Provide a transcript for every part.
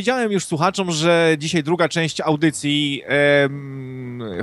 powiedziałem już słuchaczom, że dzisiaj druga część audycji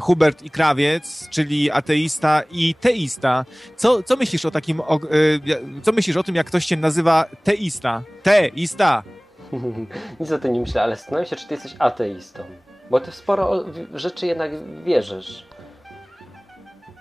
Hubert i Krawiec, czyli ateista i teista. Co, co myślisz o takim, o, e, co myślisz o tym, jak ktoś się nazywa teista? Teista! Nic o tym nie myślę, ale zastanawiam się, czy ty jesteś ateistą. Bo ty w sporo rzeczy jednak wierzysz.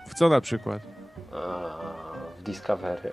W co na przykład? A, w Discovery.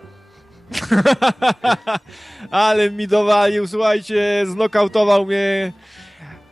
Ale mi dowalił, słuchajcie, znokautował mnie.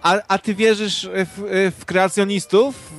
A, a ty wierzysz w, w kreacjonistów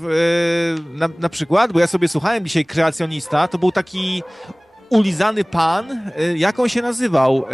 na, na przykład? Bo ja sobie słuchałem dzisiaj kreacjonista, to był taki ulizany pan, jak on się nazywał?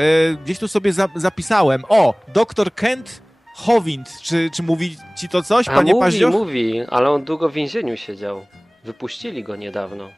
Gdzieś tu sobie za, zapisałem. O, doktor Kent Howind. Czy, czy mówi ci to coś, A panie mówi, Paździoch? mówi, ale on długo w więzieniu siedział. Wypuścili go niedawno.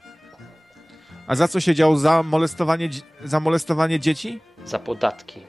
A za co siedział? Za molestowanie, za molestowanie dzieci? Za podatki.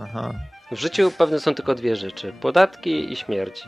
Aha. W życiu pewne są tylko dwie rzeczy. Podatki i śmierć.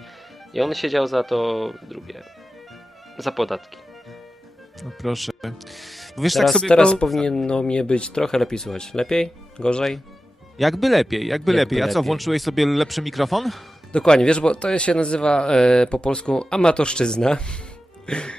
I on siedział za to drugie. Za podatki. No proszę. Wiesz, teraz tak sobie teraz to... powinno mnie być trochę lepiej słychać. Lepiej? Gorzej? Jakby lepiej, jakby, Jakby lepiej. A co, lepiej. włączyłeś sobie lepszy mikrofon? Dokładnie, wiesz, bo to się nazywa e, po polsku amatorszczyzna.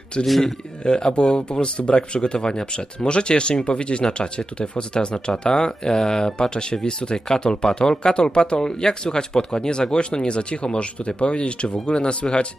Czyli e, albo po prostu brak przygotowania przed. Możecie jeszcze mi powiedzieć na czacie, tutaj wchodzę teraz na czata, e, patrzę się wis tutaj Katol Patol. Katol Patol, jak słychać podkład? Nie za głośno, nie za cicho, możesz tutaj powiedzieć, czy w ogóle nas słychać.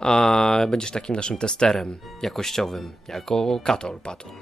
A będziesz takim naszym testerem jakościowym, jako Katol Patol.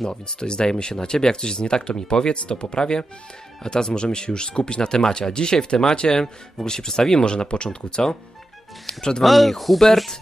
No, więc tutaj zdajemy się na ciebie. Jak coś jest nie tak, to mi powiedz, to poprawię. A teraz możemy się już skupić na temacie. A dzisiaj w temacie, w ogóle się przedstawimy może na początku, co? Przed wami No, Hubert,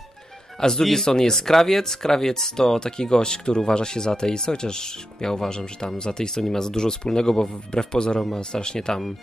a z drugiej i- strony jest Krawiec. Krawiec to taki gość, który uważa się za ateistę, chociaż ja uważam, że tam z ateistą nie ma za dużo wspólnego, bo wbrew pozorom ma strasznie tam...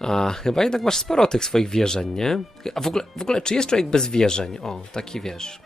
A chyba jednak masz sporo tych swoich wierzeń, nie? A w ogóle, w ogóle czy jest człowiek bez wierzeń? O, taki wiesz.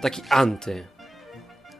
Taki anty.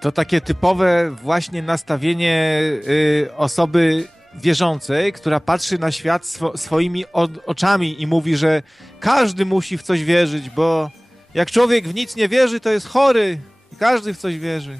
To takie typowe właśnie nastawienie y, osoby wierzącej, która patrzy na świat swo swoimi oczami i mówi, że każdy musi w coś wierzyć, bo jak człowiek w nic nie wierzy, to jest chory. Każdy w coś wierzy.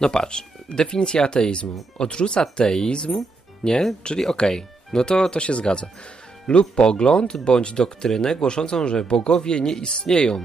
No patrz, definicja ateizmu. Odrzuca teizm, nie? Czyli okej, no to, to się zgadza. Lub pogląd bądź doktrynę głoszącą, że bogowie nie istnieją.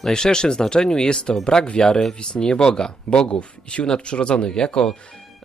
W najszerszym znaczeniu jest to brak wiary w istnienie Boga, bogów i sił nadprzyrodzonych jako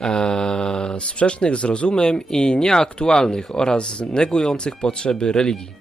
e, sprzecznych z rozumem i nieaktualnych oraz negujących potrzeby religii.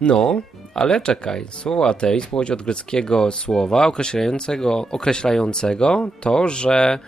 No, ale czekaj, słowo ateizm pochodzi od greckiego słowa określającego, określającego to, że,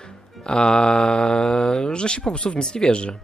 a, że się po prostu w nic nie wierzy.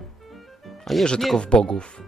A nie, że Nie. tylko w bogów.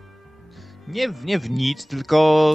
Nie, w- nie w nic, tylko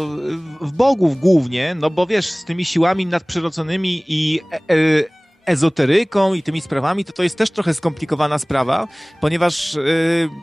w bogów głównie, no bo wiesz, z tymi siłami nadprzyrodzonymi i e, e, ezoteryką i tymi sprawami, to to jest też trochę skomplikowana sprawa, ponieważ e,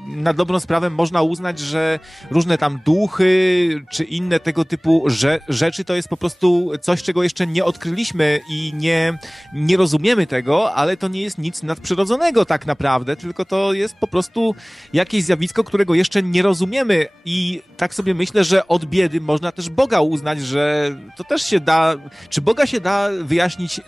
na dobrą sprawę można uznać, że różne tam duchy czy inne tego typu rze rzeczy to jest po prostu coś, czego jeszcze nie odkryliśmy i nie, nie rozumiemy tego, ale to nie jest nic nadprzyrodzonego tak naprawdę, tylko to jest po prostu jakieś zjawisko, którego jeszcze nie rozumiemy i tak sobie myślę, że od biedy można też Boga uznać, że to też się da, czy Boga się da wyjaśnić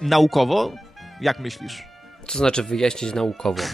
naukowo? Jak myślisz? Co znaczy wyjaśnić naukowo?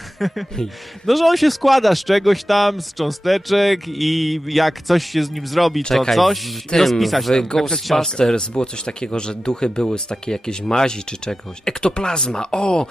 No, że on się składa z czegoś tam, z cząsteczek i jak coś się z nim zrobi, to Czekaj, coś w tym, rozpisać w tam. Ghostbusters było coś takiego, że duchy były z takiej jakiejś mazi czy czegoś. Ektoplazma, o!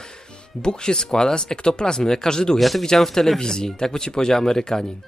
Bóg się składa z ektoplazmy, jak każdy duch. Ja to widziałem w telewizji, tak by ci powiedział Amerykanin.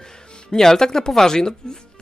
Nie, ale tak na poważnie, no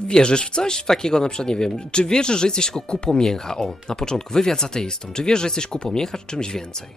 wierzysz w coś takiego na przykład, nie wiem, czy wierzysz, że jesteś tylko kupą mięcha? O, na początku, wywiad z ateistą. Czy wierzysz, że jesteś kupą mięcha, czy czymś więcej?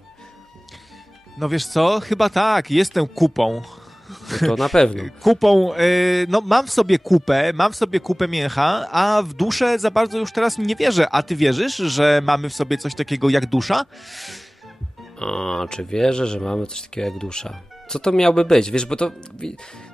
No wiesz co? Chyba tak, jestem kupą. No to na pewno. kupą, y, no mam w sobie kupę, mam w sobie kupę mięcha, a w duszę za bardzo już teraz nie wierzę. A ty wierzysz, że mamy w sobie coś takiego jak dusza? A, czy wierzę, że mamy coś takiego jak dusza? Co to miałby być? Wiesz, bo to.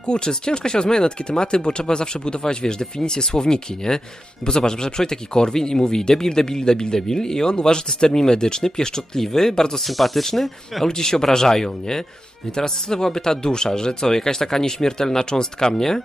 Kurczę, ciężko się rozmawia na takie tematy, bo trzeba zawsze budować, wiesz, definicje, słowniki, nie? Bo zobacz, że przychodzi taki Korwin i mówi debil, debil, debil, debil, i on uważa, że to jest termin medyczny, pieszczotliwy, bardzo sympatyczny, a ludzie się obrażają, nie? No I teraz co to byłaby ta dusza, że co, jakaś taka nieśmiertelna cząstka mnie?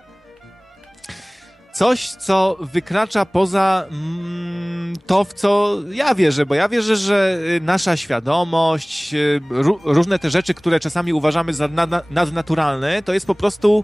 Coś, co wykracza poza mm, to, w co ja wierzę, bo ja wierzę, że y, nasza świadomość, y, różne te rzeczy, które czasami uważamy za nadnaturalne, to jest po prostu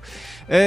e,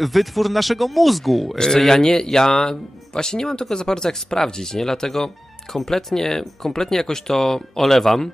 wytwór naszego mózgu. Wiesz co, ja nie, ja właśnie nie mam tego za bardzo jak sprawdzić, nie? Dlatego kompletnie, kompletnie jakoś to olewam,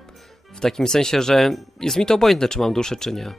w takim sensie, że jest mi to obojętne, czy mam duszę, czy nie.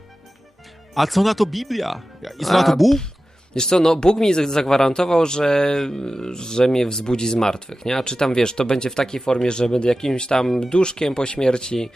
A co na to Biblia? I co A... na to Bóg? Wiesz co, no Bóg mi zagwarantował, że, że mnie wzbudzi z martwych, nie? A czy tam, wiesz, to będzie w takiej formie, że będę jakimś tam duszkiem po śmierci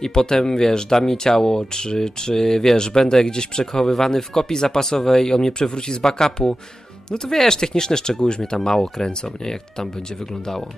i potem, wiesz, da mi ciało, czy, czy wiesz, będę gdzieś przechowywany w kopii zapasowej i on mnie przewróci z backupu. No to wiesz, techniczne szczegóły już mnie tam mało kręcą, nie? Jak to tam będzie wyglądało.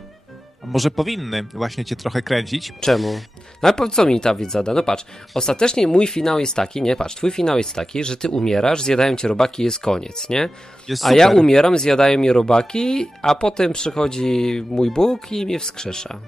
A może powinny właśnie cię trochę kręcić. Czemu? No ale po co mi ta widz zada? No patrz, ostatecznie mój finał jest taki, nie patrz, twój finał jest taki, że ty umierasz, zjadają cię robaki i jest koniec, nie? Jest a ja umieram, zjadają mnie robaki, a potem przychodzi mój Bóg i mnie wskrzesza.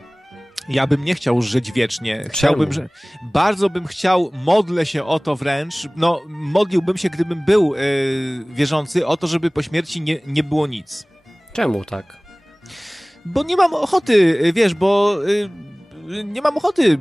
Ja bym nie chciał żyć wiecznie. Chciałbym, że bardzo bym chciał, modlę się o to wręcz. No, modliłbym się, gdybym był yy, wierzący, o to, żeby po śmierci nie, nie było nic. Czemu tak? Bo nie mam ochoty, wiesz, bo y, nie mam ochoty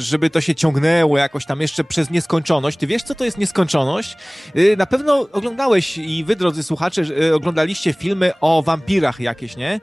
żeby to się ciągnęło jakoś tam jeszcze przez nieskończoność. Ty wiesz, co to jest nieskończoność? Y, na pewno oglądałeś i wy, drodzy słuchacze, y, oglądaliście filmy o wampirach jakieś, nie?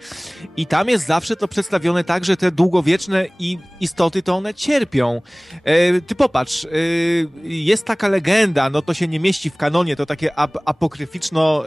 I tam jest zawsze to przedstawione tak, że te długowieczne istoty to one cierpią. E, ty popatrz, jest taka legenda, no to się nie mieści w kanonie, to takie ap apokryficzno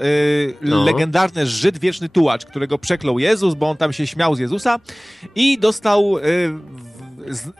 no. legendarne Żyd wieczny tułacz, którego przeklął Jezus, bo on tam się śmiał z Jezusa i dostał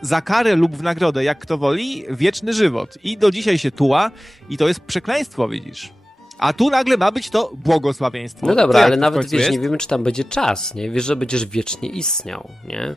za karę lub w nagrodę, jak kto woli, wieczny żywot. I do dzisiaj się tuła i to jest przekleństwo, widzisz. A tu nagle ma być to błogosławieństwo. No dobra, ale nawet wiesz, jest? nie wiemy, czy tam będzie czas, nie? Wiesz, że będziesz wiecznie istniał, nie?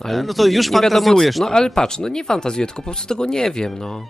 Ale no to już nie fantazjujesz. Wiadomo, no ale patrz, no nie fantazjuję, tylko po prostu tego nie wiem, no.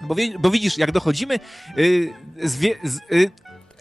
Bo, bo widzisz, jak dochodzimy yy, z, yy,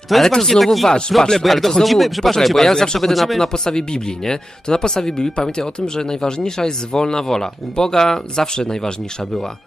to ale to znowu wasz, problem, patrz, bo jak dochodzimy, znowu, przepraszam poczekaj, bo ja zawsze będę na, na, podstawie Biblii, nie? To na podstawie Biblii pamiętaj o tym, że najważniejsza jest wolna wola. U Boga zawsze najważniejsza była.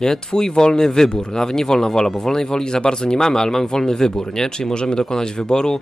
Nie? Twój wolny wybór, nawet nie wolna wola, bo wolnej woli za bardzo nie mamy, ale mamy wolny wybór, nie? Czyli możemy dokonać wyboru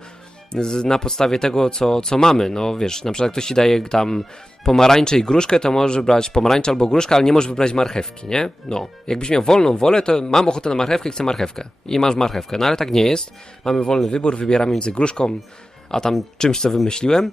na podstawie tego, co, co mamy. No wiesz, na przykład ktoś ci daje tam pomarańcze i gruszkę, to możesz wybrać pomarańcze albo gruszkę, ale nie możesz wybrać marchewki, nie? No, jakbyś miał wolną wolę, to mam ochotę na marchewkę i chcę marchewkę. I masz marchewkę. No ale tak nie jest. Mamy wolny wybór, wybieramy między gruszką, a tam czymś, co wymyśliłem.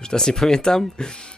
Już teraz nie pamiętam.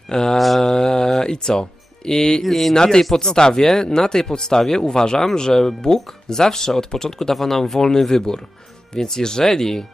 Eee, I co? I, I, na tej podstawie, na tej podstawie uważam, że Bóg zawsze od początku dawał nam wolny wybór. Więc jeżeli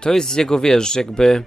to jest jego, wiesz, jakby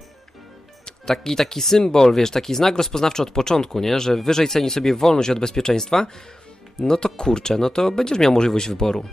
taki, taki symbol, wiesz, taki znak rozpoznawczy od początku, nie? Że wyżej ceni sobie wolność od bezpieczeństwa, no to kurczę, no to będziesz miał możliwość wyboru.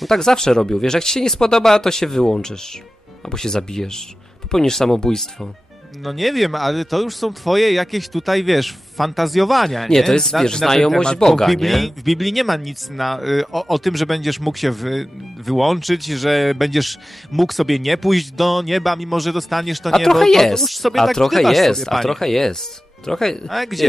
No tak zawsze robił, wiesz, jak ci się nie spodoba, to się wyłączysz. Albo się zabijesz. Popełnisz samobójstwo. No nie wiem, ale to już są twoje jakieś tutaj, wiesz, fantazjowania. Nie, nie? to jest, na, wiesz, na znajomość Boga, w Biblii, nie? w Biblii nie ma nic na, y, o, o, tym, że będziesz mógł się wy, wyłączyć, że będziesz mógł sobie nie pójść do nieba, mimo że dostaniesz to a niebo. Trochę jest, to a tak trochę jest, sobie, a trochę jest. Trochę, a gdzie?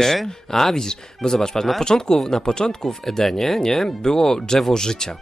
Wiesz, a widzisz, bo zobacz, patrz, na początku, na początku w Edenie, nie, było drzewo życia.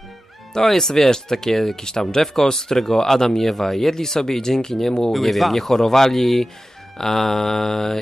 To jest, wiesz, takie jakieś tam drzewko, z którego Adam i Ewa jedli sobie i dzięki niemu, Były nie dwa. wiem, nie chorowali,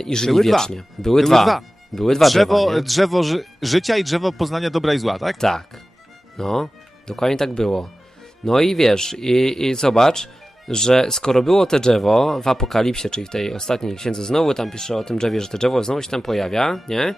i żyli Były wiecznie. Dwa. Były, Były dwa. dwa. Były dwa drzewo, drzewa, drzewo ży życia i drzewo poznania dobra i zła, tak? Tak. No, dokładnie tak było. No i wiesz, i, i zobacz, że skoro było te drzewo w Apokalipsie, czyli w tej ostatniej księdze znowu tam pisze o tym drzewie, że to drzewo znowu się tam pojawia, nie?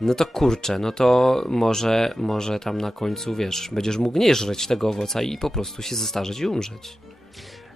No to kurczę, no to może, może tam na końcu, wiesz, będziesz mógł nie żreć tego owoca i po prostu się zestarzeć i umrzeć.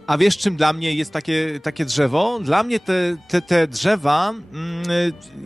A wiesz, czym dla mnie jest takie, takie drzewo? Dla mnie te, te, te drzewa, mm,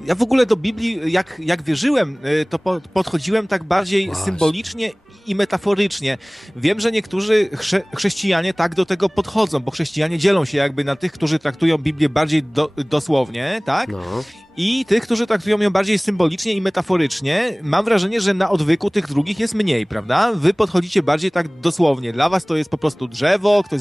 ja w ogóle do Biblii, jak, jak wierzyłem, y, to po, podchodziłem tak bardziej Właśnie. symbolicznie i metaforycznie. Wiem, że niektórzy chrze chrześcijanie tak do tego podchodzą, bo chrześcijanie dzielą się jakby na tych, którzy traktują Biblię bardziej do, dosłownie, tak? No. I tych, którzy traktują ją bardziej symbolicznie i metaforycznie. Mam wrażenie, że na odwyku tych drugich jest mniej, prawda? Wy podchodzicie bardziej tak dosłownie. Dla was to jest po prostu drzewo, ktoś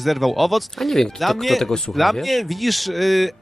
zerwał owoc. A nie wiem, kto, dla mnie, kto tego słucha, Dla wiesz? mnie, widzisz... Yy,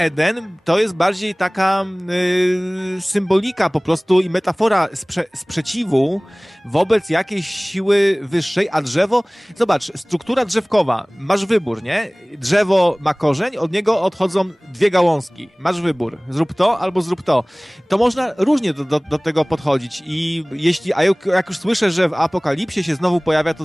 Eden to jest bardziej taka y, symbolika po prostu i metafora sprze sprzeciwu wobec jakiejś siły wyższej, a drzewo, zobacz, struktura drzewkowa, masz wybór, nie? Drzewo ma korzeń, od niego odchodzą dwie gałązki. Masz wybór, zrób to albo zrób to. To można różnie do, do, do tego podchodzić i jeśli, a jak już słyszę, że w apokalipsie się znowu pojawia to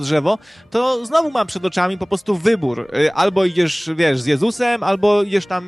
drzewo, to znowu mam przed oczami po prostu wybór. Y, albo idziesz, wiesz, z Jezusem, albo idziesz tam,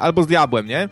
albo z diabłem, nie?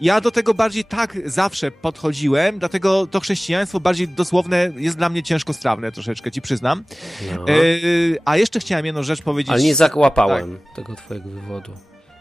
Ja do tego bardziej tak zawsze podchodziłem, dlatego to chrześcijaństwo bardziej dosłowne jest dla mnie ciężko strawne troszeczkę, ci przyznam. No. E, a jeszcze chciałem jedną rzecz powiedzieć. Ale nie załapałem tak. tego twojego wywodu.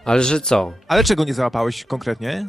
Ale że co? Ale czego nie załapałeś konkretnie?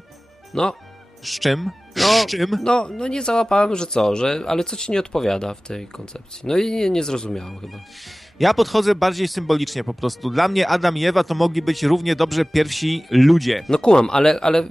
No. Z czym? No, Z czym? No, no nie załapałem, że co, że, ale co ci nie odpowiada w tej koncepcji? No i nie, nie zrozumiałem chyba. Ja podchodzę bardziej symbolicznie po prostu. Dla mnie Adam i Ewa to mogli być równie dobrze pierwsi ludzie. No kumam, ale, ale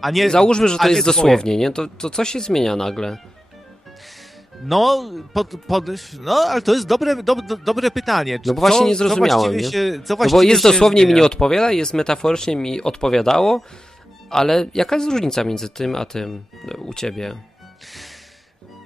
a nie, załóżmy, że to jest dosłownie, nie? To, to co się zmienia nagle? No, pod, pod, no, ale to jest dobre, do, do, dobre pytanie. No bo właśnie co, nie zrozumiałem. Nie? Się, no bo jest dosłownie mi nie odpowiada, jest metaforycznie mi odpowiadało, ale jaka jest różnica między tym a tym u ciebie?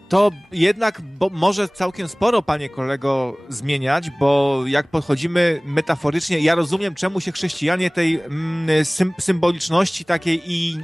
To jednak może całkiem sporo, panie kolego, zmieniać, bo jak podchodzimy metaforycznie, ja rozumiem, czemu się chrześcijanie tej mm, symboliczności takiej i,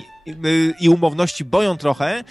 i, umowności boją trochę,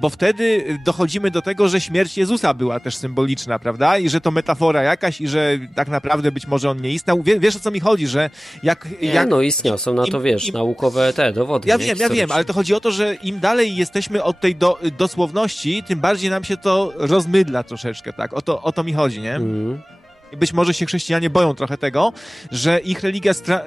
bo wtedy dochodzimy do tego, że śmierć Jezusa była też symboliczna, prawda? I że to metafora jakaś i że tak naprawdę być może on nie istniał. Wie, wiesz o co mi chodzi, że jak... Nie, jak no istniał, są na to, im, wiesz, im, naukowe te dowody. Ja wiem, ja wiem, ale to chodzi o to, że im dalej jesteśmy od tej do, dosłowności, tym bardziej nam się to rozmydla troszeczkę, tak? O to, o to mi chodzi, nie? Mm być może się chrześcijanie boją trochę tego, że ich religia stra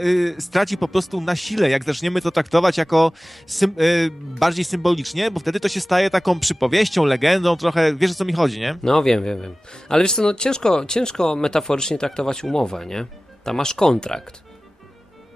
y, straci po prostu na sile, jak zaczniemy to traktować jako sym y, bardziej symbolicznie, bo wtedy to się staje taką przypowieścią, legendą, trochę, wiesz o co mi chodzi, nie? No wiem, wiem, wiem. Ale wiesz co, no ciężko, ciężko metaforycznie traktować umowę, nie? Tam masz kontrakt.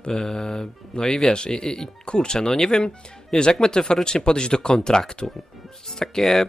E, no i wiesz, i, i, kurczę, no nie wiem, wiesz, jak metaforycznie podejść do kontraktu. To jest takie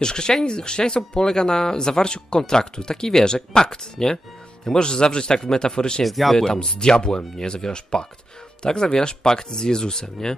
Wiesz, chrześcijaństwo polega na zawarciu kontraktu, taki wiesz, jak pakt, nie? Jak możesz zawrzeć tak metaforycznie z w, tam z diabłem, nie? Zawierasz pakt. Tak zawierasz pakt z Jezusem, nie?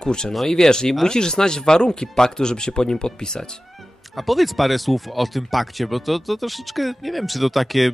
Kurczę, no i wiesz, i musisz znać warunki paktu, żeby się pod nim podpisać. A powiedz parę słów o tym pakcie, bo to, to troszeczkę, nie wiem, czy to takie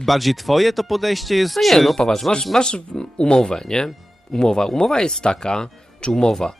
bardziej twoje to podejście jest? No nie, czy... no popatrz, masz, masz umowę, nie? Umowa. Umowa jest taka, czy umowa.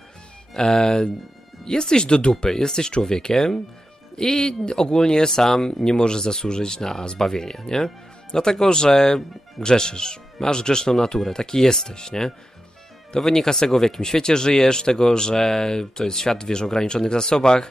E, jesteś do dupy, jesteś człowiekiem i ogólnie sam nie możesz zasłużyć na zbawienie, nie? Dlatego, że grzeszysz, masz grzeszną naturę, taki jesteś, nie? To wynika z tego, w jakim świecie żyjesz, tego, że to jest świat, wiesz, o ograniczonych zasobach,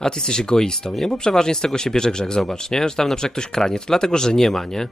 a ty jesteś egoistą, nie? Bo przeważnie z tego się bierze grzech, zobacz, nie? Że tam na przykład ktoś kranie, to dlatego, że nie ma, nie?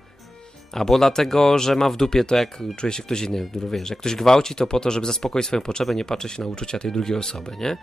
Albo dlatego, że ma w dupie to, jak czuje się ktoś inny, wiesz, jak ktoś gwałci, to po to, żeby zaspokoić swoją potrzebę, nie patrzeć na uczucia tej drugiej osoby, nie?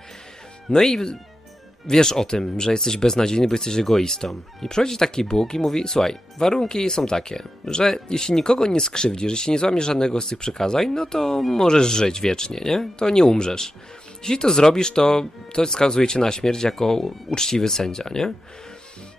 No i wiesz o tym, że jesteś beznadziejny, bo jesteś egoistą. I przychodzi taki Bóg i mówi: Słuchaj, warunki są takie, że jeśli nikogo nie skrzywdzisz, jeśli nie złamiesz żadnego z tych przekazań, no to możesz żyć wiecznie, nie? To nie umrzesz. Jeśli to zrobisz, to, to skazuje cię na śmierć jako uczciwy sędzia, nie?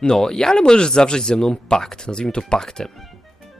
No, ale możesz zawrzeć ze mną pakt, nazwijmy to paktem.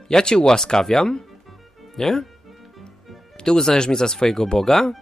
Ja cię ułaskawiam, nie? Ty uznajesz mnie za swojego Boga,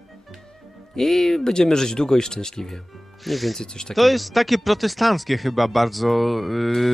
i będziemy żyć długo i szczęśliwie. Mniej więcej coś takiego. To jest takie protestanckie chyba bardzo,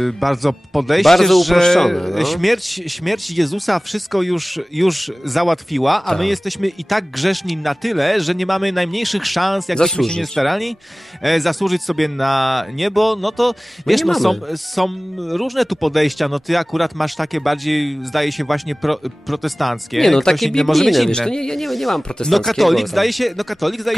yy, bardzo podejście, bardzo uproszczone, że no. śmierć, śmierć Jezusa wszystko już, już załatwiła, a tak. my jesteśmy i tak grzeszni na tyle, że nie mamy najmniejszych szans, jakbyśmy się nie starali, e, zasłużyć sobie na niebo, no to wiesz, no są, są różne tu podejścia, no ty akurat masz takie bardziej, zdaje się właśnie pro, protestanckie. Nie, no Ktoś takie biblijne, może mieć wiesz, to nie, ja nie, nie mam protestanckiego. No katolik zdaje się, no katolik zdaje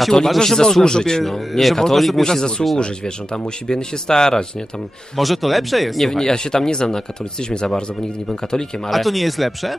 katolik się uważa, że zasłużyć, można sobie, no. Nie, katolik musi zasłużyć, tak. wiesz, on tam musi biedny się starać, nie? Tam, Może to lepsze jest, nie, nie, Ja się tam nie znam na katolicyzmie za bardzo, bo nigdy nie byłem katolikiem, ale... A to nie jest lepsze?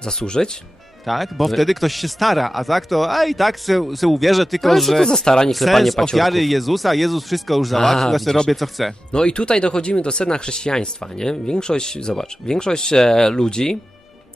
Zasłużyć? Tak, bo wtedy ktoś się stara, a tak to, a i tak se, se uwierzę tylko, ale że to za staranie, sens ofiary Jezusa, Jezus wszystko już załatwił, ja sobie robię co chcę. No i tutaj dochodzimy do sedna chrześcijaństwa, nie? Większość, zobacz, większość e, ludzi,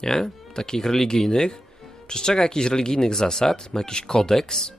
nie? Takich religijnych, przestrzega jakichś religijnych zasad, ma jakiś kodeks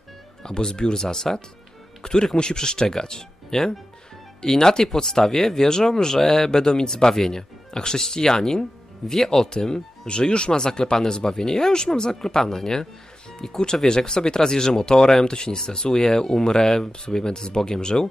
albo zbiór zasad, których musi przestrzegać, nie? I na tej podstawie wierzą, że będą mieć zbawienie. A chrześcijanin wie o tym, że już ma zaklepane zbawienie. Ja już mam zaklepane, nie? I kurczę, wiesz, jak sobie teraz jeżdżę motorem, to się nie stresuję, umrę, sobie będę z Bogiem żył.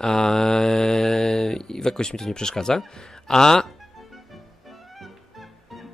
Eee, I jakoś mi to nie przeszkadza. A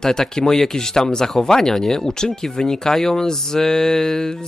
te takie moje jakieś tam zachowania, nie, uczynki wynikają z,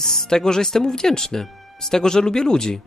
z tego, że jestem mu wdzięczny. Z tego, że lubię ludzi.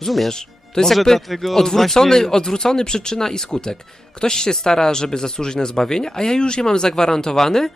Rozumiesz? To jest Może jakby odwrócony, właśnie- odwrócony przyczyna i skutek. Ktoś się stara, żeby zasłużyć na zbawienie, a ja już je mam zagwarantowane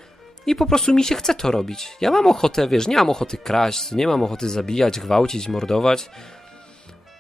i po prostu mi się chce to robić. Ja mam ochotę, wiesz, nie mam ochoty kraść, nie mam ochoty zabijać, gwałcić, mordować.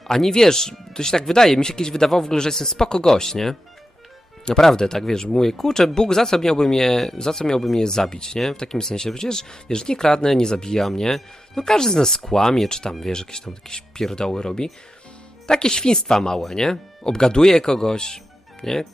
Ani wiesz, to się tak wydaje, mi się kiedyś wydawało w ogóle, że jestem spoko gość, nie? Naprawdę, tak wiesz, mówię, kurczę, Bóg, za co miałby mnie, za co miałby mnie zabić, nie? W takim sensie, przecież, wiesz, nie kradnę, nie zabijam, nie? No każdy z nas skłamie, czy tam, wiesz, jakieś tam jakieś pierdoły robi. Takie świństwa małe, nie? Obgaduje kogoś, nie?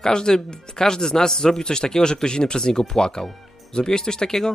Każdy, każdy z nas zrobił coś takiego, że ktoś inny przez niego płakał. Zrobiłeś coś takiego?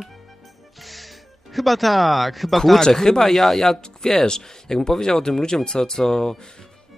Chyba tak, chyba Kurczę, tak. chyba ja, ja, wiesz, jakbym powiedział o tym ludziom, co, co,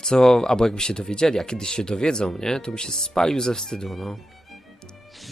co, albo jakby się dowiedzieli, a kiedyś się dowiedzą, nie, to bym się spalił ze wstydu, no.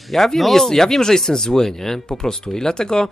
Ja wiem, No. jest, ja wiem, że jestem zły, nie, po prostu i dlatego,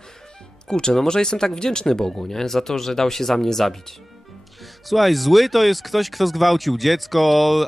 kurczę, no może jestem tak wdzięczny Bogu, nie, za to, że dał się za mnie zabić. Słuchaj, zły to jest ktoś, kto zgwałcił dziecko,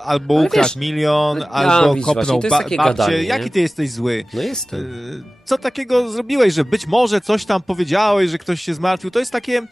albo Ale ukradł wiesz, milion, no, albo ja, kopnął ba- babcię. gadanie, nie? Jaki ty jesteś zły? No jestem. Y, Co takiego zrobiłeś, że być może coś tam powiedziałeś, że ktoś się zmartwił? To jest takie,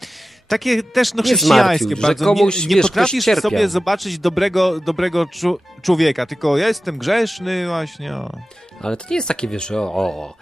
takie też no, chrześcijańskie zmartwił, bardzo. komuś, nie, nie potrafisz sobie zobaczyć dobrego, dobrego czu- człowieka, tylko ja jestem grzeszny właśnie. O. Ale to nie jest takie, wiesz, o, o, o.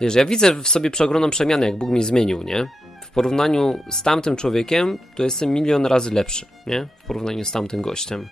Wiesz, ja widzę w sobie przeogromną przemianę, jak Bóg mnie zmienił, nie? W porównaniu z tamtym człowiekiem, to jestem milion razy lepszy, nie? W porównaniu z tamtym gościem.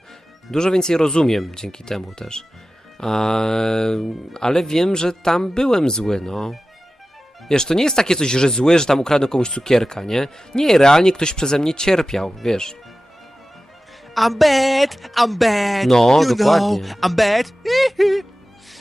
Dużo więcej rozumiem dzięki temu też. Ale wiem, że tam byłem zły, no. Wiesz, to nie jest takie coś, że zły, że tam ukradłem komuś cukierka, nie? Nie, realnie ktoś przeze mnie cierpiał, wiesz. I'm bad, I'm bad, No, you dokładnie. know, I'm bad.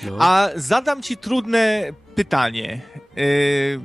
No. A zadam ci trudne pytanie. Yy,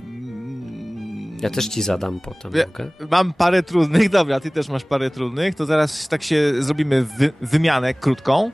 Ja też ci zadam potem, Ja- mogę? Mam parę trudnych, dobra, ty też masz parę trudnych, to zaraz tak się zrobimy wy, wymianę krótką.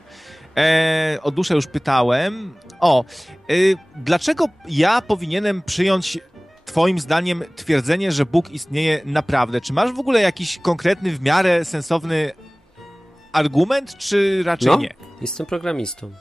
E, o duszę już pytałem. O, e, dlaczego ja powinienem przyjąć twoim zdaniem twierdzenie, że Bóg istnieje naprawdę? Czy masz w ogóle jakiś konkretny, w miarę sensowny argument, czy raczej No. nie? Jestem programistą.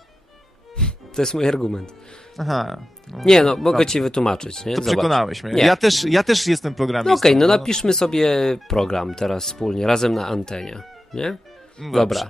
To jest mój argument. Aha. No, Nie, no, mogę ci wytłumaczyć, nie? To Zobacz. przekonałeś mnie. Nie. Ja też, ja też jestem programistą. No okej, no napiszmy sobie program teraz wspólnie, razem na antenie, nie? Dobrze. Dobra.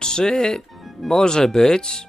Czy może być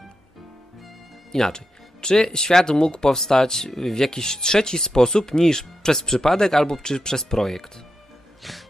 inaczej? Czy świat mógł powstać w jakiś trzeci sposób niż przez przypadek albo czy przez projekt?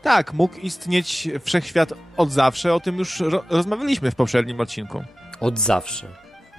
Tak, mógł istnieć wszechświat od zawsze, o tym już ro- rozmawialiśmy w poprzednim odcinku. Od zawsze.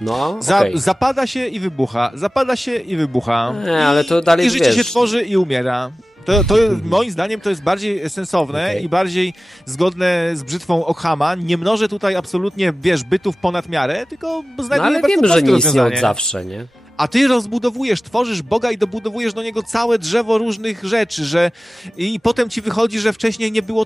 No, Za, okej. Zapada się i wybucha, zapada się i wybucha. Nie, ale to dalej, I życie wiesz- się tworzy i umiera. To, to moim zdaniem to jest bardziej sensowne Okej. i bardziej zgodne z brzytwą Okhama. Nie mnożę tutaj absolutnie, wiesz, bytów ponad miarę, tylko No znajduję ale bardzo wiemy, że nie istnieje od zawsze, nie? A ty rozbudowujesz, tworzysz Boga i dobudowujesz do niego całe drzewo różnych rzeczy, że i potem ci wychodzi, że wcześniej nie było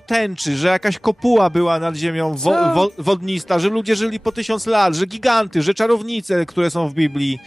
tęczy, że jakaś kopuła była nad ziemią wo, wo, wodnista, że ludzie żyli po tysiąc lat, że giganty, że czarownice, które są w Biblii.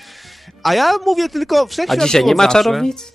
A ja mówię tylko A wszechświat dzisiaj był nie ma zawsze. czarownic?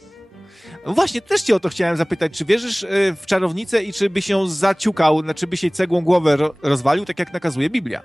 No Właśnie, też cię o to chciałem zapytać, czy wierzysz y, w czarownicę i czy byś ją zaciukał, znaczy byś jej cegłą głowę ro, rozwalił, tak jak nakazuje Biblia?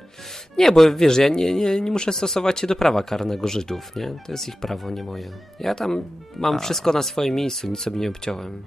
Nie, bo wiesz, ja nie, nie, nie muszę stosować się do prawa karnego Żydów, nie? To jest ich prawo, nie moje. Ja tam mam A. wszystko na swoim miejscu, nic sobie nie obciąłem.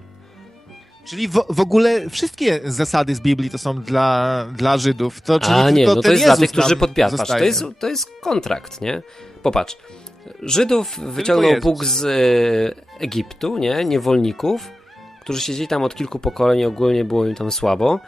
Czyli w, w ogóle wszystkie zasady z Biblii to są dla, dla Żydów. To, czyli A nie, tylko no to jest dla Jezus tych, którzy. Patrz, to jest, to jest kontrakt, nie? Popatrz. Żydów wyciągnął. Bóg z e, Egiptu, nie? Niewolników, którzy siedzieli tam od kilku pokoleń, ogólnie było im tam słabo.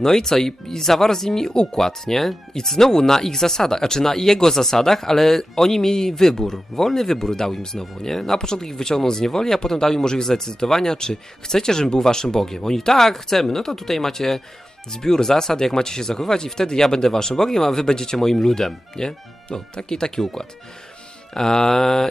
No i co? I, I zawarł z nimi układ, nie? I znowu na ich zasadach, znaczy na jego zasadach, ale oni mieli wybór. Wolny wybór dał im znowu, nie? Na początku ich wyciągnął z niewoli, a potem dał im możliwość zdecydowania, czy chcecie, żebym był waszym Bogiem. Oni tak, chcemy. No to tutaj macie zbiór zasad, jak macie się zachowywać i wtedy ja będę waszym Bogiem, a wy będziecie moim ludem, nie? No, taki, taki układ.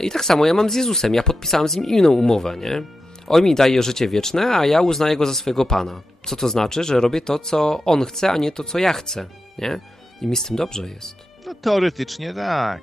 I tak samo ja mam z Jezusem. Ja podpisałem z nim inną umowę, nie? On mi daje życie wieczne, a ja uznaję go za swojego pana. Co to znaczy? Że robię to, co on chce, a nie to, co ja chcę, nie? I mi z tym dobrze jest. No teoretycznie tak.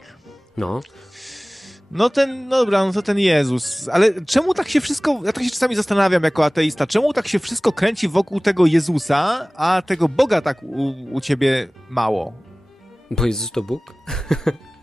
No. No ten, no dobra, no to ten Jezus. Ale czemu tak się wszystko, ja tak się czasami zastanawiam jako ateista, czemu tak się wszystko kręci wokół tego Jezusa, a tego Boga tak u, u ciebie mało? Bo Jezus to Bóg?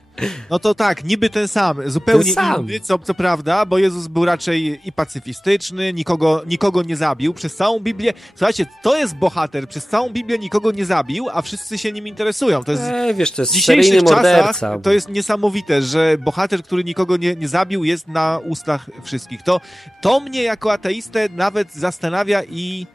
No to tak, niby ten sam, zupełnie ten sam. inny, co, co prawda, bo Jezus był raczej i pacyfistyczny, nikogo, nikogo nie zabił. Przez całą Biblię, słuchajcie, to jest bohater, przez całą Biblię nikogo nie zabił, a wszyscy się nim interesują. To jest Eee, wiesz, to jest w dzisiejszych czasach to jest niesamowite, że bohater, który nikogo nie, nie zabił, jest na ustach wszystkich. To, to mnie jako ateistę nawet zastanawia i,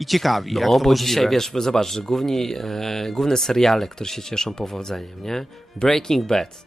i ciekawi. No, bo możliwe. dzisiaj, wiesz, zobacz, że główni, e, główne seriale, które się cieszą powodzeniem, nie? Breaking Bad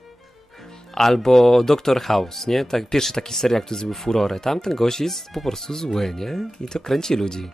albo Doctor House, nie? Tak, pierwszy taki serial, który zrobił furorę. Tam ten gość jest po prostu zły, nie? I to kręci ludzi.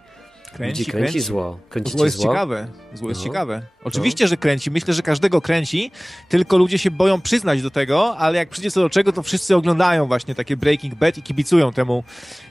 kręci, ludzi kręci, zło. Kręcicie Zło jest zło? ciekawe. Zło jest No. ciekawe. Oczywiście, że kręci. Myślę, że każdego kręci, tylko ludzie się boją przyznać do tego, ale jak przyjdzie co do czego, to wszyscy oglądają właśnie takie Breaking Bad i kibicują temu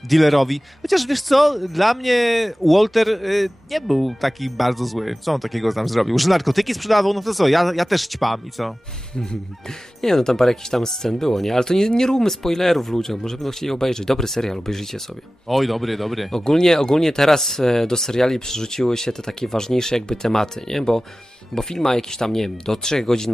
dealerowi. Chociaż wiesz co, dla mnie Walter y, nie był taki bardzo zły. Co on takiego tam zrobił? Że narkotyki sprzedawał? No to co, ja, ja też ćpam i co? Nie, no tam parę jakichś tam scen było, nie? Ale to nie, nie róbmy spoilerów ludziom, może będą chcieli obejrzeć. Dobry serial, obejrzyjcie sobie. Oj, dobry, dobry. Ogólnie, ogólnie teraz e, do seriali przerzuciły się te takie ważniejsze jakby tematy, nie? Bo, bo film ma jakieś tam, nie wiem, do 3 godzin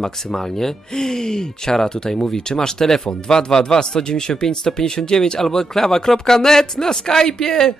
maksymalnie. Siara tutaj mówi, czy masz telefon 222 195 159 albo klawa.net na Skype'ie?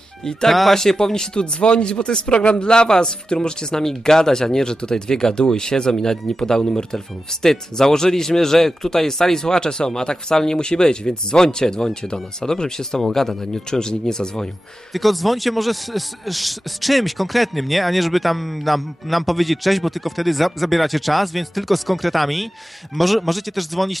I tak, Tak. właśnie powinniście tu dzwonić, bo to jest program dla was, w którym możecie z nami gadać, a nie, że tutaj dwie gaduły siedzą i nawet nie podały numer telefonu. Wstyd. Założyliśmy, że tutaj sali słuchacze są, a tak wcale nie musi być, więc dzwońcie, dzwońcie do nas. A dobrze mi się z tobą gada, nawet nie odczułem, że nikt nie zadzwonił. Tylko dzwońcie może z, z, z, z czymś konkretnym, nie? A nie, żeby tam nam, nam powiedzieć cześć, bo tylko wtedy za, zabieracie czas, więc tylko z konkretami. Może, możecie też dzwonić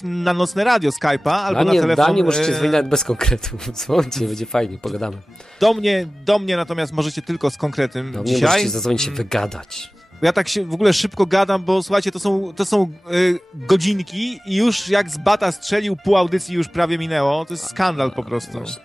na nocne radio Skype'a albo na telefon. dla mnie możecie e, dzwonić nawet bez konkretu. Dzwońcie, będzie fajnie, pogadamy. Do mnie, do mnie natomiast możecie tylko z konkretym Do mnie dzisiaj. możecie zadzwonić się Mm, wygadać. Ja tak się w ogóle szybko gadam, bo słuchajcie, to są, to są y, godzinki i już jak z bata strzelił, pół audycji już prawie minęło. To jest skandal po prostu. Właśnie.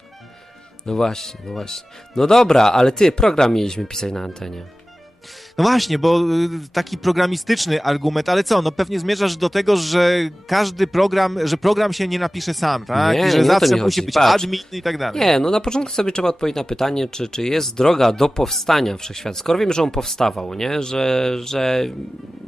No właśnie, no właśnie. No dobra, ale ty, program mieliśmy pisać na antenie. No właśnie, bo y, taki programistyczny argument, ale co, no pewnie zmierzasz do tego, że każdy program, że program się nie napisze sam, tak? Nie, I że nie zawsze musi chodzi. być Patrz. admin i tak dalej. Nie, no na początku sobie trzeba odpowiedzieć na pytanie, czy, czy jest droga do powstania wszechświata. Skoro wiem, że on powstawał, nie? Że, że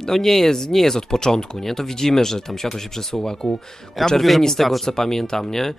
no nie, jest, nie jest od początku, nie? To widzimy, że tam światło się przesuwa ku, ku Ja mówię, czerwieni że z tego, co pamiętam, nie?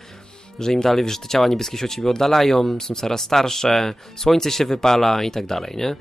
Że im dalej, wiesz, te ciała niebieskie się od ciebie oddalają, są coraz starsze, słońce się wypala i tak dalej, nie?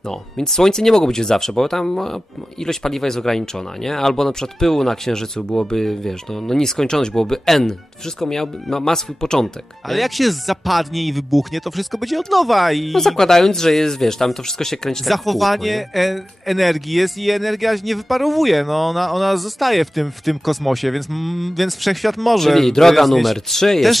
No, więc słońce nie mogło być zawsze, bo tam e, ilość paliwa jest ograniczona, nie? Albo na przykład pyłu na Księżycu byłoby, wiesz, no, no nieskończoność, byłoby N. Wszystko miałoby, ma, ma swój początek. Ale nie? jak się zapadnie i wybuchnie, to wszystko będzie od nowa i No zakładając, że jest, wiesz, tam to wszystko się kręci tak zachowanie kółko, nie? e energii jest i energia nie wyparowuje, no ona, ona zostaje w tym, w tym kosmosie, więc, mm, więc wszechświat może... Czyli droga jest- numer 3 jest też,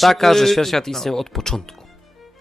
taka, że y, świat no. istniał od początku.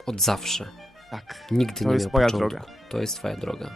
Od zawsze. Tak. Nigdy To nie jest miał moja początku. droga. To jest twoja droga.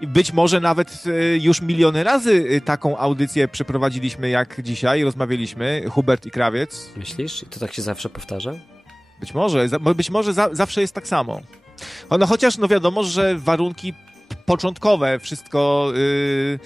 I być może nawet e, już miliony razy e, taką audycję przeprowadziliśmy jak dzisiaj, rozmawialiśmy, Hubert i Krawiec. Myślisz? I to tak się zawsze powtarza? Być może, być może za, zawsze jest tak samo. No, chociaż no wiadomo, że warunki początkowe wszystko y,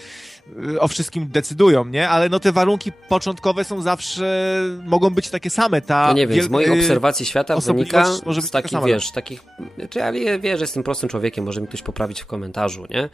y, o wszystkim decydują, nie? Ale no te warunki początkowe są zawsze, mogą być takie same. Ta No nie wiem, z moich y, obserwacji świata wynika może być z taka takich, sama. wiesz, takich, czy ja wie- wiesz, że jestem prostym człowiekiem, może mi ktoś poprawić w komentarzu, nie?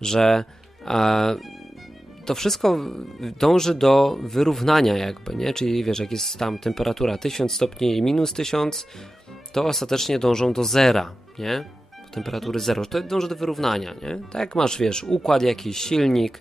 Że e, to wszystko dąży do wyrównania jakby, nie? Czyli wiesz, jak jest tam temperatura 1000 stopni i minus 1000, to ostatecznie dążą do zera, nie? Temperatury zero, to dąży do wyrównania, nie? Tak jak masz, wiesz, układ jakiś, silnik,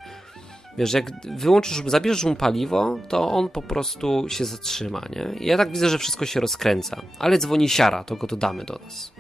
Wiesz, jak wyłączysz, zabierzesz mu paliwo, to on po prostu się zatrzyma, nie? I ja tak widzę, że wszystko się rozkręca. Ale dzwoni siara, to go dodamy do nas.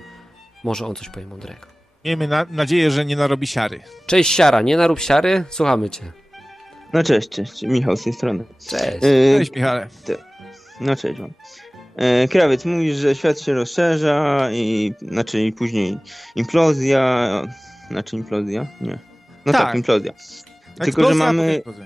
Może on coś powie mądrego. Miejmy na, nadzieję, że nie narobi siary. Cześć siara, nie narób siary, słuchamy cię. No cześć, cześć, Michał z tej strony. Cześć. E, Cześć Michale. no cześć wam. E, Krawiec, mówisz, że świat się rozszerza i znaczy później implozja, znaczy implozja? Nie. No tak, Tak. implozja. Tylko, że Eksplozja, mamy, potem eksplozja.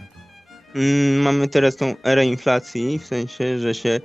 mm, mamy teraz tą erę inflacji, w sensie, że się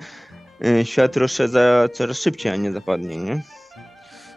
e, świat rozszerza coraz szybciej, a nie zapadnie, nie?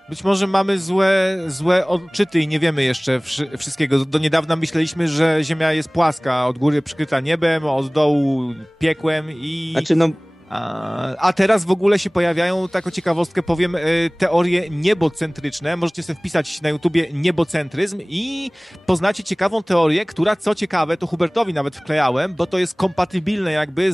Być może mamy złe, złe odczyty i nie wiemy jeszcze wszy- wszystkiego. Do niedawna myśleliśmy, że Ziemia jest płaska, od góry przykryta niebem, od dołu piekłem i... Znaczy, no, A, a teraz w ogóle się pojawiają, taką ciekawostkę powiem, e, teorie niebocentryczne. Możecie sobie wpisać na YouTubie niebocentryzm i poznacie ciekawą teorię, która co ciekawe, to Hubertowi nawet wklejałem, bo to jest kompatybilne jakby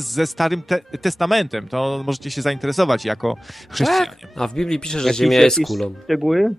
ze Starym te Testamentem. To możecie się zainteresować jako chrześcijanie. A w Biblii pisze, że Ziemia jest kulą. Szczegóły?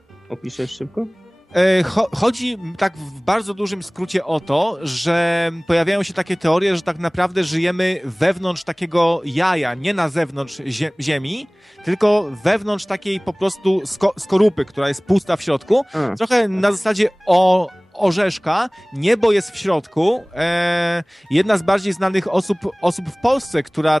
Opiszesz szybko? E, cho- Chodzi tak w bardzo dużym skrócie o to, że pojawiają się takie teorie, że tak naprawdę żyjemy wewnątrz takiego jaja, nie na zewnątrz zie- Ziemi, tylko wewnątrz takiej po prostu sko- skorupy, która jest pusta w środku. Trochę na zasadzie o orzeszka, niebo jest w środku. E, jedna z bardziej znanych osób, osób w Polsce, która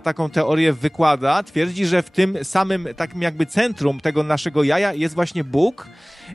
taką teorię wykłada, twierdzi, że w tym samym takim jakby centrum tego naszego jaja jest właśnie Bóg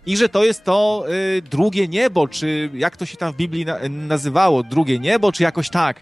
i że to jest to y, drugie niebo, czy jak to się tam w Biblii na, nazywało, drugie niebo, czy jakoś tak.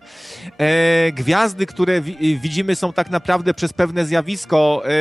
E, gwiazdy, które wi widzimy są tak naprawdę przez pewne zjawisko e, e,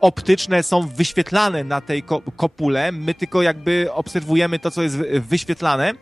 optyczne są wyświetlane na tej ko kopule, my tylko jakby obserwujemy to, co jest wy- wyświetlane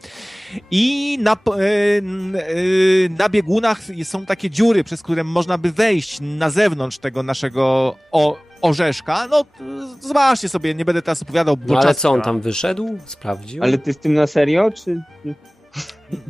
i na, e, e, na biegunach są takie dziury, przez które można by wejść na zewnątrz tego naszego o, orzeszka. No, zobaczcie sobie, nie będę teraz opowiadał, bo No ale co, on tam wyszedł? Sprawdził? ale ty z tym na serio, czy...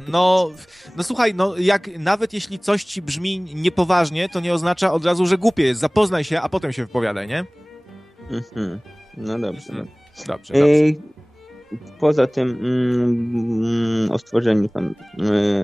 No, no słuchaj, no jak nawet jeśli coś ci brzmi niepoważnie, to nie oznacza od razu, że głupie jest. Zapoznaj się, a potem się wypowiadaj, nie? Mhm. No dobrze. Mhm. dobrze. Dobrze, dobrze. Ej, Poza tym mm, o stworzeniu tam y,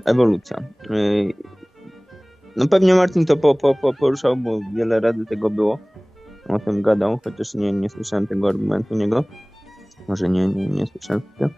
ewolucja. Y, no pewnie Martin to po, po, po poruszał, bo wiele razy tego było. O tym gadał, chociaż nie, nie słyszałem tego argumentu niego. Może nie, nie, nie słyszałem tego.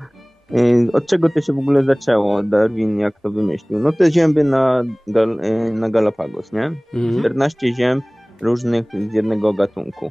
Y, Od czego to się w ogóle zaczęło? Darwin jak to wymyślił? No te zięby na, Gal, y, na Galapagos, nie? Mhm. 14 ziem różnych z jednego gatunku.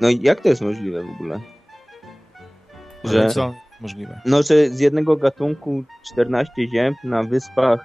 No i jak to jest możliwe w ogóle? Że, Co możliwe. no, że z jednego gatunku 14 ziem na wyspach,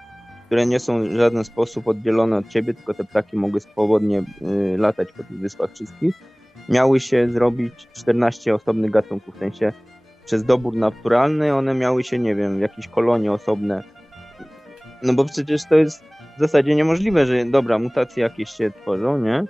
które nie są w żaden sposób oddzielone od ciebie, tylko te ptaki mogły swobodnie y, latać po tych wyspach wszystkich, miały się zrobić 14 osobnych gatunków, w sensie przez dobór naturalny one miały się, nie wiem, w jakieś kolonie osobne. No bo przecież to jest w zasadzie niemożliwe, że dobra, mutacje jakieś się tworzą, nie?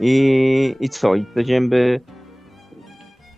I, i co? I te zięby...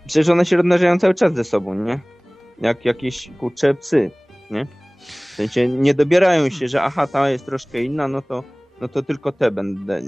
Przecież one się rozmnażają cały czas ze sobą, nie? Jak jakieś, kurcze, psy, nie? W sensie nie dobierają się, że aha, ta jest troszkę inna, no to, no to tylko te będę,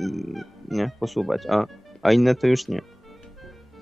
nie? Posuwać, a, a inne to już nie.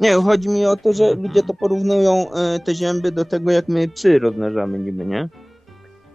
Nie, chodzi mi o to, że ludzie to porównują e, te zięby do tego, jak my psy rozmnażamy niby, nie?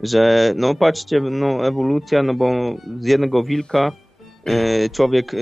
Że, no patrzcie, no ewolucja, no bo z jednego wilka e, człowiek e,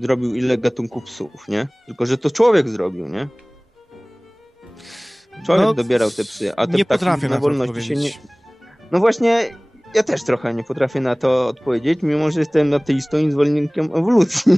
zrobił ile gatunków psów, nie? Tylko, że to człowiek zrobił, nie? Człowiek No, dobierał te psy, a te nie ptaki na na wolności się nie... No właśnie, ja też trochę nie potrafię na to odpowiedzieć, mimo że jestem ateistą i zwolennikiem ewolucji.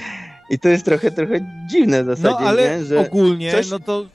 I to jest trochę, trochę dziwne w No zasadzie, ale nie? Że... ogólnie, coś- no to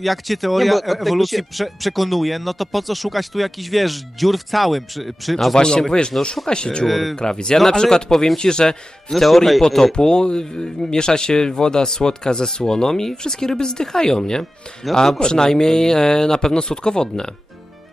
jak cię teoria Nie, tego ewolucji się- prze, przekonuje, no to po co szukać tu jakichś, wiesz, dziur w całym przy, przy A właśnie, przysłowiowych- wiesz, no szuka się dziur, Yy, krawic. Ja no, na ale- przykład powiem ci, że w No teorii słuchaj, potopu y, miesza się woda słodka ze słoną i wszystkie ryby zdychają, nie? No, A przynajmniej e, na pewno słodkowodne.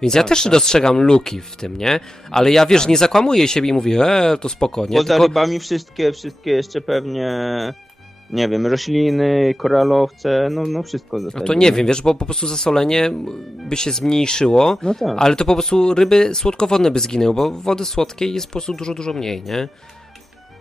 Więc ja Tak, też tak. dostrzegam luki w tym, nie? Ale ja wiesz, Tak. nie zakłamuję siebie i mówię, e, to spokojnie. Poza Tylko, rybami wszystkie, wszystkie jeszcze pewnie, nie wiem, rośliny, koralowce, no, no wszystko no zasadzie. to nie wiem, wiesz, bo po prostu zasolenie by się zmniejszyło, No tak. ale to po prostu ryby słodkowodne by zginęły, bo wody słodkiej jest po prostu dużo, dużo mniej, nie?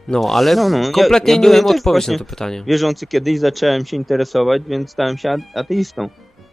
No, ale No, no, ja- kompletnie ja nie byłem umiem też odpowiedzieć na to pytanie. Wierzący kiedyś zacząłem się interesować, więc stałem się ateistą.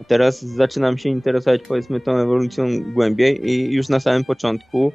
Teraz zaczynam się interesować powiedzmy tą ewolucją głębiej i już na samym początku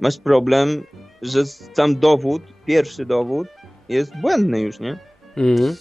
masz problem, że sam dowód, pierwszy dowód jest błędny już, nie? Mhm.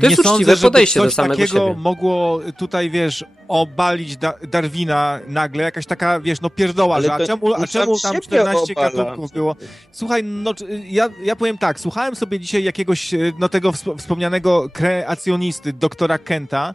To jest nie uczciwe sądzę, żeby podejście do coś samego takiego siebie. mogło tutaj, wiesz, obalić da Darwina nagle, jakaś taka, wiesz, no pierdoła, Ale że a czemu, a czemu tam siebie 14 obala. gatunków było? Słuchaj, no ja, ja powiem tak, słuchałem sobie dzisiaj jakiegoś, e, no tego wspo- wspomnianego kreacjonisty, doktora Kenta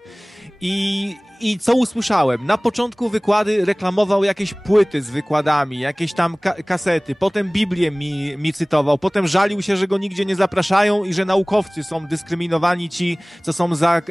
i, i co usłyszałem? Na początku wykłady reklamował jakieś płyty z wykładami, jakieś tam ka kasety, potem Biblię mi, mi cytował, potem żalił się, że go nigdzie nie zapraszają i że naukowcy są dyskryminowani ci, co są za,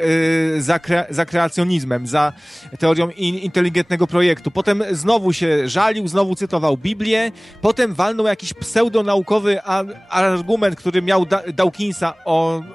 e, za, kre za kreacjonizmem, za, teorią in, inteligentnego projektu. Potem znowu się żalił, znowu cytował Biblię, potem walnął jakiś pseudonaukowy argument, który miał da Dawkinsa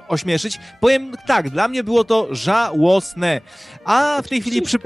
ośmieszyć. Powiem tak, dla mnie było to żałosne. A w tej chwili przy,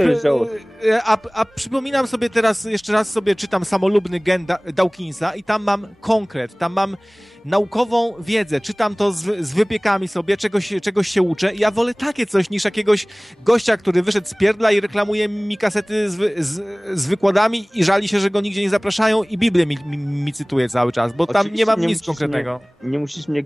a, a przypominam sobie teraz, jeszcze raz sobie czytam samolubny gen da Dawkinsa i tam mam konkret, tam mam naukową wiedzę, czytam to z, z wypiekami sobie, czegoś, czegoś się uczę. Ja wolę takie coś niż jakiegoś gościa, który wyszedł z pierdla i reklamuje mi kasety z, z, z wykładami i żali się, że go nigdzie nie zapraszają i Biblię mi, mi, mi cytuje cały czas, bo Oczywiście tam nie mam nie nic konkretnego. Mnie, nie musisz mnie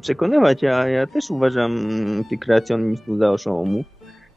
przekonywać, ja, ja też uważam mm, tych kreacjonistów za oszołomów.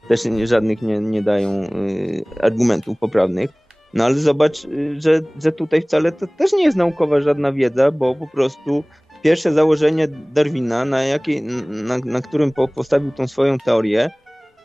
Też żadnych nie, nie dają y, argumentów poprawnych. No ale zobacz, y, że, że tutaj wcale to też nie jest naukowa żadna wiedza, bo po prostu pierwsze założenie Darwina, na, jakiej, na, na którym postawił tą swoją teorię,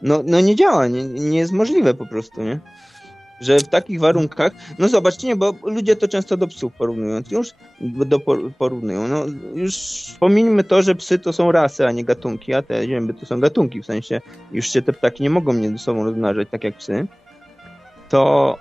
no, no nie działa, nie, nie jest możliwe po prostu, nie? Że w takich warunkach, no zobaczcie, nie, bo ludzie to często do psów porównują, już do porównują, no już pomińmy to, że psy to są rasy, a nie gatunki, a te zięby to są gatunki, w sensie już się te ptaki nie mogą między sobą rozmnażać tak jak psy, to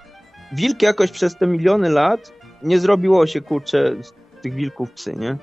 wilki jakoś przez te miliony lat nie zrobiło się, kurczę, z tych wilków psy, nie?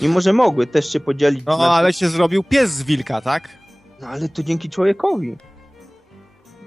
Mimo, że mogły też się podzielić. No, ale się zrobił pies z wilka, tak? No, ale to dzięki człowiekowi.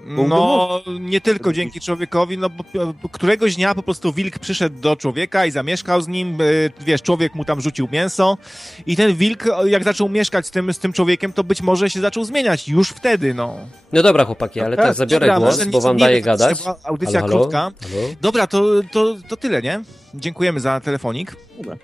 No, nie tylko dzięki człowiekowi, no bo któregoś dnia po prostu wilk przyszedł do człowieka i zamieszkał z nim, e, wiesz, człowiek mu tam rzucił mięso i ten wilk, jak zaczął mieszkać z tym, z tym człowiekiem, to być może się zaczął zmieniać już wtedy, no. No dobra, chłopaki, ale no, tak, zabiorę dobra, głos, bo wam daję gadać. Audycja halo, krótka. Halo? Dobra, to, to, to tyle, nie? Dziękujemy za telefonik. Dobra,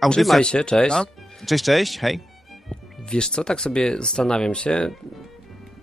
Audycja Trzymaj się, cześć. Cześć, cześć, hej. Wiesz co, tak sobie zastanawiam się,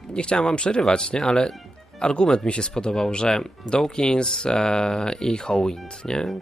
nie chciałem wam przerywać, nie, ale argument mi się spodobał, że Dawkins e, i Howind, nie?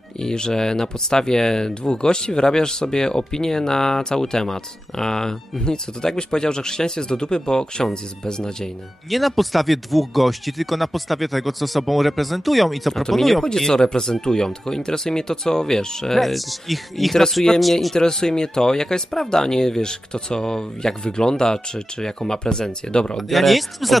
I że na podstawie dwóch gości wyrabiasz sobie opinię na cały temat. A no i co, to tak byś powiedział, że chrześcijaństwo jest do dupy, bo ksiądz jest beznadziejny. Nie na podstawie dwóch gości, tylko na podstawie tego, co sobą reprezentują i co A proponują. To mi nie chodzi, co reprezentują, tylko interesuje mnie to, co wiesz. E, ich, ich interesuje, mnie, interesuje mnie to, jaka jest prawda, a nie wiesz, kto co, jak wygląda, czy, czy jaką ma prezencję. Dobra, odbiorę, Ja nie jestem za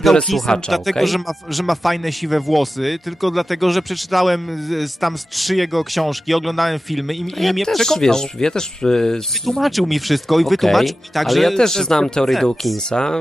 dlatego, okay? że, ma, że ma fajne, siwe włosy, tylko dlatego, że przeczytałem z, tam z trzy jego książki książki, oglądałem filmy i, i ja mnie też, przekonał. Wiesz, ja też... Y, wytłumaczył mi wszystko i okay, wytłumaczył mi tak, ale że... ja też znam teorię Dawkinsa,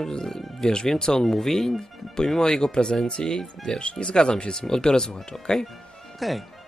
wiesz, wiem co on mówi, pomimo jego prezencji, wiesz, nie zgadzam się z nim, odbiorę słuchacza, okej? Okay? Okej. Okay.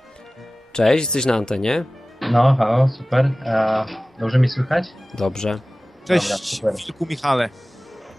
Cześć, jesteś na antenie? No, halo, super. A, dobrze mi słychać? Dobrze. Cześć, Dobra, Wilku Michale.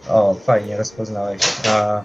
O, fajnie, rozpoznałeś. A,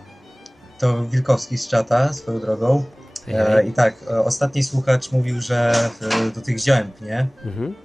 to Wilkowski z czata, swoją drogą. E, I tak, e, ostatni słuchacz mówił, że e, do tych zięb, nie? Mhm.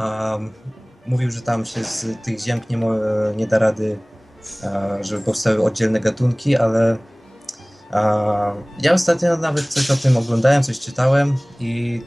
Um, mówił, że tam się z tych zięb nie, nie da rady, żeby powstały oddzielne gatunki, ale ja ostatnio nawet coś o tym oglądałem, coś czytałem i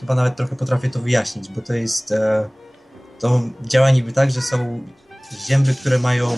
chyba nawet trochę potrafię to wyjaśnić, bo to jest to działa niby tak, że są zięby, które mają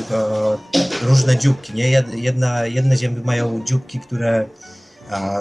różne dzióbki, nie? Jedna, jedne zięby mają dzióbki, które a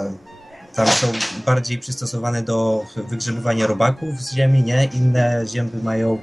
tam są bardziej przystosowane do wygrzebywania robaków z ziemi, nie? Inne zięby mają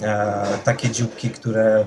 e, takie dzióbki, które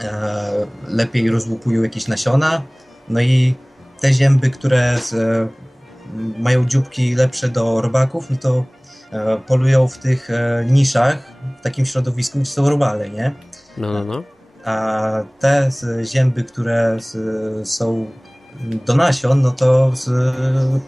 e, lepiej rozłupują jakieś nasiona. No i te zięby, które z, e, mają dzióbki lepsze do robaków, no to e, polują w tych e, niszach, w takim środowisku, gdzie są robale, nie? No, no, no. A te zięby, które są do nasion, no to z,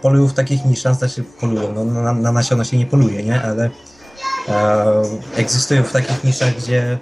polują w takich niszach, znaczy polują, no, na, na nasiona się nie poluje, nie? Ale e, egzystują w takich niszach, gdzie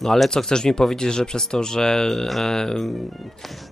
no ale co chcesz mi powiedzieć, że przez to, że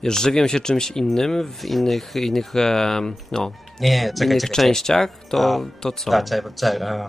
e, żywią się czymś innym w innych, innych, e, no, nie, nie, czekaj, innych czekaj, częściach, to, a, to co? Tak, czekaj, czekaj, a,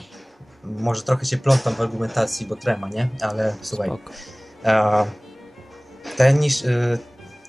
może trochę się plątam w argumentacji, bo trema, nie? Ale słuchaj. A, ten niż,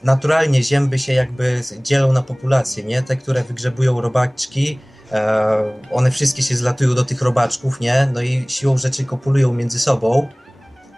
naturalnie zięby się jakby dzielą na populacje, nie? Te, które wygrzebują robaczki, e, one wszystkie się zlatują do tych robaczków, nie? No i siłą rzeczy kopulują między sobą,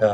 e,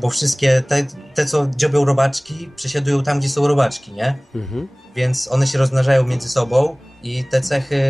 bo wszystkie te, te, co dziobią robaczki, przesiadują tam, gdzie są robaczki, nie? Mhm. Więc one się rozmnażają między sobą i te cechy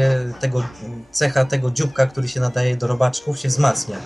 tego, cecha tego dzióbka, który się nadaje do robaczków się wzmacnia.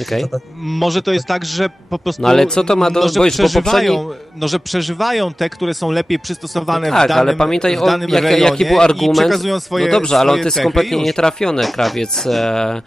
Okay. Może to jest tak, że po prostu. No ale co to ma do. No, że, przeżywają, poprzedniej... no, że przeżywają te, które są lepiej przystosowane no tak, w danym ale pamiętaj, o, danym jak, jaki był argument. Swoje, no dobrze, ale to jest kompletnie już. nietrafione, krawiec. E,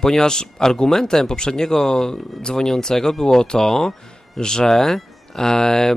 ponieważ argumentem poprzedniego dzwoniącego było to, że. E,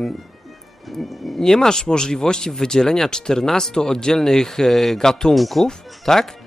nie masz możliwości wydzielenia 14 oddzielnych e, gatunków, tak?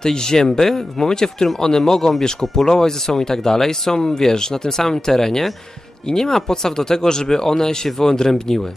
Tej zięby, w momencie, w którym one mogą, wiesz, kopulować ze sobą i tak dalej, są, wiesz, na tym samym terenie i nie ma podstaw do tego, żeby one się wyodrębniły.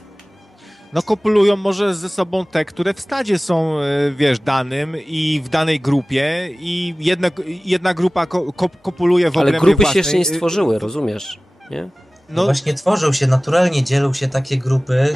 No kopulują może ze sobą te, które w stadzie są, e, wiesz, danym i w danej grupie i jedna, jedna grupa ko, kopuluje w Ale grupy własnej. się jeszcze nie stworzyły, rozumiesz, nie? No właśnie tworzą się, naturalnie dzielą się takie grupy, e,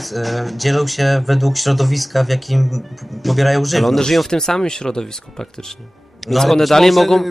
dzielą się według środowiska, w jakim pobierają żywność. Ale one żyją w tym samym środowisku praktycznie. Więc no, one dalej mogą.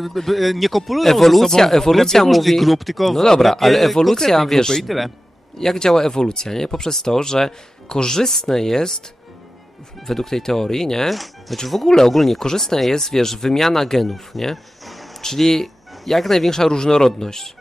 Nie kopulują ewolucja, ze sobą ewolucja mówi. Grup, tylko no dobra, ale ewolucja, wiesz. I tyle. Jak działa ewolucja, nie? Poprzez to, że korzystne jest według tej teorii, nie? Znaczy w ogóle ogólnie korzystne jest, wiesz, wymiana genów, nie? Czyli jak największa różnorodność.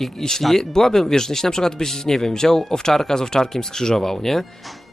I jeśli tak. byłaby, wiesz, jeśli na przykład byś, nie wiem, wziął owczarka z owczarkiem skrzyżował, nie?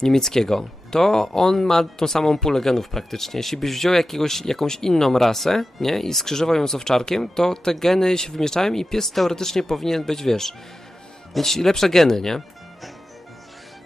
Niemieckiego, to on ma tą samą pulę genów praktycznie. Jeśli byś wziął jakiegoś, jakąś inną rasę, nie? I skrzyżował ją z owczarkiem, to te geny się wymieszają i pies teoretycznie powinien być, wiesz, mieć lepsze geny, nie?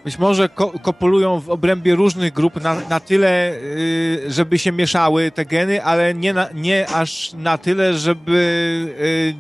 Być może ko kopulują w obrębie różnych grup na, na tyle, yy, żeby się mieszały te geny, ale nie, na, nie aż na tyle, żeby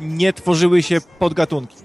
yy, nie tworzyły się podgatunki.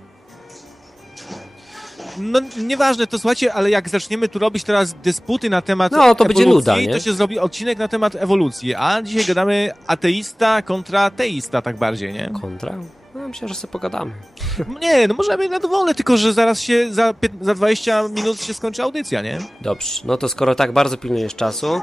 No nieważne, to słuchajcie, ale jak zaczniemy tu robić teraz dysputy na temat no, to ewolucji, nie? to się zrobi odcinek na temat ewolucji, a dzisiaj gadamy ateista kontra teista tak bardziej, nie? Kontra? No, myślę, że sobie pogadamy. Nie, no możemy na dowolne, tylko że zaraz się, za, za 20 minut się skończy audycja, nie? Dobrze, no to skoro tak bardzo pilnujesz czasu,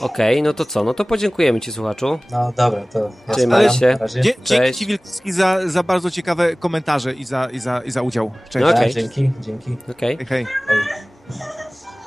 Okej, okay, no to co? No to podziękujemy Ci, słuchaczu. No dobra, to Trzymaj się. Dzie dzięki Ci, Wilkowski, za, za bardzo ciekawe komentarze i za, i za, i za udział. Cześć. No okay. dzięki, dzięki. Okej. Okay. Hej, hej.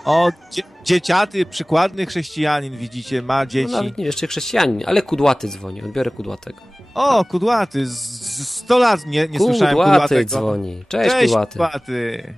O, dzie dzieciaty, przykładny chrześcijanin, widzicie, ma dzieci. No nawet nie wiesz, czy chrześcijanin, ale kudłaty dzwoni, odbiorę kudłatego. O, kudłaty, z, 100 lat nie, nie kudłaty słyszałem kudłatego. dzwoni. Cześć, Cześć kudłaty. kudłaty.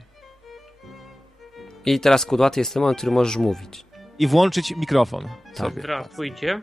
I teraz kudłaty jest ten moment, który możesz mówić. I włączyć mikrofon. Tak. Zdrastwujcie.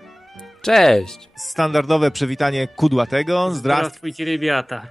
Cześć. Standardowe przywitanie kudłatego. Zdrastwujcie, rybiata.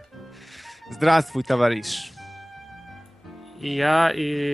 Zdrastwuj, towarzysz. Ja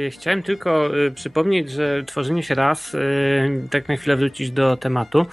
chciałem tylko y, przypomnieć, że tworzenie się raz, y, tak na chwilę wrócić do tematu,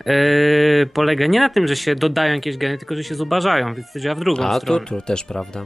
y, polega nie na tym, że się dodają jakieś geny, tylko że się zubażają, więc to działa w drugą A, stronę. A, to, to też prawda.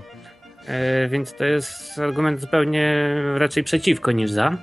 Więc to jest argument zupełnie raczej przeciwko niż za.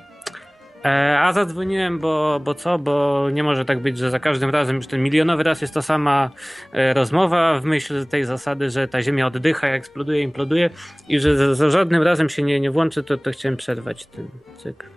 E, a zadzwoniłem, bo, bo co? Bo nie może tak być, że za każdym razem, że ten milionowy raz jest to sama e, rozmowa w myśl tej zasady, że ta Ziemia oddycha, eksploduje, imploduje i że za, za żadnym razem się nie, nie włączy, to, to chciałem przerwać ten cykl.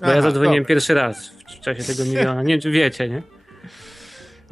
Bo Aha, ja zadzwoniłem dobra. pierwszy raz w czasie tego miliona. Nie wiem, czy wiecie, nie?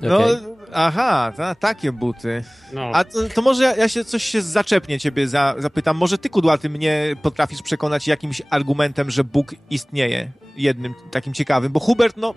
No, okay. Aha, ta, takie buty. No. A to, to może ja, ja, się coś się zaczepnie ciebie za, zapytam. Może ty, Kudłaty, mnie potrafisz przekonać jakimś argumentem, że Bóg istnieje? Jednym takim ciekawym, bo Hubert, no...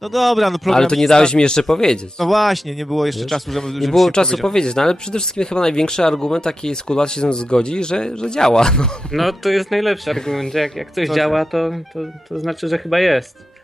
No dobra, no problem... Ale to nie dałeś mi jeszcze powiedzieć. No właśnie, nie było jeszcze Wiesz? czasu, żeby, żeby Nie było czasu powiedział. powiedzieć, no ale przede wszystkim chyba największy argument taki z Kudłaty się zgodzi, że, że działa. No. no to jest najlepszy argument, jak, jak coś to działa, to, to, to znaczy, że chyba jest.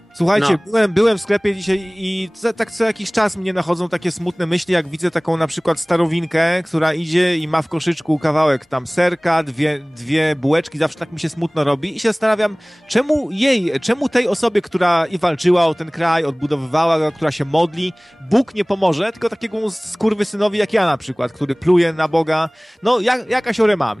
Słuchajcie, no. byłem, byłem w sklepie dzisiaj i tak co jakiś czas mnie nachodzą takie smutne myśli, jak widzę taką na przykład starowinkę, która idzie i ma w koszyczku kawałek tam serka, dwie, dwie bułeczki, zawsze tak mi się smutno robi i się zastanawiam, czemu jej, czemu tej osobie, która i walczyła o ten kraj, odbudowywała go, która się modli, Bóg nie pomoże, tylko takiego skurwysynowi jak ja na przykład, który pluje na Boga. No, jak, jakaś orę mam,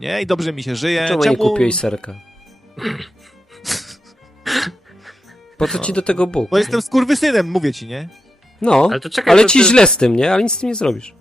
nie? I dobrze mi się żyje. Czemu, czemu... nie kupiłeś serka? Po co ci do tego Bóg? Bo jestem skurwysynem, mówię ci, nie? No, ale, czekaj, ale ci ty... źle z tym, nie? Ale nic z tym nie zrobisz.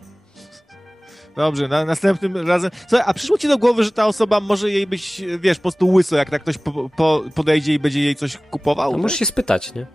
Dobrze, na następnym razem. Słuchaj, a przyszło ci do głowy, że ta osoba może jej być, wiesz, po prostu łyso, jak tak ktoś po, po, podejdzie i będzie jej coś kupował? No, możesz się spytać, nie?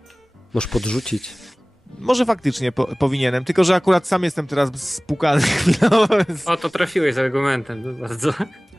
Możesz podrzucić. Może faktycznie po, powinienem, tylko że akurat sam jestem teraz spukany. o, to trafiłeś z argumentem, bardzo.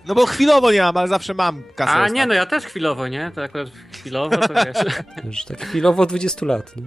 No bo chwilowo nie mam, ale zawsze mam kasę. A nie, no ja też chwilowo, nie? To akurat chwilowo, to wiesz. Już tak chwilowo 20 lat. Nie?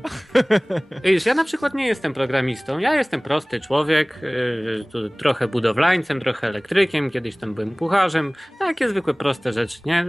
Wiesz, ja na przykład nie jestem programistą. Ja jestem prosty człowiek, yy, trochę budowlańcem, trochę elektrykiem, kiedyś tam byłem kucharzem. Takie zwykłe, proste rzeczy, nie?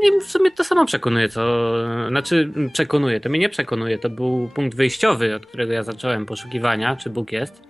Nie, w sumie to samo przekonuje, co. Znaczy, przekonuje, to mnie nie przekonuje. To był punkt wyjściowy, od którego ja zacząłem poszukiwania, czy Bóg jest.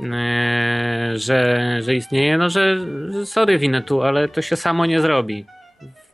Yy, że, że istnieje, no że sorry Winetu, ale to się samo nie zrobi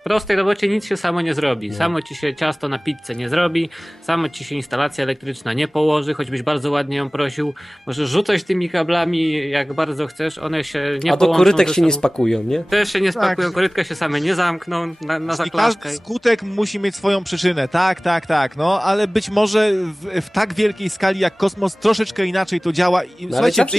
prostej robocie nic się samo nie zrobi. Samo ci się ciasto na pizzę nie zrobi, samo ci się instalacja elektryczna nie położy, choćbyś bardzo ładnie ją prosił. Możesz rzucać tymi kablami jak bardzo chcesz, one się nie A do korytek się nie spakują, nie? Też się nie spakują, tak. korytka się same nie zamkną na, na zaklaskę. Każdy skutek musi mieć swoją przyczynę, tak, tak, tak, no, ale być może w, w tak wielkiej skali jak kosmos troszeczkę inaczej to działa. I, no, słuchajcie, my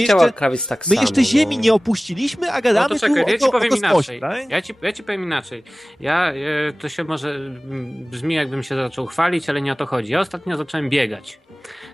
jeszcze, krawiec tak my samo, jeszcze Ziemi no. nie opuściliśmy, a gadamy no to czekaj, tu ja ci o, powiem o inaczej. Tak? Ja, ci, ja ci powiem inaczej. Ja ja, e, to się może brzmi jakbym się zaczął chwalić, ale nie o to chodzi. Ja ostatnio zacząłem biegać.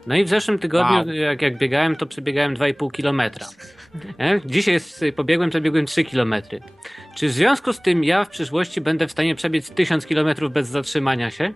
No i w zeszłym tygodniu, wow. jak, jak biegałem, to przebiegałem 2,5 kilometra. E? Dzisiaj pobiegłem, przebiegłem 3 kilometry. Czy w związku z tym ja w przyszłości będę w stanie przebiec 1000 kilometrów bez zatrzymania się?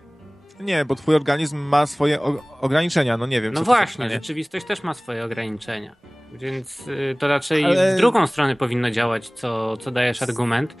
Nie, bo twój organizm ma swoje ograniczenia, no nie wiem. No właśnie, rzeczywistość też ma swoje ograniczenia. Więc y, to raczej Ale... w drugą stronę powinno działać, co, co dajesz argument,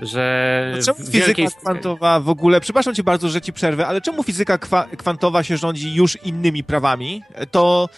że. No czemu fizyka wielkiej... kwantowa w ogóle, przepraszam cię bardzo, że ci przerwę, ale czemu fizyka kwa kwantowa się rządzi już innymi prawami? To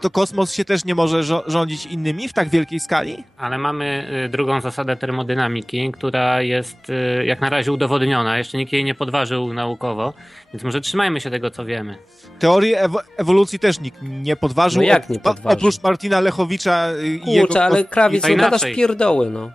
to kosmos się też nie może rządzić innymi w tak wielkiej skali? Ale mamy y, drugą zasadę termodynamiki, która jest y, jak na razie udowodniona. Jeszcze nikt jej nie podważył naukowo, więc może trzymajmy się tego, co wiemy. Teorii ewo ewolucji też nikt nie podważył. No jak nie podważył? Oprócz Martina Lechowicza y, i jego... ale krawiec, no gadasz pierdoły, no.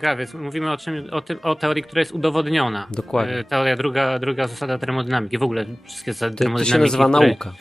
Krawiec, mówimy o, czym, o, tym, o teorii, która jest udowodniona. Dokładnie. Teoria druga, druga zasada termodynamiki. W ogóle wszystkie zasady termodynamiki. To się nazywa które... nauka.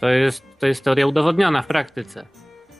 To jest, to jest teoria udowodniona w praktyce.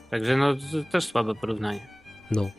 Także no, też słabe porównanie. No.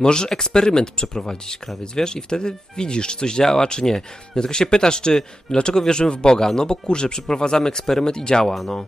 Możesz eksperyment przeprowadzić, krawiec, wiesz? I wtedy widzisz, czy coś działa, czy nie. No tylko się pytasz, czy dlaczego wierzymy w Boga? No bo kurczę, przeprowadzamy eksperyment i działa, no.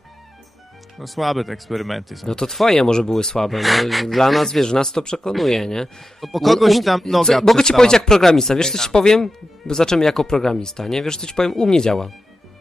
No słabe te eksperymenty są. No to twoje może były słabe. No, dla nas, wiesz, nas to przekonuje, nie? No bo kogoś tam noga co, Mogę ci powiedzieć jak programista. Wiesz, co ci powiem? Bo zaczynamy jako programista, nie? Wiesz, co ci powiem? U mnie działa.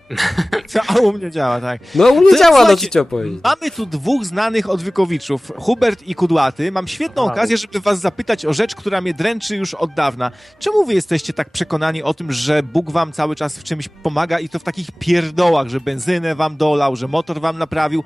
A u mnie działa, tak. No u mnie to, działa, no ci chciał powiedzieć. Mamy tu dwóch znanych odwykowiczów, Hubert i Kudłaty. Mam świetną okazję, żeby was zapytać o rzecz, która mnie dręczy już od dawna. Czemu wy jesteście tak przekonani o tym, że Bóg wam cały czas w czymś pomaga i to w takich pierdołach, że benzynę wam dolał, że motor wam naprawił,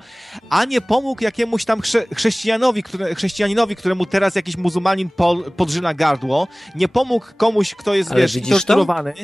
a nie pomógł jakiemuś tam chrze chrześcijanowi, które, chrześcijaninowi, któremu teraz jakiś muzułmanin po, podrzyna gardło, nie pomógł komuś, kto jest, Ale wiesz, widzisz to?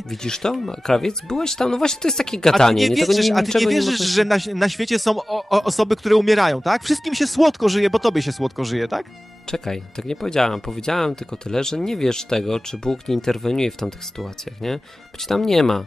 Widzisz to, Krawiec? Byłeś tam, no właśnie to jest taki gadanie nie, nie wierzysz, a ty nie wierzysz, że na, na świecie są o, o, osoby, które umierają, tak? Wszystkim się słodko żyje, bo tobie się słodko żyje, tak? Czekaj, tak nie powiedziałam. Powiedziałam tylko tyle, że nie wiesz tego, czy Bóg nie interweniuje w tamtych sytuacjach, nie? Być tam nie ma.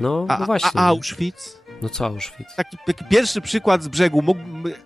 No, a, no właśnie. A Auschwitz? No co Auschwitz? Taki, taki pierwszy przykład z brzegu,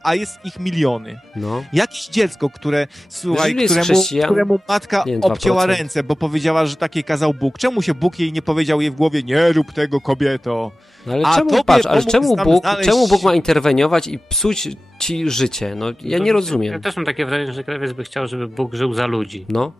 a jest ich miliony. No. Jakieś dziecko, które, słuchaj, któremu, któremu matka wiem, obcięła ręce, bo powiedziała, że takie kazał Bóg. Czemu się Bóg jej nie powiedział jej w głowie, nie rób tego kobieto? No ale a czemu, patrz, ale czemu Bóg, znaleźć... czemu Bóg ma interweniować i psuć ci życie? No ja nie rozumiem. Ja też mam takie wrażenie, że krawiec by chciał, żeby Bóg żył za ludzi. No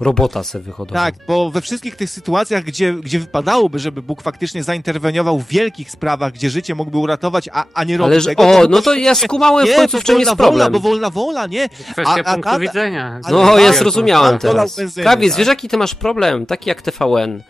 robota se wyhodował. Tak, bo we wszystkich tych sytuacjach, gdzie, gdzie wypadałoby, żeby Bóg faktycznie zainterweniował w wielkich sprawach, gdzie życie mógłby uratować, a, a nie robić tego... O, no to ja skumałem nie, w końcu, w czym jest problem. Wola, bo wolna wola, nie? Kwestia a, punktu a, widzenia. No, ja zrozumiałem teraz. Krawiec, tak. wiesz jaki ty masz problem? Taki jak TVN.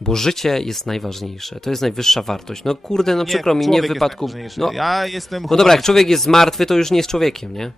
Bo życie jest najważniejsze. To jest najwyższa wartość. No kurde, no przykro mi, nie w wypadku. No, ja jestem no dobra, jak człowiek jest martwy, to już nie jest człowiekiem, nie?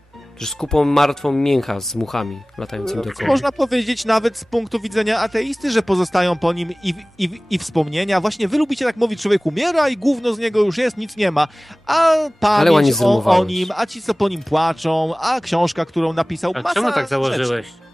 Z kupą martwą mięcha z muchami latającymi dookoła. Można powiedzieć nawet z punktu widzenia ateisty, że pozostają po nim i, i, i wspomnienia. Właśnie wy lubicie tak mówić, człowiek umiera i gówno z niego już jest, nic nie ma. A pamięć o, o, nim, a ci co po nim płaczą, a książka, którą napisał. A czemu tak założyłeś? Rzeczy.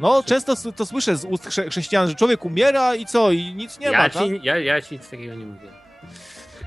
No, często to słyszę z ust chrześcijan, że człowiek umiera i co, i nic nie ja ma. Ci, tak? ja, ja ci nic takiego nie mówię.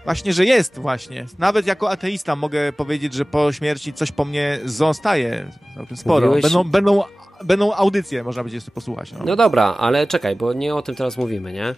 Właśnie, że jest właśnie. Nawet jako ateista mogę powiedzieć, że po śmierci coś po mnie zostaje. Sporo. Będą, będą, będą audycje, można będzie posłuchać. No. no dobra, ale czekaj, bo nie o tym teraz mówimy, nie?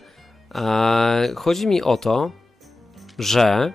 Eee, chodzi mi o to, że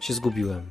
się zgubiłem.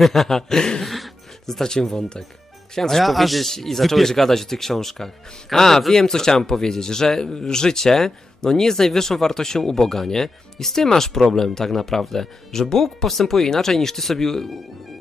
Straciłem wątek. Chciałem coś ja powiedzieć i zacząłeś wypie... gadać o tych książkach. A, wiem, co chciałem powiedzieć, że życie no nie jest najwyższą wartością u Boga, nie? I z tym masz problem tak naprawdę, że Bóg postępuje inaczej niż ty sobie,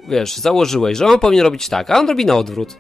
wiesz, założyłeś, że on powinien robić tak, a on robi na odwrót.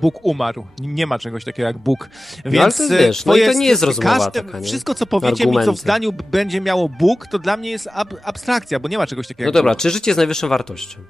Bóg umarł. Nie ma czegoś takiego jak Bóg. Więc no, ale to, wiesz, no to nie jest taka, nie? Wszystko, co powiecie mi, co w zdaniu będzie miało Bóg, to dla mnie jest ab abstrakcja, bo nie ma czegoś takiego No dobra, Bóg. czy życie jest najwyższą wartością?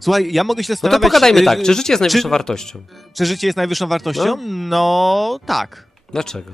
Słuchaj, ja mogę się zastanawiać... No to pogadajmy tak, czy życie jest najwyższą czy, wartością? Czy życie jest najwyższą wartością? No, no tak. Dlaczego?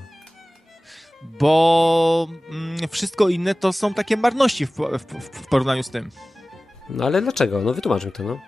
Bo mm, wszystko inne to są takie marności w, w, w porównaniu z tym. No ale dlaczego? No wytłumacz mi to, no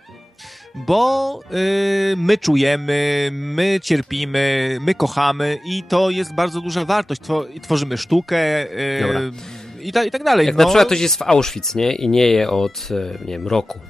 bo y, my czujemy, my cierpimy, my kochamy i to jest bardzo duża wartość. tworzymy sztukę y, i, ta, i, tak dalej. Jak no. na przykład ktoś jest w Auschwitz, nie? I nie je od, y, nie wiem, roku,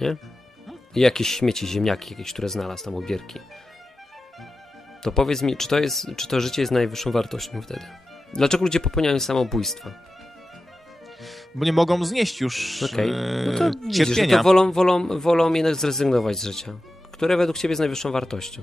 nie? I jakieś śmieci, ziemniaki jakieś, które znalazł tam obierki. To powiedz mi, czy to, jest, czy to życie jest najwyższą wartością wtedy? Dlaczego ludzie popełniają samobójstwa? bo nie mogą znieść już okay. E, no to widzisz, cierpienia. to wolą, wolą, wolą jednak zrezygnować z życia, które według ciebie jest najwyższą wartością.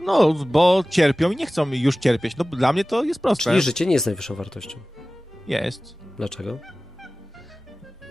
No, bo cierpią i nie chcą już cierpieć. No, dla mnie to jest proste. Czyli życie nie jest najwyższą wartością. Jest. Dlaczego?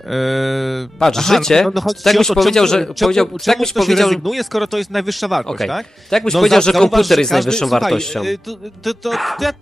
Eee, Patrz, Aha, życie, no, no, tak byś to, powiedział, czemu, że... Czemu, powiedział, czemu tak byś powiedział, rezygnuje, skoro to jest najwyższa wartość, okay. tak? Tak byś no, powiedział, za, że komputer jest każdy, najwyższą słuchaj, wartością. E, to, to, to, to, ja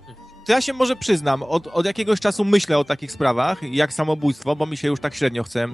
to ja się może przyznam, od, od jakiegoś czasu myślę o takich sprawach, jak samobójstwo, bo mi się już tak średnio chce,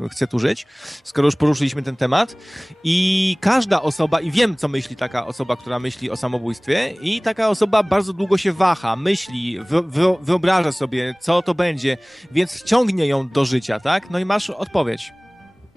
yy, chce tu żyć, skoro już poruszyliśmy ten temat. I każda osoba, i wiem, co myśli taka osoba, która myśli o samobójstwie, i taka osoba bardzo długo się waha, myśli, wy, wy, wyobraża sobie, co to będzie, więc ciągnie ją do życia, tak? No i masz odpowiedź.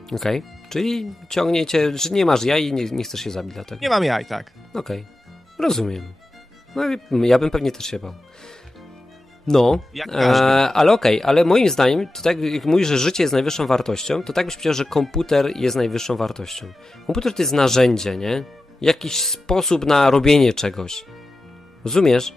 Okej, okay. czyli ciągnie cię, że nie masz jaj i nie, nie chcesz się zabić dlatego. Nie mam jaj, tak. Okej, okay. rozumiem. No ja bym pewnie też się bał. No, e, ale okej, okay, ale moim zdaniem, to tak jak mówisz, że życie jest najwyższą wartością, to tak byś powiedział, że komputer jest najwyższą wartością. Komputer to jest narzędzie, nie? Jakiś sposób na robienie czegoś. Rozumiesz?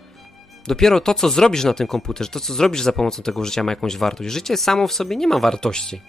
Dopiero to, co zrobisz na tym komputerze, to, co zrobisz za pomocą tego życia, ma jakąś wartość. Życie samo w sobie nie ma wartości.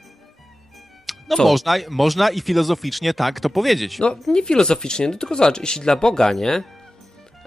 No można, można i filozoficznie tak to powiedzieć. No nie filozoficznie, no tylko zobacz, jeśli dla Boga, nie?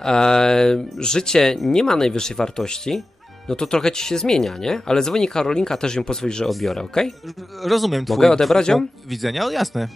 E, życie nie ma najwyższej wartości, no to trochę ci się zmienia, nie? Ale dzwoni Karolinka, też ją pozwoli, że obiorę, ok? Rozumiem Mogę odebrać ją? Widzenia, jasne.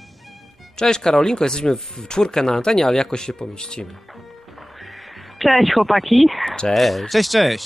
Cześć Karolinko, jesteśmy w czwórkę na antenie, ale jakoś się pomieścimy. Cześć chłopaki. Cześć. Cześć, cześć.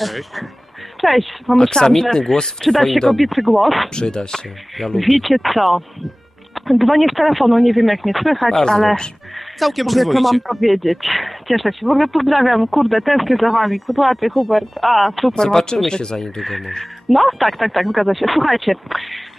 Cześć. Pomyślałam, Aksamitny głos w przyda się kobiecy głos. Przyda się. Ja lubię. Wiecie co? Dzwonię z telefonu, nie wiem jak mnie słychać, Bardzo ale dobrze. Całkiem Mówię, co mam powiedzieć. Cieszę się. W ogóle pozdrawiam. Kurde, tęsknię za wami. Kudłaty, Hubert. A, super. Zobaczymy się za niedługo może. No, tak, tak, tak, zgadza się. Słuchajcie,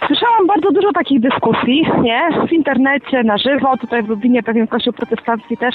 słyszałam bardzo dużo takich dyskusji, nie? W internecie, na żywo. Tutaj w Lublinie pewien kościół protestancki też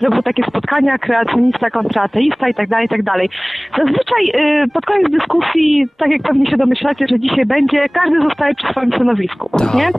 robił takie spotkania, kreacjonista kontra ateista i tak dalej, i tak dalej. Zazwyczaj yy, pod koniec dyskusji, tak jak pewnie się domyślacie, że dzisiaj będzie, każdy zostaje przy swoim stanowisku, tak. nie?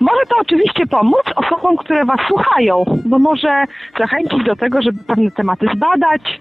Może to oczywiście pomóc osobom, które was słuchają, bo może zachęcić do tego, żeby pewne tematy zbadać,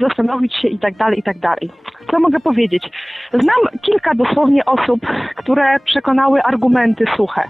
zastanowić się i tak dalej, i tak dalej. Co mogę powiedzieć? Znam kilka dosłownie osób, które przekonały argumenty suche.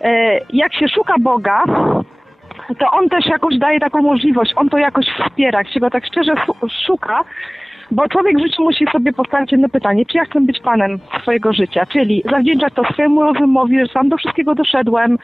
E, jak się szuka Boga, to on też jakoś daje taką możliwość, on to jakoś wspiera, jak się go tak szczerze szuka, bo człowiek w życiu musi sobie postawić jedno pytanie, czy ja chcę być panem swojego życia, czyli zawdzięczać to swojemu rozumowi, że sam do wszystkiego doszedłem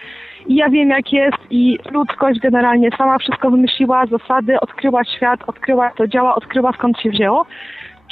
i ja wiem jak jest i ludzkość generalnie sama wszystko wymyśliła, zasady, odkryła świat, odkryła to działa, odkryła skąd się wzięło,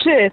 czy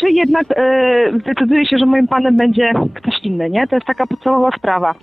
czy jednak e, zdecyduje się, że moim panem będzie ktoś inny, nie? To jest taka podstawowa sprawa.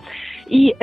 I e,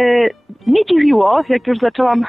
mnie dziwiło, jak już zaczęłam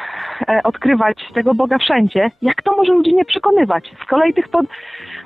e, odkrywać tego Boga wszędzie, jak to może ludzi nie przekonywać. Z kolei tych po,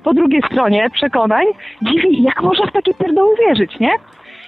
po drugiej stronie przekonań dziwi, jak można w takie pierdoły wierzyć, nie?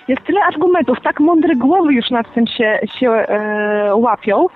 Jest tyle argumentów, tak mądre głowy już nad tym się, się e, łapią,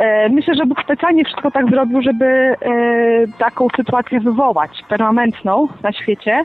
E, myślę, że Bóg specjalnie wszystko tak zrobił, żeby e, taką sytuację wywołać, permanentną na świecie,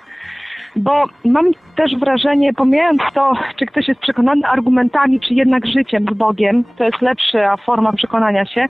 bo mam też wrażenie, pomijając to, czy ktoś jest przekonany argumentami, czy jednak życiem z Bogiem, to jest lepsza forma przekonania się,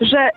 że e,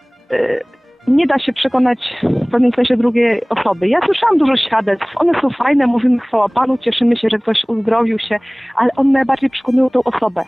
nie da się przekonać w pewnym sensie drugiej osoby. Ja słyszałam dużo świadectw, one są fajne, mówimy chwała Panu, cieszymy się, że ktoś uzdrowił się, ale one najbardziej przekonują tą osobę.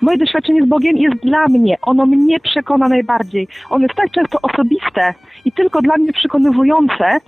Moje doświadczenie z Bogiem jest dla mnie, ono mnie przekona najbardziej. Ono jest tak często osobiste i tylko dla mnie przekonywujące,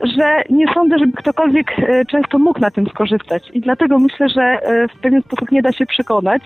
że nie sądzę, żeby ktokolwiek e, często mógł na tym skorzystać. I dlatego myślę, że e, w pewien sposób nie da się przekonać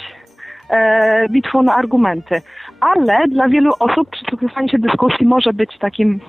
e, bitwą na argumenty. Ale dla wielu osób przysłuchiwanie się dyskusji może być takim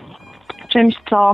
czymś, co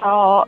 co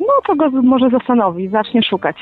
no co go może zastanowi, zacznie szukać.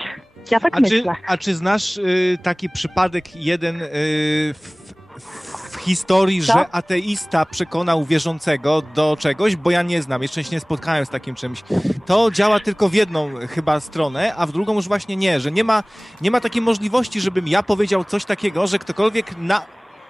Ja tak a myślę. Czy, a czy znasz y, taki przypadek jeden y, w, w historii, że ateista przekonał wierzącego do czegoś, bo ja nie znam, jeszcze się nie spotkałem z takim czymś. To działa tylko w jedną chyba stronę, a w drugą już właśnie nie, że nie ma, nie ma takiej możliwości, żebym ja powiedział coś takiego, że ktokolwiek na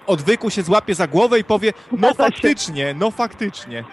odwyku się złapie za głowę i powie, no faktycznie, no faktycznie.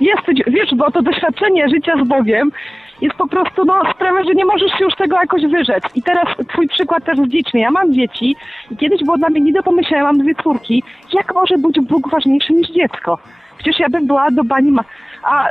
Jest, wiesz, bo to doświadczenie życia z Bogiem jest po prostu, no, sprawia, że nie możesz się już tego jakoś wyrzec. I teraz twój przykład też jest liczny. Ja mam dzieci i kiedyś było dla mnie nie do pomyślenia, mam dwie córki. Jak może być Bóg ważniejszy niż dziecko? Przecież ja bym była do bani, ma... a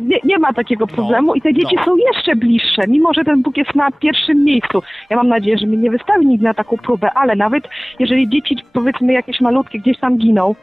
nie, nie, ma takiego no, problemu i te dzieci no. są jeszcze bliższe, mimo że ten Bóg jest na pierwszym miejscu. Ja mam nadzieję, że mnie nie wystawi nigdy na taką próbę, ale nawet jeżeli dzieci, powiedzmy jakieś malutkie, gdzieś tam giną,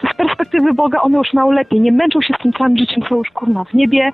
to z perspektywy Boga one już mają lepiej, nie męczą się z tym całym życiem, są już kurna w niebie,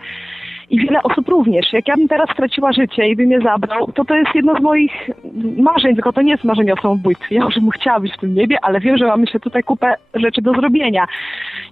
i wiele osób również. Jak ja bym teraz straciła życie i bym je zabrał, to to jest jedno z moich marzeń, tylko to nie jest marzenie o samobójstwie. Ja już bym chciała być w tym niebie, ale wiem, że mamy się tutaj kupę rzeczy do zrobienia.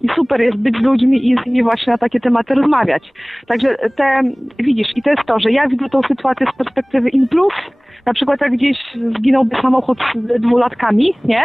I super jest być z ludźmi i z nimi właśnie na takie tematy rozmawiać. Także te, widzisz, i to jest to, że ja widzę tą sytuację z perspektywy in plus, na przykład jak gdzieś zginąłby samochód z dwulatkami, nie?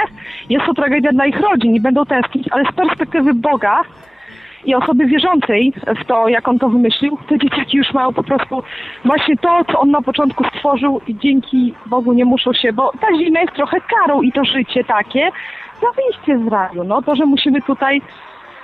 Jest to tragedia dla ich rodzin i będą tęsknić, ale z perspektywy Boga i osoby wierzącej w to, jak on to wymyślił, te dzieciaki już mają po prostu właśnie to, co on na początku stworzył i dzięki Bogu nie muszą się, bo ta zima jest trochę karą i to życie takie za wyjście z raju. No to, że musimy tutaj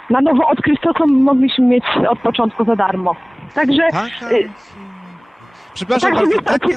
na nowo odkryć to, co mogliśmy mieć od początku za darmo. Także... Taka... Y, Przepraszam bardzo, taka...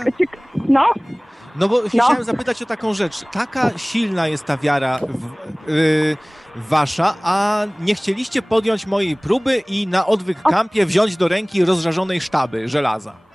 No? No bo no. chciałem zapytać o taką rzecz. Taka silna jest ta wiara w, yy, wasza, a nie chcieliście podjąć mojej próby i na odwyk kampie wziąć do ręki rozżarzonej sztaby żelaza.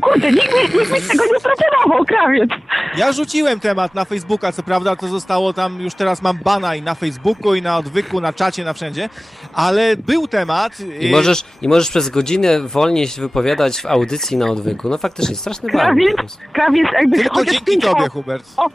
Kurde, nikt, nikt mi tego nie proponował, krawiec. Ja rzuciłem temat na Facebooka, co prawda to zostało tam, już teraz mam bana i na Facebooku, i na odwyku, na czacie, na wszędzie, ale był temat. I, możesz, i możesz przez godzinę wolniej się wypowiadać w audycji na odwyku. No faktycznie, straszny krawiec, ban. Krawiec, jakby Tylko dzięki tobie, Hubert. O,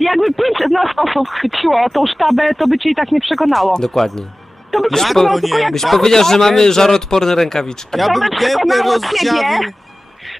jakby pięć z nas osób chwyciło tą sztabę, to by cię i tak nie przekonało. Dokładnie. To by byś, po, byś powiedział, że mamy żaroodporne rękawiczki. Ja bym gębę rozdziawił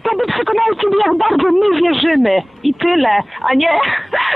to by przekonało ciebie, jak bardzo my wierzymy. I tyle. A nie,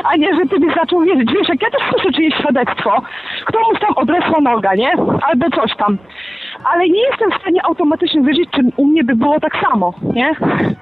a nie, że ty byś zaczął wierzyć. Wiesz, jak ja też słyszę czyjeś świadectwo, ktoś tam odresła noga, nie? Albo coś tam. Ale nie jestem w stanie automatycznie wierzyć, czy u mnie by było tak samo, nie?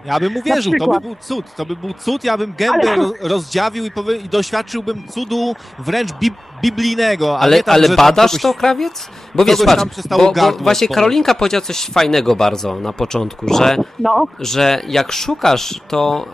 Ja bym uwierzył, to by był cud. To by był cud, ja bym gębę Ale... rozdziawił i, powie... i doświadczyłbym cudu wręcz bib biblijnego. ale tak, ale badasz kogoś, to, krawiec? Bo wiesz, patrz, bo, bo właśnie Karolinka powiedziała coś fajnego bardzo na początku, że, no. że jak szukasz, to,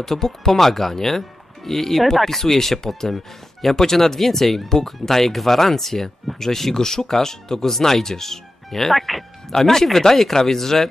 e, to Bóg pomaga, nie? I, i e, tak. podpisuje się po tym. Ja bym powiedział nawet więcej, Bóg daje gwarancję, że jeśli go szukasz, to go znajdziesz, nie? Tak. A mi tak. się wydaje, krawiec, że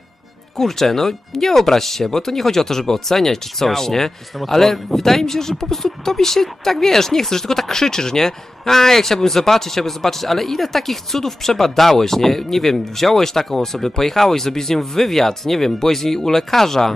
kurczę, no nie obraź się, bo to nie chodzi o to, żeby oceniać czy coś, Śmiało, nie? Ale wydaje mi się, że po prostu tobie się tak wiesz, nie chcesz, tylko tak krzyczysz, nie? A, jak chciałbym zobaczyć, chciałbym zobaczyć, ale ile takich cudów przebadałeś, nie? Nie wiem, wziąłeś taką osobę, pojechałeś, zrobiłeś z nią wywiad, nie wiem, byłeś z niej u lekarza.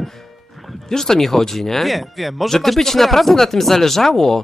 Wiesz, o co mi chodzi, nie? Wiem, wiem. Może że gdyby ci naprawdę na tym zależało,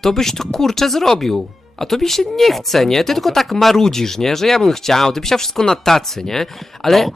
to byś to kurczę zrobił. A tobie się nie chce, nie? Ty tylko tak marudzisz, nie? Że ja bym chciał, ty byś chciał wszystko na tacy, nie? Ale no.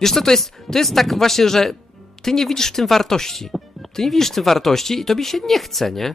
Wiesz co, to jest, to jest tak właśnie, że ty nie widzisz w tym wartości. Ty nie widzisz w tym wartości i tobie się nie chce, nie?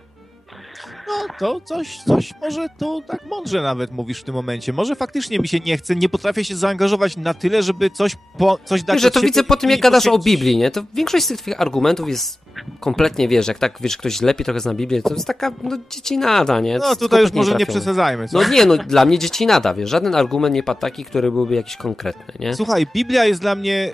No, to coś, coś może to tak mądrze nawet mówisz w tym momencie. Może faktycznie mi się nie chce, nie potrafię się zaangażować na tyle, żeby coś, po, coś dać Wiesz, że to widzę po tym, jak gadasz o Biblii, nie? To większość z tych twoich argumentów jest kompletnie, wiesz, jak tak, wiesz, ktoś lepiej trochę zna Biblię, to jest taka, no, dzieci nada, nie? No, tutaj już może nie przesadzajmy. Co? No nie, no, dla mnie dzieci nada, wiesz, żaden argument nie padł taki, który byłby jakiś konkretny, nie? Słuchaj, Biblia jest dla mnie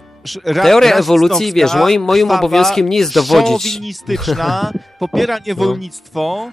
Teoria ewolucji, wiesz, moim, moim obowiązkiem nie jest dowodzić. Szowinistyczna, popiera niewolnictwo,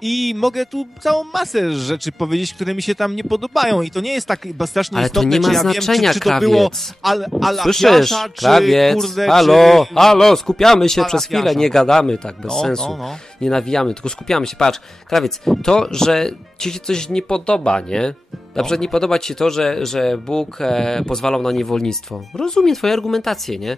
i mogę tu całą masę rzeczy powiedzieć, które mi się tam nie podobają i to nie jest tak strasznie Ale istotne, to nie ma czy ja znaczenia, wiem, czy, czy to krawiec. było al, ala Słyszysz, Piasza, czy krawiec, kurde, halo, czy... halo, skupiamy się przez chwilę, Piasza. nie gadamy tak bez No, sensu. no, no. Nie nawijamy, tylko skupiamy się. Patrz, krawiec, to, że ci się coś nie podoba, nie? Na przykład nie podoba ci się to, że, że Bóg e, pozwalał na niewolnictwo. Rozumiem twoje argumentacje, nie?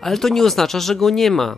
Ale to nie oznacza, że go nie ma.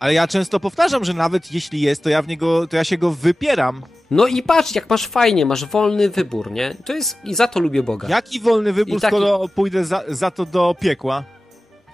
Ale ja często powtarzam, że nawet jeśli jest, to ja w niego, to ja się go wypieram. No i patrz, jak masz fajnie, masz wolny wybór, nie? To jest, i za to lubię Boga. Jaki wolny wybór, taki- skoro pójdę za, za to do piekła?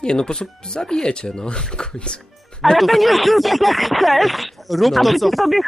Nie, no po prostu zabijecie, no, na końcu. Ale to- będziesz żył tak jak chcesz, Rób a to, co... tobie,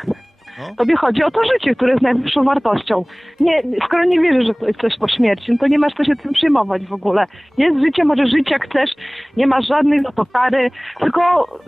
No. tobie chodzi o to życie, które jest najwyższą wartością. Nie, skoro nie wierzysz, że to jest coś po śmierci, no to nie masz co się tym przejmować w ogóle. Jest życie, możesz żyć jak chcesz, nie masz żadnych za to kary, tylko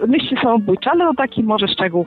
myśli samobójcze, ale to taki może szczegół.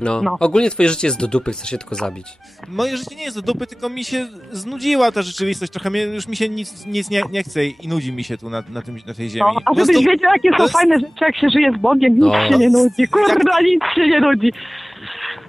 No. No. Ogólnie twoje życie jest do dupy, chcesz się tylko zabić. Moje życie nie jest do dupy, tylko mi się znudziła ta rzeczywistość. Trochę mnie, już mi się nic, nic nie, nie chce i nudzi mi się tu na, na, tym, na tej ziemi. No, a żebyś prostu- wiedział, jakie to są jest- fajne rzeczy, jak się żyje z Bogiem, nic No. się nie nudzi. Kurwa, nic się nie nudzi.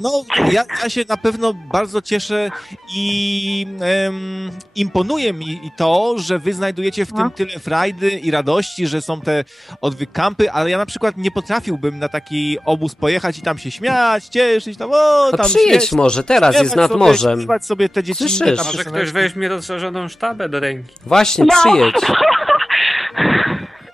No, ja, ja się na pewno bardzo cieszę i em, imponuje mi i to, że wy znajdujecie w No. tym tyle frajdy i radości, że są te odwykampy, ale ja na przykład nie potrafiłbym na taki obóz pojechać i tam się śmiać, cieszyć, tam o, No tam przyjedź śmiać, może, teraz jest nad sobie, morzem. sobie te dziecinne Słyszysz? Może ktoś weźmie rozszerzoną sztabę do ręki. Właśnie, No.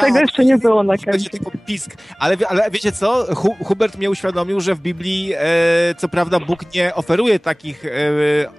Przyjedź. Tego Tak, jeszcze nie było na tylko pisk. Ale, ale wiecie co? Hu, Hubert mnie uświadomił, że w Biblii e, co prawda Bóg nie oferuje takich e,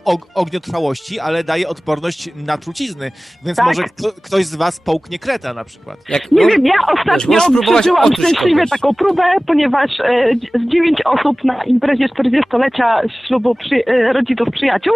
og, ogniotrwałości, ale daje odporność na trucizny. Więc Tak. może kto, ktoś z was połknie kreta na przykład. Jak, Nie no, wiem, ja ostatnio przeżyłam szczęśliwie taką próbę, ponieważ e, z dziewięć osób na imprezie 40-lecia ślubu przy, e, rodziców przyjaciół,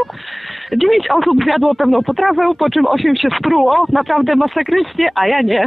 dziewięć osób zjadło pewną potrawę, po czym osiem się spruło, naprawdę masakrycznie, a ja nie.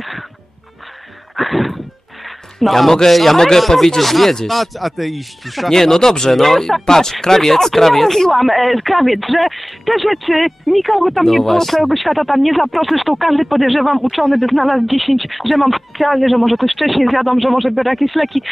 No. Ja mogę, ja mogę powiedzieć, wiedzieć. ateiści. Nie, no dobrze, no patrz, krawiec, o tym ja krawiec. mówiłam, e, krawiec, że te rzeczy, nikogo tam No nie było, właśnie. całego świata tam nie zaproszę, zresztą każdy podejrzewam uczony by znalazł 10, że mam specjalnie, że może coś wcześniej zjadą, że może biorę jakieś leki.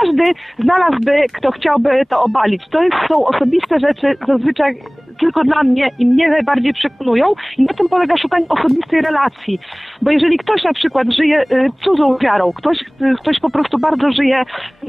Każdy znalazłby, kto chciałby to obalić. To jest, są osobiste rzeczy, zazwyczaj tylko dla mnie i mnie najbardziej przekonują i na tym polega szukanie osobistej relacji. Bo jeżeli ktoś na przykład żyje y, cudzą wiarą, ktoś, y, ktoś po prostu bardzo żyje,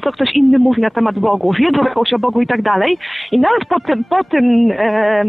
co ktoś inny mówi na temat Bogu, wiedzą jakąś o Bogu i tak dalej i nawet po tym, po tym e,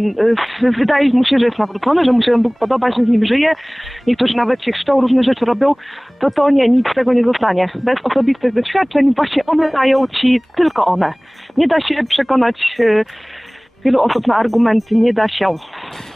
wydaje mu się, że jest nawrócony, że mu się Bóg podoba, że z nim żyje, niektórzy nawet się chrzczą, różne rzeczy robią, to to nie, nic z tego nie zostanie. Bez osobistych doświadczeń właśnie one dają ci tylko one. Nie da się przekonać y, wielu osób na argumenty, nie da się.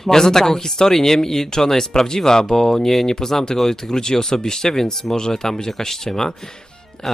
Ja znam taką historię, nie wiem czy ona jest prawdziwa, bo nie, nie poznałem tego, tych ludzi osobiście, więc może tam być jakaś ściema. E,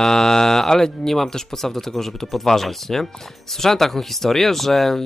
ale nie mam też podstaw do tego, żeby to podważać, nie? Słyszałem taką historię, że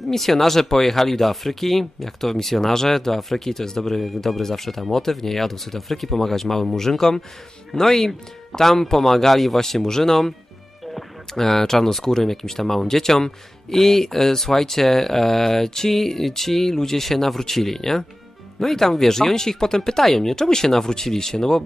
misjonarze pojechali do Afryki, jak to misjonarze do Afryki, to jest dobry, dobry zawsze tam motyw, nie jadą sobie do Afryki, pomagać małym murzynkom, no i tam pomagali właśnie murzynom, czarnoskórym jakimś tam małym dzieciom i e, słuchajcie, e, ci, ci ludzie się nawrócili, nie? No i tam wiesz, i oni się ich potem pytają, nie? Czemu się nawróciliście? No bo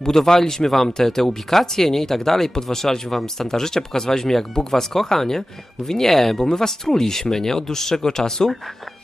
budowaliśmy wam te, te ubikacje, nie? I tak dalej, podwyższaliśmy wam standard życia, pokazywaliśmy jak Bóg was kocha, nie? Mówi, nie, bo my was truliśmy, nie? Od dłuższego czasu.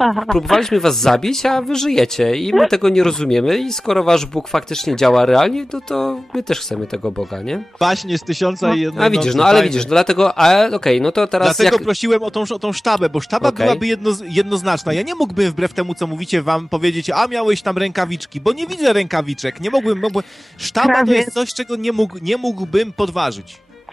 Próbowaliśmy was zabić, a wy żyjecie i my tego nie rozumiemy i skoro wasz Bóg faktycznie działa realnie, to, to my też chcemy tego Boga, nie? Baśnie z tysiąca i jednej A widzisz, no ale fajne. widzisz, dlatego, a okej, no to teraz Dlatego jak... prosiłem o tą, o tą sztabę, bo sztaba Okej. byłaby jedno, jednoznaczna. Ja nie mógłbym wbrew temu, co mówicie wam, powiedzieć, a miałeś tam rękawiczki, bo nie widzę rękawiczek. Nie mogłem, mogłem... Sztaba to Prawie. jest coś, czego nie, mógł, nie mógłbym podważyć.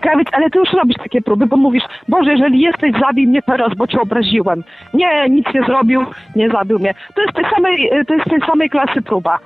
Krawiec, ale ty już robisz takie próby, bo mówisz, Boże, jeżeli jesteś, zabij mnie teraz, bo cię obraziłem. Nie, nic nie zrobił, nie zabił mnie. To jest tej samej, to jest tej samej klasy próba.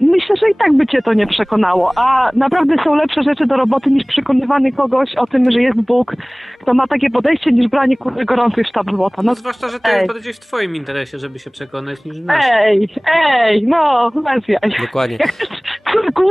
Myślę, że i tak by cię to nie przekonało, a naprawdę są lepsze rzeczy do roboty niż przekonywanie kogoś o tym, że jest Bóg, kto ma takie podejście niż branie kurde gorących sztab złota. No No zwłaszcza, że to ej. jest bardziej w twoim interesie, żeby się przekonać niż w naszym. ej, ej, no, jaj. Dokładnie. Jak chcesz cyrku,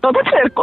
to do cyrku.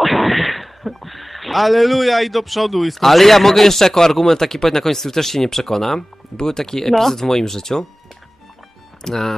Aleluja i do przodu. I skończyłem. Ale ja mogę jeszcze jako argument taki powiedzieć na końcu, który też się nie przekona. Był taki No. epizod w moim życiu,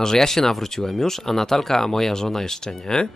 że ja się nawróciłem już, a Natalka, a moja żona jeszcze nie.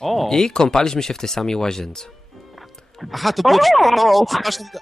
O, I kąpaliśmy się w tej samej łazience. Aha, to było,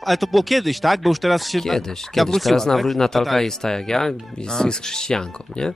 ale to było kiedyś, tak? Bo już teraz się Kiedyś, na, kiedyś. Teraz tak? Natalka tak. jest tak jak ja, jest, jest chrześcijanką, nie?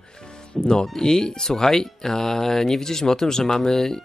No i słuchaj, e, nie wiedzieliśmy o tym, że mamy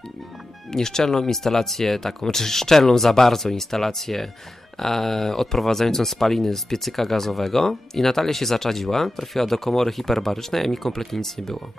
nieszczelną instalację taką, znaczy szczelną za bardzo instalację e, odprowadzającą spaliny z piecyka gazowego i Natalia się zaczadziła, trafiła do komory hiperbarycznej, a mi kompletnie nic nie było.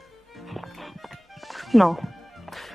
No.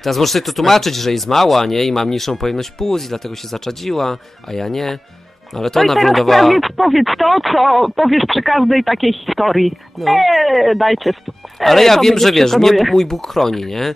Teraz możesz sobie to tłumaczyć, że jest mała, nie? I ma mniejszą pojemność płuc i dlatego się zaczadziła, a ja nie. No, ale to no ona wylądowała... Powiedz, powiedz to, co powiesz przy każdej takiej historii. No. Eee, dajcie spokój. Ale ja wiem, że wiesz, mnie mój Bóg chroni, nie?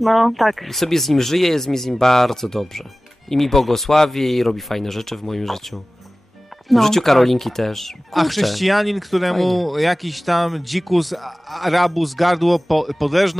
No, tak. I sobie z nim żyję, jest mi z nim bardzo dobrze. I mi błogosławi i robi fajne rzeczy w moim życiu. W no, życiu Karolinki tak. też. Kurczę. A chrześcijanin, któremu Fajnie. jakiś tam dzikus Arabus gardło po,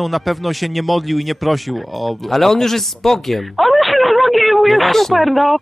na pewno się nie modlił i nie prosił o... Ale on już jest z Bogiem. On już jest z Bogiem, no jest super, no.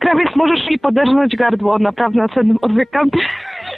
Krawiec, możesz mi poderżnąć gardło, naprawdę na cennym odwykiem.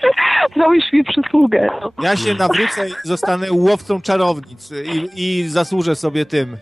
Zrobisz mi przysługę. No. Ja się nawrócę i zostanę łowcą czarownic i, i zasłużę sobie tym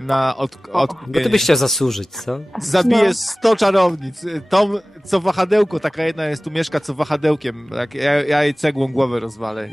na od, od... Bo ty byś chciał zasłużyć, co? Zabiję no. 100 czarownic. Tą, co wahadełko, taka jedna jest tu mieszka, co wahadełkiem. Tak, ja, ja jej cegłą głowę rozwalę.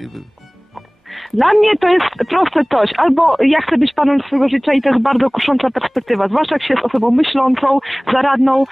Dla mnie to jest proste coś. Albo ja chcę być panem swojego życia i to jest bardzo kusząca perspektywa. Zwłaszcza jak się jest osobą myślącą, zaradną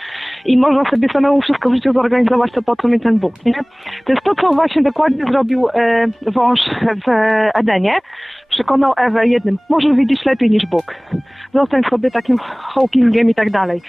i można sobie samemu wszystko w życiu zorganizować, to po co mi ten Bóg, nie? To jest to, co właśnie dokładnie zrobił e, wąż w Edenie. Przekonał Ewę jednym, możesz wiedzieć lepiej niż Bóg. Zostań sobie takim Hawkingiem i tak dalej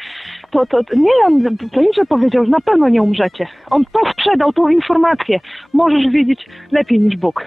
to, to, nie on, to nie, że powiedział, że na pewno nie umrzecie. On to sprzedał, tą informację. Możesz wiedzieć lepiej niż Bóg.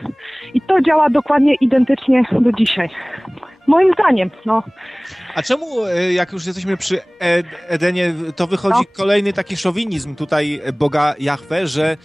I to działa dokładnie identycznie do dzisiaj. Moim zdaniem, no. A czemu, e, jak już jesteśmy przy Edenie, to wychodzi no. kolejny taki szowinizm tutaj Boga Jahwe, że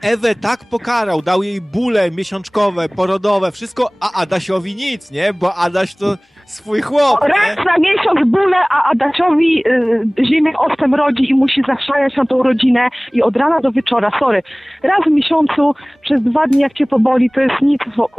Ewę tak pokarał, dał jej bóle miesiączkowe, porodowe, wszystko, a Adasiowi nic, nie? Bo Adaś to swój chłop. Raz na miesiąc bóle, a Adasiowi y, ziemię ostem rodzi i musi zaszajać na tą rodzinę i od rana do wieczora, sorry. Raz w miesiącu, przez dwa dni jak cię poboli, to jest nic wo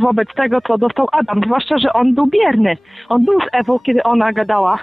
wobec tego, co dostał Adam. Zwłaszcza, że on był bierny. On był z Ewą, kiedy ona gadała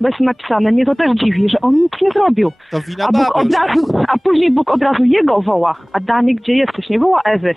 bez napisane. Mnie to też dziwi, że on nic nie zrobił. To wina a, Bóg od razu, a później Bóg od razu jego woła. Adamie, gdzie jesteś? Nie woła Ewy.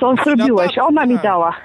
Co zrobiłeś? Ona mi dała.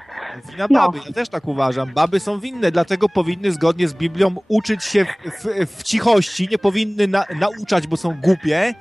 Wina baby, no. ja też tak uważam. Baby są winne, dlatego powinny zgodnie z Biblią uczyć się w, w, w cichości, nie powinny na, nauczać, bo są głupie,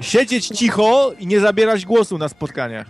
siedzieć cicho i nie zabierać głosu na spotkaniach.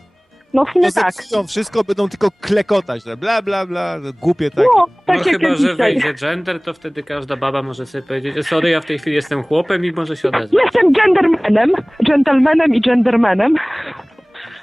No w sumie tak. wszystko, będą tylko klekotać, bla, bla, bla, głupie takie. No, tak no chyba, że wejdzie gender, to wtedy każda baba może sobie powiedzieć, sorry, ja w tej chwili jestem chłopem i może się odezwać. Jestem gendermanem, gentlemanem i gendermanem.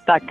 Tak.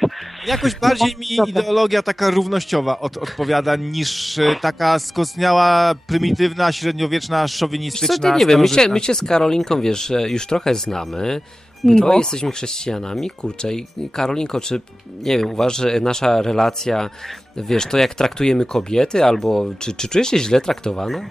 Jakoś bardziej mi ideologia taka równościowa od, odpowiada niż e, taka skostniała, prymitywna, średniowieczna, szowinistyczna. Co, nie wiem, my się, my się z Karolinką, wiesz, już trochę znamy. My no. jesteśmy chrześcijanami, kurczę. I Karolinko, czy, nie wiem, uważasz, że nasza relacja, wiesz, to jak traktujemy kobiety, albo czy, czy czujesz się źle traktowana?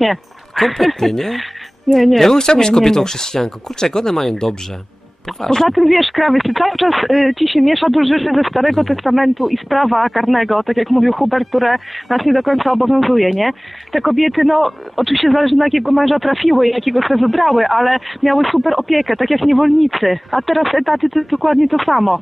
Nie. Kompletnie, nie? Nie, nie. Ja bym chciał być kobietą nie, nie. chrześcijanką. Kurczę, jak one mają dobrze. Poza tym wiesz, krawiec, cały czas y, ci się miesza dużo rzeczy ze Starego Testamentu i sprawa karnego, tak jak mówił Hubert, które nas nie do końca obowiązuje, nie? Te kobiety, no, oczywiście zależy na jakiego męża trafiły, jakiego sobie wybrały, ale miały super opiekę, tak jak niewolnicy. A teraz etaty to jest dokładnie to samo.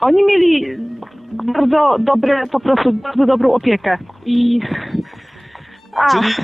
Oni mieli bardzo dobre, po prostu bardzo dobrą opiekę i a, czyli,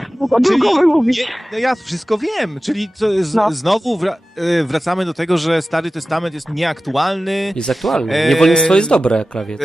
czyli nie, no ja wszystko wiem, czyli co, z, no. znowu wra, e, wracamy do tego, że Stary Testament jest nieaktualny. Jest aktualny. E, Niewolnictwo jest dobre, krawiec. E,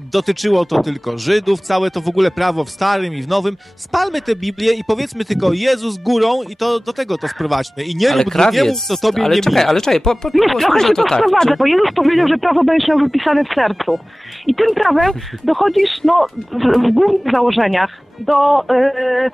dotyczyło to tylko Żydów, całe to w ogóle prawo w Starym i w Nowym. Spalmy tę Biblię i powiedzmy tylko Jezus górą i to do tego to sprowadźmy. I nie ale lub krawiec, drugiemu, to tobie ale nie czekaj, ale czekaj, po, po, nie, trochę się to tak, czy... bo Jezus powiedział, że prawo będziesz miał wypisane w sercu. I tym prawem dochodzisz no, w, w głównych założeniach do... Yy,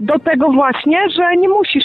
do tego właśnie, że nie musisz,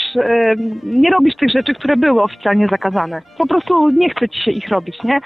nie robisz tych rzeczy, które były oficjalnie zakazane. Po prostu nie chce ci się ich robić, nie?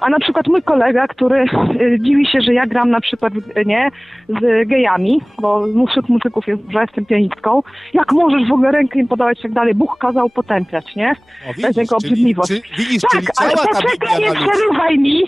A na przykład mój kolega, który y, dziwi się, że ja gram na przykład, nie, z gejami, bo wśród muzyków jest, że jestem pianistką. Jak możesz w ogóle rękę im podawać i tak dalej? Bóg kazał potępiać, nie? O, widzisz, to jest jego obrzydliwość. Czyli, widzisz, tak, ale poczekaj, nie przerywaj mi,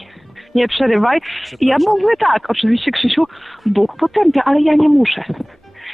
nie przerywaj. I ja mówię tak, oczywiście Krzysiu, Bóg potępia, ale ja nie muszę.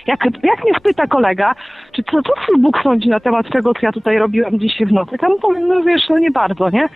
Jak, jak mnie spyta kolega, czy co, co twój Bóg sądzi na temat tego, co ja tutaj robiłam dzisiaj w nocy, tam powiem, no wiesz, no nie bardzo, nie?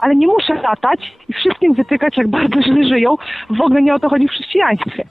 Ale nie muszę latać i wszystkim wytykać, jak bardzo źle żyją. W ogóle nie o to chodzi w chrześcijaństwie.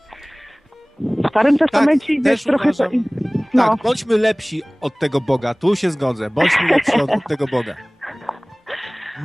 W Starym Testamencie tak, jest trochę... Uważam, no. Tak, bądźmy lepsi od tego Boga. Tu się zgodzę. Bądźmy lepsi od, od tego Boga.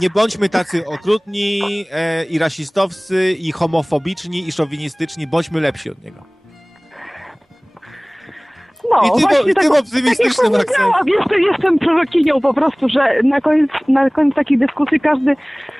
Nie bądźmy tacy okrutni e, i rasistowscy, i homofobiczni, i szowinistyczni. Bądźmy lepsi od niego. No, I ty, właśnie tak, tak, optymistycznym tak jak jestem, jestem prorokinią po prostu, że na koniec, na koniec takiej dyskusji każdy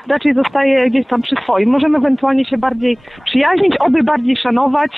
raczej zostaje gdzieś tam przy swoim. Możemy ewentualnie się bardziej przyjaźnić, oby bardziej szanować,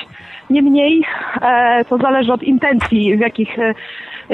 niemniej e, to zależy od intencji, w jakich e,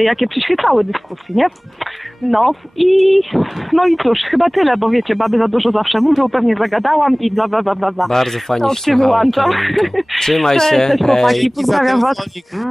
jakie przyświecały dyskusji, nie? No i no i cóż, chyba tyle, bo wiecie, baby za dużo zawsze mówią, pewnie zagadałam i bla bla bla bla. bla. Bardzo fajnie to się wyłączam. Trzymaj się. Cześć, chłopaki, pozdrawiam was.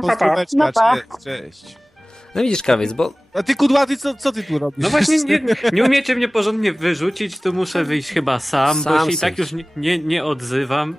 Pozdróweczka, no, cześć, cześć. No widzisz, krawiec, bo... A ty kudłaty, co, co ty tu robisz? No właśnie, nie, nie umiecie mnie porządnie wyrzucić, to muszę wyjść chyba sam, sam bo się i tak już nie, nie, nie odzywam.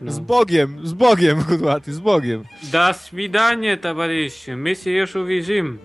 No. Z Bogiem, z Bogiem, kudłaty, z Bogiem. Do swidanie, towarzyszy. My się już uwierzymy.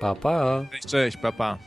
Papa. Cześć, cześć, papa.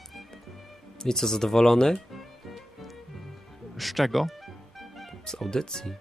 I co, zadowolony? Z czego? Z audycji.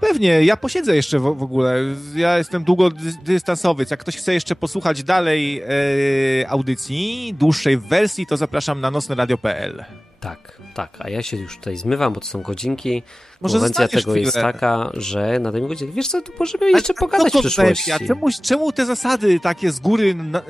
Pewnie, ja posiedzę jeszcze w, w ogóle. Ja jestem długodystansowy. Jak ktoś chce jeszcze posłuchać dalej e, audycji, dłuższej wersji, to zapraszam na nocneradio.pl. Tak, tak. A ja się już tutaj zmywam, bo to są godzinki. Może Konwencja tego chwilę. jest taka, że na tej godzinie, wiesz co, tu możemy jeszcze pogadać w przyszłości. Ja, czemu, czemu te zasady takie z góry na,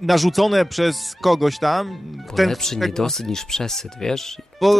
narzucone przez kogoś tam? Bo ten, lepszy ten, niedosyt niż przesyt, wiesz? Bo,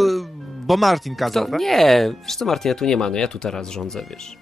bo Martin kazał, to, tak? Nie, wiesz co, Martina tu nie ma, no ja tu teraz rządzę, wiesz.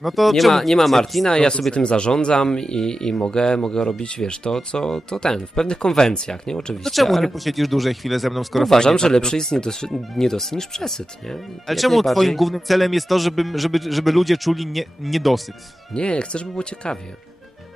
No to nie, ma, nie ma Martina, ja sobie tym zarządzam i, i mogę, mogę robić, wiesz, to, co to ten, w pewnych konwencjach, nie? Oczywiście. To czemu ale... nie posiedzisz dłużej chwilę ze mną, skoro Uważam, że lepszy jest niedosyt, niedosyt niż przesyt, nie? Ale Jak czemu najbardziej... twoim głównym celem jest to, żeby, żeby, żeby ludzie czuli nie, niedosyt? Nie, chcę, żeby było ciekawie,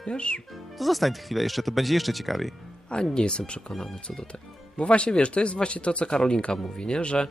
wiesz? To zostań chwilę jeszcze, to będzie jeszcze ciekawiej. A nie jestem przekonany co do tego. Bo właśnie, wiesz, to jest właśnie to, co Karolinka mówi, nie? Że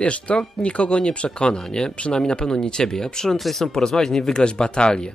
wiesz, to nikogo nie przekona, nie? Przynajmniej na pewno nie ciebie. Ja przyszedłem tutaj tobą porozmawiać, nie wygrać batalię.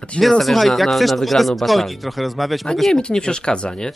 A ty się nie no, słuchaj, na, jak na, chcesz, na wygraną batalię. trochę rozmawiać. A nie, mi to nie przeszkadza, nie?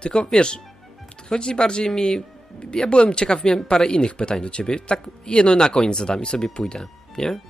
Tylko, wiesz, chodzi bardziej mi... Ja byłem ciekaw, miałem parę innych pytań do ciebie. Tak jedno na koniec zadam i sobie pójdę, nie?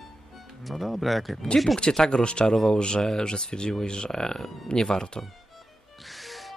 No dobra, jak, jak Gdzie. Bóg cię tak rozczarował, że, że stwierdziłeś, że nie warto?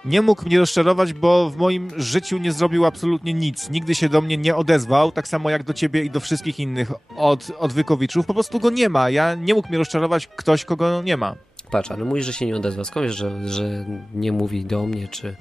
Nie mógł mnie rozczarować, bo w moim życiu nie zrobił absolutnie nic. Nigdy się do mnie nie odezwał, tak samo jak do ciebie i do wszystkich innych od, odwykowiczów. Po prostu go nie ma. Ja nie mógł mnie rozczarować ktoś, kogo nie ma. Patrz, ale mówisz, że się nie odezwał. Skąd wiesz, że, że nie mówi do mnie, czy...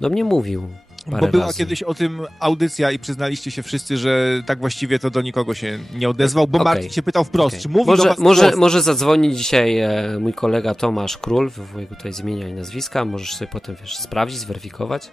Do mnie mówił. Bo była razy. kiedyś o tym audycja i przyznaliście się wszyscy, że tak właściwie to do nikogo się nie odezwał, bo okay. Martin się pytał wprost, okay. czy mówi może, do was może, może zadzwoni dzisiaj e, mój kolega Tomasz Król, wywołuję tutaj zmienia i nazwiska, możesz sobie potem wiesz, sprawdzić, zweryfikować.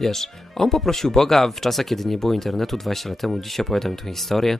Wiesz, on poprosił Boga w czasach, kiedy nie było internetu, 20 lat temu, dziś opowiadam tę historię,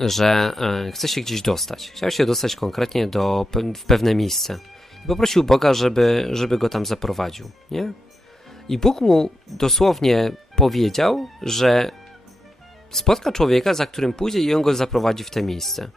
że e, chce się gdzieś dostać. Chciał się dostać konkretnie do, w pewne miejsce. I poprosił Boga, żeby, żeby go tam zaprowadził, nie? I Bóg mu dosłownie powiedział, że spotka człowieka, za którym pójdzie i on go zaprowadzi w te miejsce.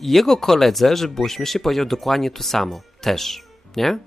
I jego koledze, żeby było śmiesznie, powiedział dokładnie to samo. Też. Nie?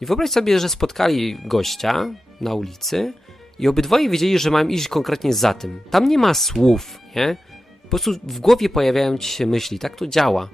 I wyobraź sobie, że spotkali gościa na ulicy i obydwoje wiedzieli, że mają iść konkretnie za tym. Tam nie ma słów, nie? Po prostu w głowie pojawiają ci się myśli. Tak to działa.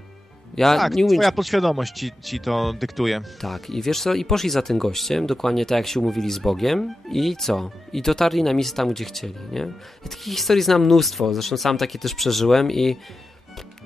Ja tak, nie umiem... twoja podświadomość ci, ci to dyktuje. Tak, i wiesz co, i poszli za tym gościem, dokładnie tak jak się umówili z Bogiem i co? I dotarli na miejsce tam, gdzie chcieli, nie? Ja takich historii znam mnóstwo, zresztą sam takie też przeżyłem i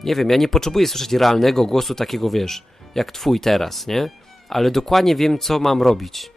nie wiem, ja nie potrzebuję słyszeć realnego głosu takiego, wiesz, jak twój teraz, nie? Ale dokładnie wiem, co mam robić.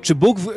Czy Bóg w, yy,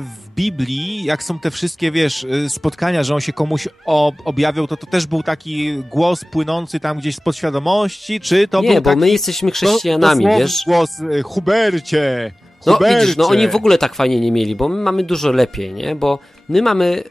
w, Biblii, jak są te wszystkie, wiesz, y, spotkania, że on się komuś ob objawiał, to to też był taki głos płynący tam gdzieś z podświadomości, czy to Nie, był bo taki, my jesteśmy chrześcijanami, to, wiesz? głos y, Hubercie, no widzisz, no oni w ogóle tak fajnie nie mieli, bo my mamy dużo lepiej, nie? Bo my mamy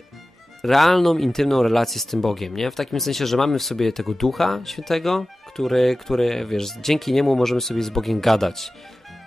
realną, intymną relację z tym Bogiem, nie? W takim sensie, że mamy w sobie tego Ducha Świętego, który, który wiesz, dzięki niemu możemy sobie z Bogiem gadać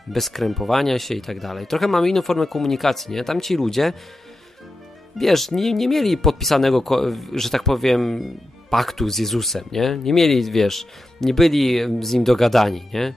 bez krępowania się i tak dalej. Trochę mamy inną formę komunikacji, nie? Tam ci ludzie, wiesz, nie, nie mieli podpisanego, że tak powiem, paktu z Jezusem, nie? Nie mieli, wiesz, nie byli z nim dogadani, nie?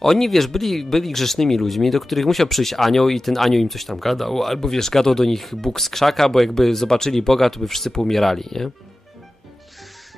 Oni, wiesz, byli, byli grzesznymi ludźmi, do których musiał przyjść anioł i ten anioł im coś tam gadał, albo, wiesz, gadał do nich Bóg z krzaka, bo jakby zobaczyli Boga, to by wszyscy poumierali, nie?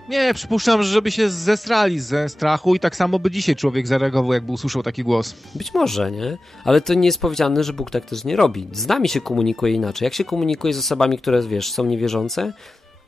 Nie, przypuszczam, żeby się zestrali ze strachu i tak samo by dzisiaj człowiek zareagował, jakby usłyszał taki głos. Być może, nie? Ale to nie jest powiedziane, że Bóg tak też nie robi. Z nami się komunikuje inaczej. Jak się komunikuje z osobami, które, wiesz, są niewierzące?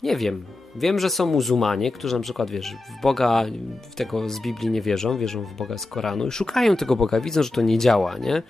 Nie wiem. Wiem, że są muzułmanie, którzy na przykład, wiesz, w Boga w tego z Biblii nie wierzą, wierzą w Boga z Koranu i szukają tego Boga, widzą, że to nie działa, nie?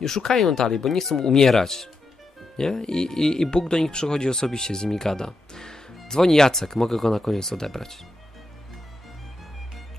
I szukają dalej, bo nie chcą umierać, nie? I, i, i Bóg do nich przychodzi osobiście, z nimi gada. Dzwoni Jacek, mogę go na koniec odebrać.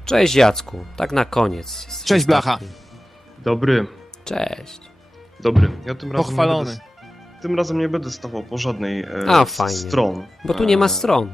Cześć Jacku, tak na koniec. Jesteś Cześć Blacha. Dobry. Cześć. Dobry. Ja tym razem Pochwalony. Będę, tym razem nie będę stawał po żadnej e, A, fajnie. stron. Bo tu nie ma e, stron.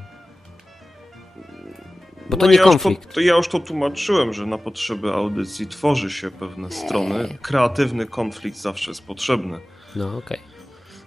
Bo to no nie ja konflikt. Już to, to ja już to tłumaczyłem, że na potrzeby audycji tworzy się pewne strony. Kreatywny konflikt zawsze jest potrzebny. No, okej.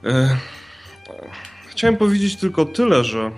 Okay. E, chciałem powiedzieć tylko tyle, że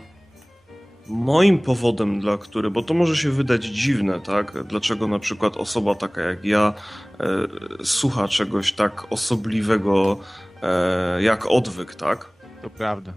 moim powodem, dla którego, bo to może się wydać dziwne, tak? Dlaczego na przykład osoba taka jak ja e, słucha czegoś tak osobliwego e, jak odwyk, tak? To prawda.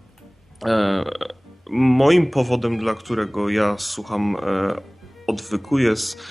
E, moim powodem, dla którego ja słucham e, odwyku jest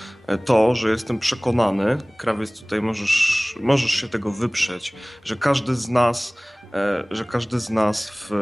to, że jestem przekonany, krawiec tutaj możesz, możesz się tego wyprzeć, że każdy z nas, e, że każdy z nas w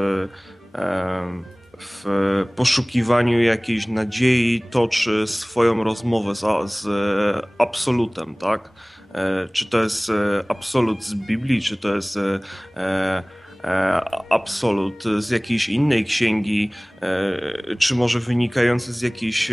e, w poszukiwaniu jakiejś nadziei toczy swoją rozmowę z, z absolutem, tak? E, czy to jest e, absolut z Biblii, czy to jest e, absolut z jakiejś innej księgi, czy może wynikający z jakiejś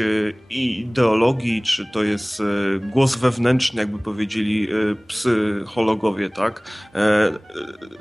ideologii, czy to jest głos wewnętrzny, jakby powiedzieli psychologowie, tak?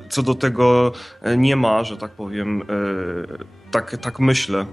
Co do tego nie ma, że tak powiem, tak, tak myślę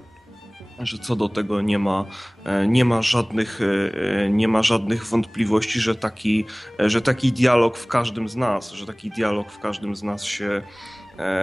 że co do tego nie ma, e, nie ma, żadnych, e, nie ma żadnych wątpliwości, że taki, e, że taki dialog w każdym z nas, że taki dialog w każdym z nas się,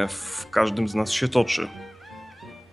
w każdym z nas się toczy.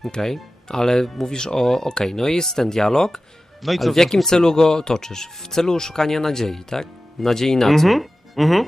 Okej, okay. ale mówisz o, okej, okay, no jest ten dialog, no i ale w jakim celu go toczysz? W celu szukania nadziei, tak? Nadziei na co? Mhm, mhm.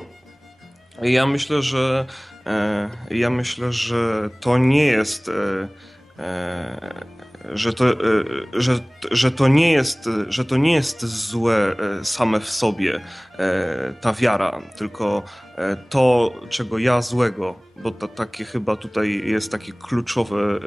Ja myślę, że ja myślę, że to nie jest E, że to, e, że, że, to nie jest, że to nie jest złe e, same w sobie ta wiara, tylko to, czego ja złego, bo to takie chyba tutaj jest takie kluczowe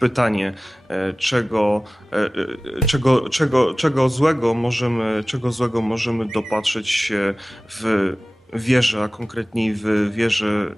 pytanie, czego, czego, czego, czego, złego możemy, czego złego możemy dopatrzeć się w wierze, a konkretniej w wierze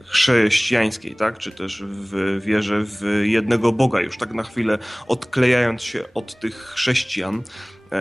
e, chrześcijańskiej, tak? czy też w wierze w jednego Boga, już tak na chwilę odklejając się od tych chrześcijan,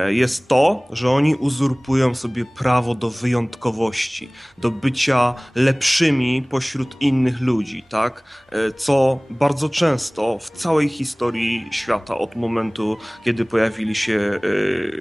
jest to, że oni uzurpują sobie prawo do wyjątkowości, do bycia lepszymi pośród innych ludzi, tak? E, co bardzo często w całej historii świata, od momentu, kiedy pojawili się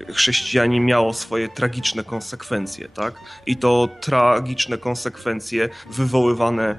e, chrześcijanie, miało swoje tragiczne konsekwencje, tak? I to tragiczne konsekwencje wywoływane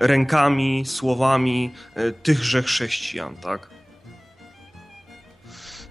rękami, słowami tychże chrześcijan, tak?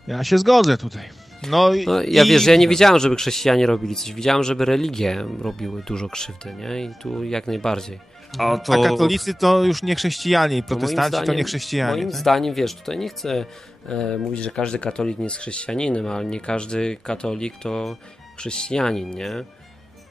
Ja się zgodzę tutaj. No, no ja i... wiesz, ja nie widziałem, żeby chrześcijanie robili coś. Widziałem, żeby religie robiły dużo krzywdy, nie? I tu jak najbardziej. A, to... A katolicy to już nie chrześcijanie, protestanci zdaniem, to nie chrześcijanie. Moim tak? zdaniem, wiesz, tutaj nie chcę e, mówić, że każdy katolik nie jest chrześcijaninem, ale nie każdy katolik to chrześcijanin, nie?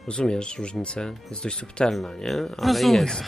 Rozumiesz różnicę? Jest dość subtelna, nie? Ale Rozumiem. jest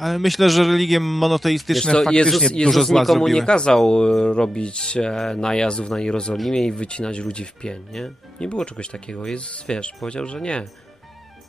ale myślę, że religie monoteistyczne to, faktycznie Jezus, Jezus dużo zła nikomu zrobiły. nie kazał e, robić e, najazdów na Jerozolimie i wycinać ludzi w pień, nie? Nie było czegoś takiego. Jezus, wiesz, powiedział, że nie.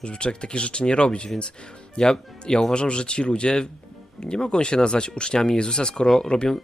Żeby człowiek takich rzeczy nie robić, więc ja, ja uważam, że ci ludzie nie mogą się nazwać uczniami Jezusa, skoro robią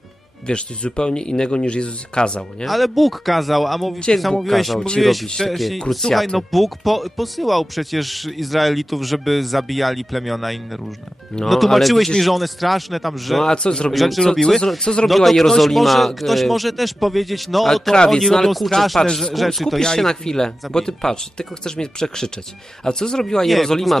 wiesz, coś zupełnie innego niż Jezus kazał, nie? Ale Bóg kazał, a mówi, Gdzie sam mówiłeś, mówiłeś wcześniej, słuchaj, no Bóg po, posyłał przecież Izraelitów, żeby zabijali plemiona inne różne. No, no tłumaczyłeś widzisz... mi, że one straszne tam że, no, a co zrobiły? rzeczy co, robiły. Co, co, zrobiła no Jerozolima? Ktoś może, ktoś może też powiedzieć, no a to krawiec, oni no, robią kurczę, straszne patrz, rzeczy, to ja się na chwilę, zabiję. bo ty patrz, tylko chcesz mnie przekrzyczeć. A co zrobiła Jerozolima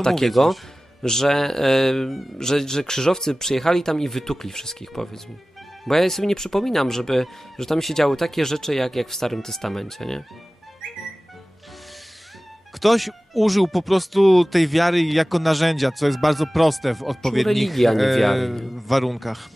takiego, że, że, że krzyżowcy przyjechali tam i wytukli wszystkich, powiedz mi. Bo ja sobie nie przypominam, żeby, że tam się działy takie rzeczy jak, jak w Starym Testamencie, nie? Ktoś użył po prostu tej wiary jako narzędzia, co jest bardzo proste w odpowiednich religia, nie wiary, nie? warunkach.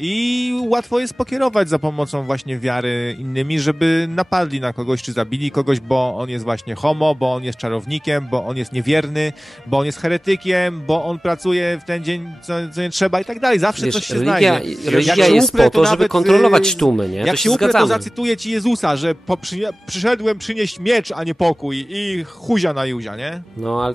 I łatwo jest pokierować za pomocą właśnie wiary innymi, żeby napadli na kogoś, czy zabili kogoś, bo on jest właśnie homo, bo on jest czarownikiem, bo on jest niewierny, bo on jest heretykiem, bo on pracuje w ten dzień, co, co nie trzeba i tak dalej. Zawsze Wiesz, coś się religia, znajdzie. Religia jest uprę, po to, żeby kontrolować tłumy, nie? Jak to się, się uprę, to zacytuję ci Jezusa, że po, przy, przyszedłem przynieść miecz, a nie pokój i huzia na Juzia, nie? No, ale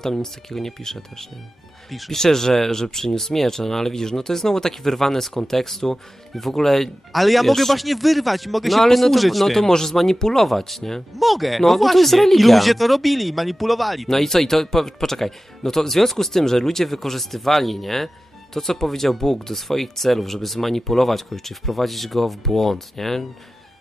tam nic takiego nie pisze też, nie? Pisze. Pisze, że, że przyniósł miecz, no ale widzisz, no to jest znowu taki wyrwane z kontekstu i w ogóle... Ale ja wiesz, mogę właśnie wyrwać, mogę no, się ale posłużyć no to, no to możesz zmanipulować, nie? Mogę, no, no właśnie. to jest religia. I ludzie to robili, manipulowali. No i co, i to, po, poczekaj, no to w związku z tym, że ludzie wykorzystywali, nie? To, co powiedział Bóg do swoich celów, żeby zmanipulować kogoś, czy wprowadzić go w błąd, nie?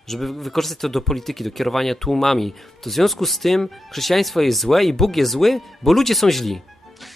żeby wykorzystać to do polityki, do kierowania tłumami, to w związku z tym chrześcijaństwo jest złe i Bóg jest zły, bo ludzie są źli.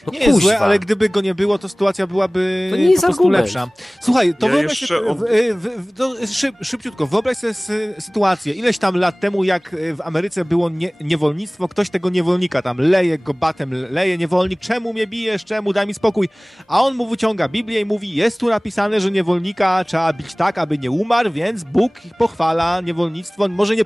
No nie jest złe, ale gdyby go nie było, to sytuacja byłaby to nie jest po prostu argument. lepsza. Słuchaj, to ja wyobraź sobie, w, w, w, szyb, szybciutko, wyobraź sobie sytuację. Ileś tam lat temu, jak w Ameryce było nie, niewolnictwo, ktoś tego niewolnika tam leje go batem, leje niewolnik, czemu mnie bijesz, czemu, daj mi spokój. A on mu wyciąga Biblię i mówi, jest tu napisane, że niewolnika trzeba bić tak, aby nie umarł, więc Bóg pochwala niewolnictwo, może nie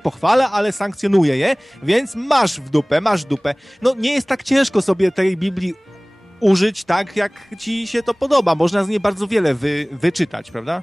pochwala, ale sankcjonuje je, więc masz w dupę, masz dupę. No nie jest tak ciężko sobie tej Biblii użyć tak, jak ci się to podoba. Można z niej bardzo wiele wy, wyczytać, prawda?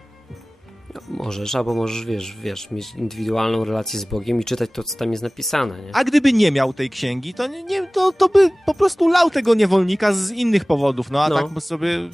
No, możesz, albo możesz, wiesz, wiesz, mieć indywidualną relację z Bogiem i czytać to, co tam jest napisane. Nie? A gdyby nie miał tej księgi, to, nie, to, to by po prostu lał tego niewolnika z innych powodów, no a no. tak sobie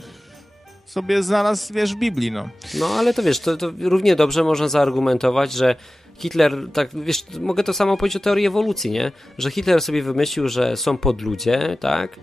sobie znalazł, wiesz, w Biblii, no. No, ale to wiesz, to, to równie dobrze można zaargumentować, że Hitler, tak, wiesz, mogę to samo powiedzieć o teorii ewolucji, nie? Że Hitler sobie wymyślił, że są podludzie, tak?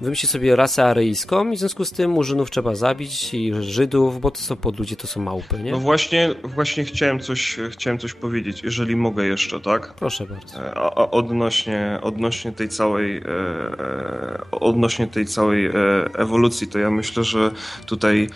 Wymyśli sobie rasę aryjską i w związku z tym Murzynów trzeba zabić i Żydów, bo to są podludzie, to są małpy, nie? No właśnie, właśnie chciałem coś, chciałem coś powiedzieć, jeżeli mogę jeszcze, tak? Proszę bardzo. E, a, a odnośnie, odnośnie tej całej e, e, odnośnie tej całej e, ewolucji, to ja myślę, że tutaj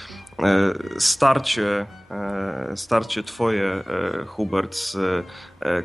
starcie, e, starcie twoje, e, Hubert, z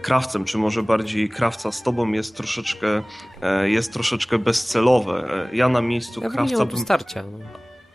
krawcem, czy może bardziej krawca z tobą jest troszeczkę, jest troszeczkę bezcelowe. Ja na miejscu ja krawca bym... starcia. No.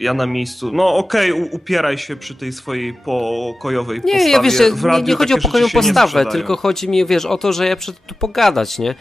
Ja na miejscu, no okej, okay, upieraj się przy tej swojej pokojowej nie, postawie. Ja wiesz, nie, nie chodzi o pokojową postawę, tylko chodzi mi, wiesz, o to, że ja przed tu pogadać, nie?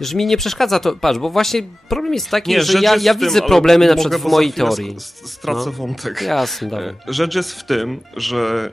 Że mi nie przeszkadza to, patrz, bo właśnie problem jest taki, nie, że ja, ja widzę tym, problemy na przykład w mojej teorii. Stracę no. wątek. Jasne, dawaj. E, rzecz jest w tym, że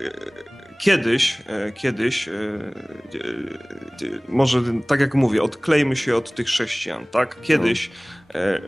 e, e, kiedyś, kiedyś, może tak jak mówię, odklejmy się od tych chrześcijan, tak? Kiedyś no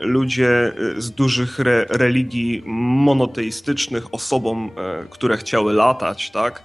ludzie e, z dużych re religii monoteistycznych osobom, e, które chciały latać, tak,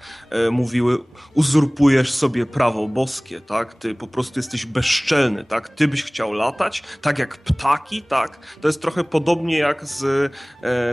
mówiły uzurpujesz sobie prawo boskie, tak, ty po prostu jesteś bezczelny, tak, ty byś chciał latać, tak jak ptaki, tak, to jest trochę podobnie jak z,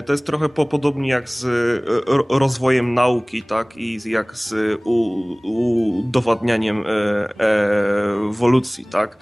to jest trochę po, podobnie jak z rozwojem nauki, tak, i jak z udowadnianiem ewolucji, tak.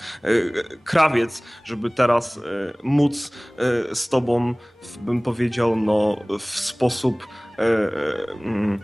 Krawiec, żeby teraz móc e, z tobą, bym powiedział, no, w sposób e, e, mm,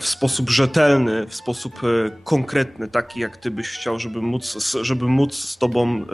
w sposób rzetelny, w sposób konkretny, taki jak ty byś chciał, żeby móc, żeby móc z tobą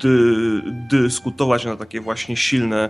dy, dyskutować na takie właśnie silne,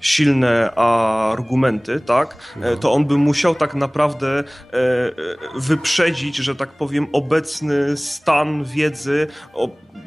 silne argumenty, tak, no. to on by musiał tak naprawdę wyprzedzić, że tak powiem, obecny stan wiedzy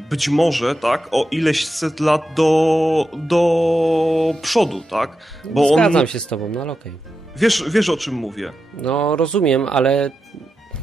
być może, tak, o ileś set lat do, do przodu, tak? Bo Zgadzam on... się z tobą, no ale okej. Okay. Wiesz, wiesz o czym mówię. No rozumiem, ale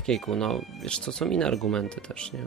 Kiejku, no wiesz co, są inne argumenty też, nie?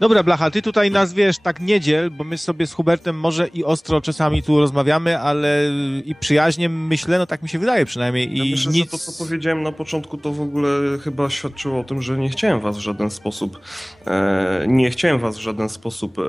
Dobra, Blacha, ty tutaj nas wiesz, tak niedziel, bo my sobie z Hubertem może i ostro czasami tu rozmawiamy, ale i przyjaźnie myślę, no tak mi się wydaje przynajmniej. I ja myślę, nic... że to, co powiedziałem na początku, to w ogóle chyba świadczyło o tym, że nie chciałem was w żaden sposób, e, nie chciałem was w żaden sposób e,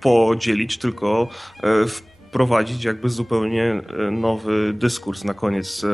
podzielić, tylko e, w prowadzić jakby zupełnie e, nowy dyskurs na koniec,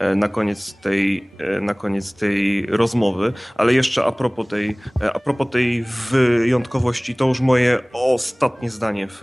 e, na koniec, tej, e, na koniec tej rozmowy. Ale jeszcze a propos tej, a propos tej wyjątkowości, to już moje ostatnie zdanie w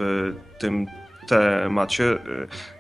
tym temacie.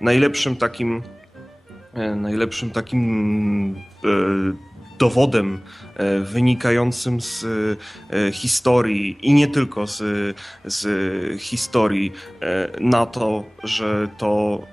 Najlepszym takim najlepszym takim dowodem e, wynikającym z e, historii i nie tylko z, z historii e, na to, że to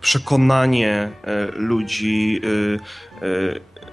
przekonanie ludzi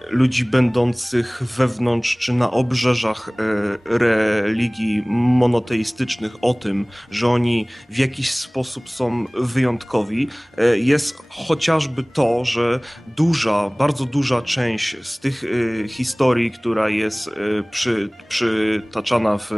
ludzi będących wewnątrz czy na obrzeżach e, religii monoteistycznych o tym, że oni w jakiś sposób są wyjątkowi, e, jest chociażby to, że duża, bardzo duża część z tych e, historii, która jest przy, przytaczana w,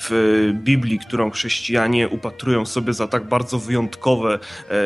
w Biblii, którą chrześcijanie upatrują sobie za tak bardzo wyjątkowe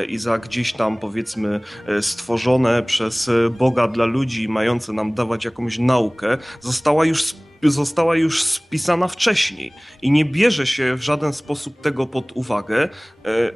i za gdzieś tam powiedzmy stworzone przez Boga dla ludzi, mające nam dawać jakąś naukę, została już została już spisana wcześniej i nie bierze się w żaden sposób tego pod uwagę, e,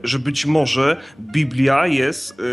że być może Biblia jest e,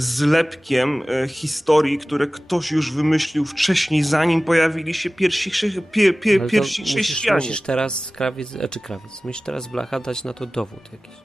zlepkiem e, historii, które ktoś już wymyślił wcześniej, zanim pojawili się pierwsi, pie, pie, pierwsi musisz, chrześcijanie. Musisz teraz krawiec, czy krawiec, musisz teraz blacha dać na to dowód jakiś.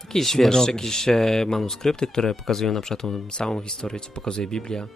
Jakiś, wiesz, jakieś manuskrypty, które pokazują na przykład tą całą historię, co pokazuje Biblia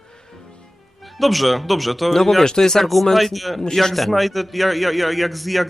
Dobrze, dobrze. To no bo jak, wiesz, to jest argument. Znajdę, jak, znajdę, jak, jak, jak, jak,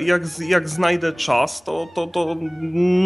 jak, jak, znajdę czas, to, to, to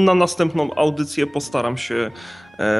na następną audycję postaram się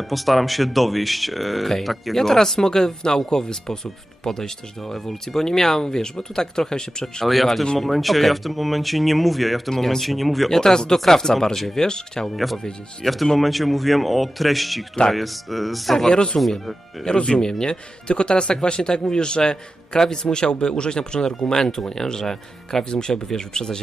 postaram się dowieść e, okay. takiego... Ja teraz mogę w naukowy sposób podejść też do ewolucji, bo nie miałem, wiesz, bo tu tak trochę się przekrzykiwaliśmy. Ale ja w tym momencie, okay. ja w tym momencie nie mówię, ja w tym momencie Jasne. nie mówię ja teraz do krawca ja bardziej, wiesz, chciałbym ja w, powiedzieć. Ja w tym momencie mówiłem o treści, która tak. jest e, zawarta. Tak, ja rozumiem, ja rozumiem, nie? Tylko teraz tak właśnie tak jak mówisz, że krawiec musiałby użyć na początku argumentu, nie? Że krawiec musiałby, wiesz, wyprzedzać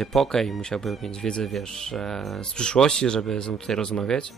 epokę i musiałby mieć wiedzę, wiesz, z przyszłości, żeby ze mną tutaj rozmawiać.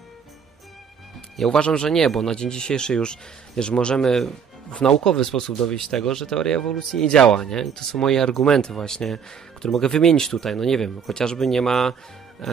Ja uważam, że nie, bo na dzień dzisiejszy już wiesz, możemy w naukowy sposób dowieść tego, że teoria ewolucji nie działa, nie? I to są moje argumenty właśnie, które mogę wymienić tutaj. No nie wiem, chociażby nie ma e,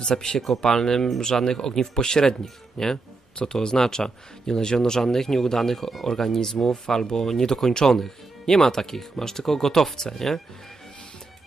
w zapisie kopalnym żadnych ogniw pośrednich, nie? Co to oznacza? Nie znaleziono żadnych nieudanych organizmów albo niedokończonych. Nie ma takich, masz tylko gotowce, nie?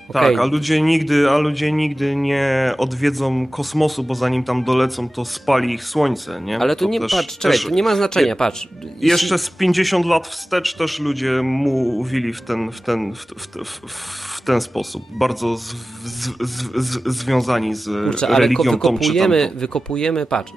Okay. Tak, a ludzie, nigdy, a ludzie nigdy nie odwiedzą kosmosu, bo zanim tam dolecą, to spali ich słońce, nie? Ale tu nie, też, patrz, czekaj, to nie ma znaczenia, patrz. Jeszcze z 50 lat wstecz też ludzie mówili w ten, w ten, w, w, w ten sposób. Bardzo z, z, z, związani z Kurczę, religią ale wykopujemy, wykopujemy, patrz,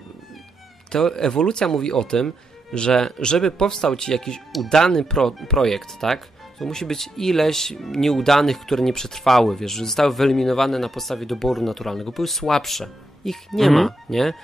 to ewolucja mówi o tym, że żeby powstał ci jakiś udany pro, projekt, tak? To musi być ileś nieudanych, które nie przetrwały, wiesz, że zostały wyeliminowane na podstawie doboru naturalnego, były słabsze. Ich nie mhm. ma, nie?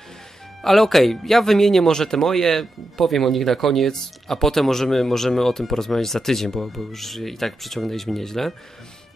Ale okej, okay, ja wymienię może te moje, powiem o nich na koniec, a potem możemy, możemy o tym porozmawiać za tydzień, bo, bo już i tak przeciągnęliśmy nieźle.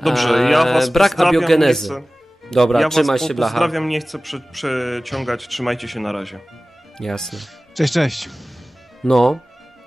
Dobrze, ja was Brak abiogenezy. Chcę... Dobra, ja trzymaj się, blacha. Pozdrawiam, nie chcę prze, przeciągać, trzymajcie się na razie. Jasne. Cześć, cześć. No,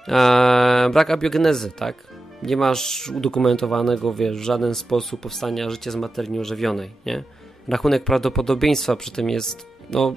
eee, brak abiogenezy, tak? Nie masz udokumentowanego, wiesz, w żaden sposób powstania życia z materii nieożywionej, nie? Rachunek prawdopodobieństwa przy tym jest, no,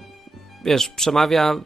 wiesz, przemawia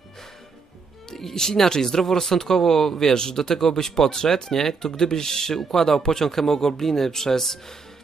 inaczej, zdroworozsądkowo, wiesz, do tego byś podszedł, nie? To gdybyś układał pociąg hemoglobiny przez,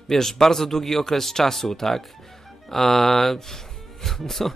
wiesz, bardzo długi okres czasu, tak? A, no,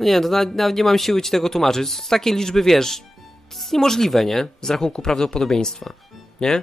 no nie, no, nie mam siły ci tego tłumaczyć. Z takiej liczby, wiesz, to jest niemożliwe, nie? Z rachunku prawdopodobieństwa, nie?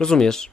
Rozumiesz?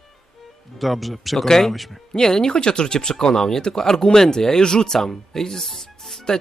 Dobrze, przekonałeś okay? mnie. Nie, nie chodzi o to, że cię przekonał, nie? Tylko argumenty, ja je rzucam.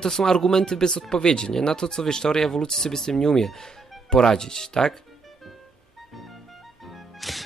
To są argumenty bez odpowiedzi, nie? Na to, co wiesz, teoria ewolucji sobie z tym nie umie poradzić, tak?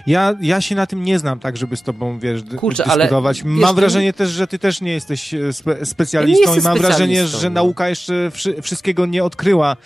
Ja, ja się na tym nie znam tak, żeby z tobą, wiesz, Kurczę, dyskutować. Ale mam wrażenie też, że ty też nie jesteś e, spe specjalistą ja i mam wrażenie, że no. nauka jeszcze wszy wszystkiego nie odkryła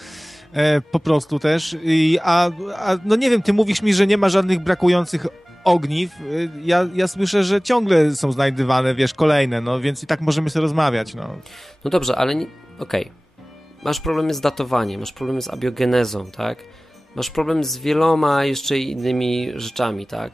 e, po prostu też. I, a, a no nie wiem, ty mówisz mi, że nie ma żadnych brakujących ogniw, ja, ja słyszę, że ciągle są znajdywane, wiesz, kolejne, no więc i tak możemy sobie rozmawiać, no. No dobrze, ale okej. Okay. Masz problemy z datowaniem, masz problemy z abiogenezą, tak? Masz problem z wieloma jeszcze innymi rzeczami, tak?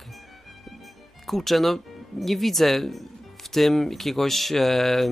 Kurczę, no nie widzę w tym jakiegoś e,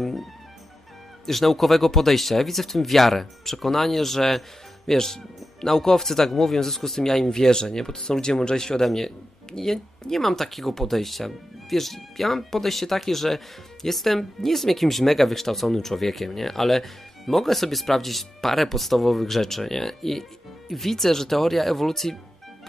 naukowego podejścia. Ja widzę w tym wiarę, przekonanie, że wiesz, naukowcy tak mówią, w związku z tym ja im wierzę, nie? Bo to są ludzie mądrzejsi ode mnie ja nie mam takiego podejścia. Wiesz, ja mam podejście takie, że jestem, nie jestem jakimś mega wykształconym człowiekiem, nie? Ale mogę sobie sprawdzić parę podstawowych rzeczy, nie? I, I, widzę, że teoria ewolucji,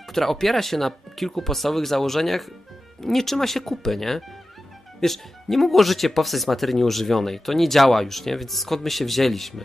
która opiera się na kilku podstawowych założeniach, nie trzyma się kupy, nie? Wiesz, nie mogło życie powstać z materii nieużywionej. To nie działa już, nie? Więc skąd my się wzięliśmy?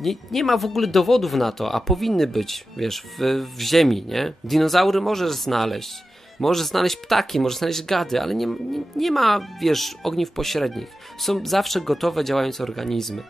Nie, nie ma w ogóle dowodów na to, a powinny być, wiesz, w, w ziemi, nie? Dinozaury możesz znaleźć. Możesz znaleźć ptaki, możesz znaleźć gady, ale nie, nie, nie ma, wiesz, ogniw pośrednich. Są zawsze gotowe, działające organizmy.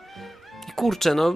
I kurczę, no,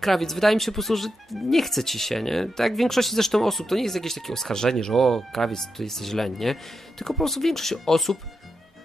krawiec, wydaje mi się po prostu, że nie chce ci się, nie? Tak w większości zresztą osób, to nie jest jakieś takie oskarżenie, że o, krawiec, to jesteś leń, nie? Tylko po prostu większość osób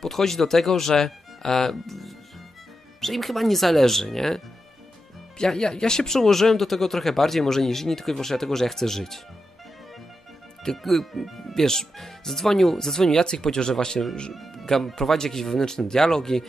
podchodzi do tego, że, e, że im chyba nie zależy, nie? Ja, ja, ja się przyłożyłem do tego trochę bardziej może niż inni, tylko i wyłącznie dlatego, że ja chcę żyć. Ty, wiesz, zadzwonił, zadzwonił Jacek, powiedział, że właśnie prowadzi jakiś wewnętrzny dialog, i,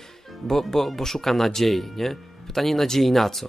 bo, bo, bo szuka nadziei, nie? Pytanie nadziei na co?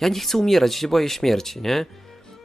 Ja nie chcę umierać, się boję śmierci, nie?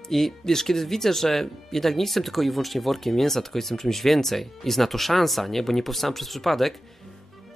I wiesz, kiedy widzę, że jednak nie jestem tylko i wyłącznie workiem mięsa, tylko jestem czymś więcej, jest na to szansa, nie? Bo nie powstałem przez przypadek,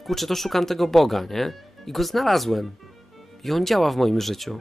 kurczę, to szukam tego Boga, nie? I go znalazłem. I on działa w moim życiu.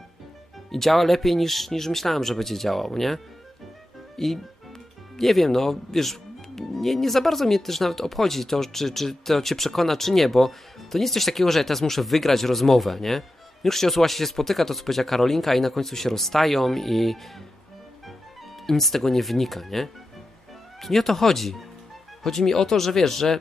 I działa lepiej niż, niż myślałem, że będzie działał, nie? I nie wiem, no, wiesz, nie, nie za bardzo mnie też nawet obchodzi to, czy, czy to cię przekona, czy nie, bo to nie jest coś takiego, że ja teraz muszę wygrać rozmowę, nie? Większość osób się spotyka, to co powiedziała Karolinka i na końcu się rozstają i, i nic z tego nie wynika, nie? To nie o to chodzi. Chodzi mi o to, że wiesz, że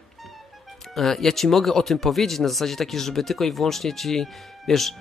e, ja ci mogę o tym powiedzieć na zasadzie takiej, żeby tylko i wyłącznie ci, wiesz,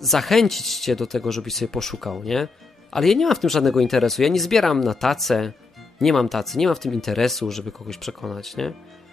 zachęcić cię do tego, żebyś sobie poszukał, nie? Ale ja nie mam w tym żadnego interesu. Ja nie zbieram na tacę, nie mam tacy, nie mam w tym interesu, żeby kogoś przekonać, nie?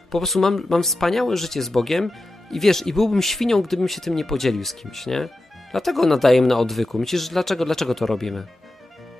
Po prostu mam, mam wspaniałe życie z Bogiem i wiesz, i byłbym świnią, gdybym się tym nie podzielił z kimś, nie? Dlatego nadajemy na odwyku. Myślisz, dlaczego, dlaczego to robimy?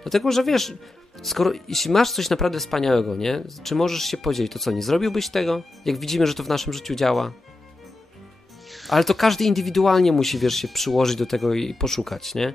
Dlatego, że wiesz, skoro, jeśli masz coś naprawdę wspaniałego, nie? Czy możesz się podzielić, to co, nie zrobiłbyś tego? Jak widzimy, że to w naszym życiu działa. Ale to każdy indywidualnie musi, wiesz, się przyłożyć do tego i poszukać, nie?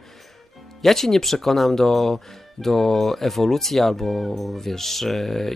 Ja cię nie przekonam do, do ewolucji albo, wiesz, e,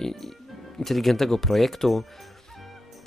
inteligentnego projektu.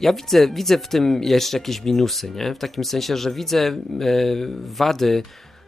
Ja widzę, widzę w tym jeszcze jakieś minusy, nie? W takim sensie, że widzę e, wady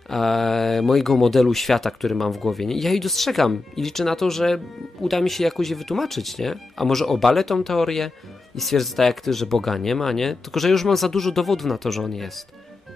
e, mojego modelu świata, który mam w głowie. Nie? Ja je dostrzegam i liczę na to, że uda mi się jakoś je wytłumaczyć, nie? A może obalę tą teorię i stwierdzę tak jak ty, że Boga nie ma, nie? Tylko, że już mam za dużo dowodów na to, że On jest.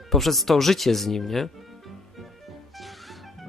Poprzez to życie z Nim, nie?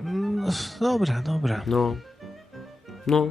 No, dobra, dobra. No. No.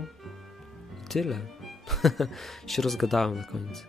Tyle. się rozgadałem na koniec.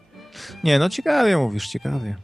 Nie, no ciekawie mówisz, ciekawie.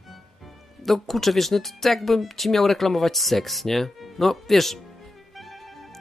No kurczę, wiesz, no to, to jakbym ci miał reklamować seks, nie? No, wiesz,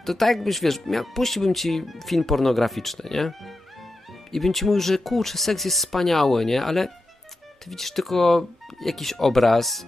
to tak jakbyś, wiesz, miał, puściłbym ci film pornograficzny, nie? I bym ci mówił, że kurczę, seks jest wspaniały, nie? Ale ty widzisz tylko jakiś obraz,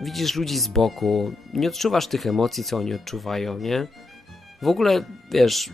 widzisz ludzi z boku, nie odczuwasz tych emocji, co oni odczuwają, nie? W ogóle, wiesz,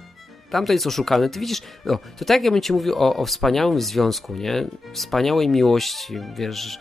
tamto jest oszukane. Ty widzisz, o, to tak jakbym ci mówił o, o wspaniałym związku, nie? Wspaniałej miłości, wiesz,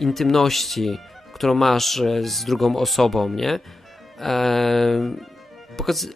intymności, którą masz e, z drugą osobą, nie? Eee,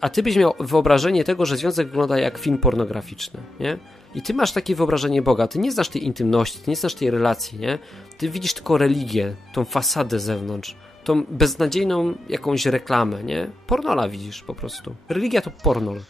a ty byś miał wyobrażenie tego, że związek wygląda jak film pornograficzny, nie? I ty masz takie wyobrażenie Boga, ty nie znasz tej intymności, ty nie znasz tej relacji, nie? Ty widzisz tylko religię, tą fasadę zewnątrz, tą beznadziejną jakąś reklamę, nie? Pornola widzisz po prostu. Religia to pornol.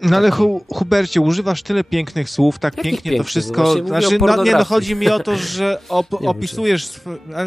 No ale Hu Hubercie, używasz tyle pięknych słów, tak Jakich pięknie to wszystko. Znaczy, no, nie, no chodzi mi o to, że op opisujesz.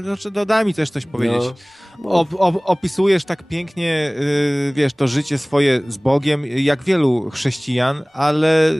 Znaczy, no, daj mi też coś powiedzieć. No. Op opisujesz tak pięknie, yy, wiesz, to życie swoje z Bogiem, jak wielu chrześcijan, ale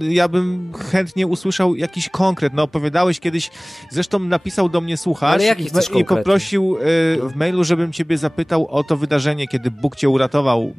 yy, ja bym chętnie usłyszał jakiś konkret. No, opowiadałeś kiedyś, zresztą napisał do mnie słuchacz i, i, poprosił yy, w mailu, żebym ciebie zapytał o to wydarzenie, kiedy Bóg cię uratował y,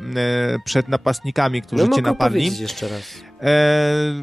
przed napastnikami, którzy no, cię napadli. jeszcze raz. E,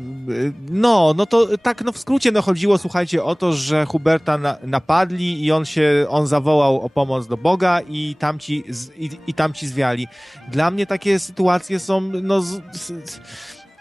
no, no to tak no w skrócie no chodziło, słuchajcie, o to, że Huberta na, napadli i on się, on zawołał o pomoc do Boga i tamci, i, i tamci zwiali. Dla mnie takie sytuacje są, no, z, z,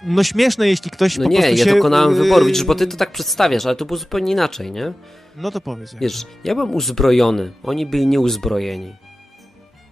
no śmieszne, jeśli ktoś no po nie, prostu ja się... dokonałem wyboru, widzisz, bo ty to tak przedstawiasz, ale to było zupełnie inaczej, nie? No to powiedz. Wiesz, ja byłem uzbrojony, oni byli nieuzbrojeni.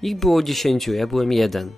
Ich było dziesięciu, ja byłem jeden.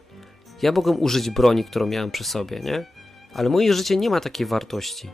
Ja mogłem użyć broni, którą miałem przy sobie, nie? Ale moje życie nie ma takiej wartości.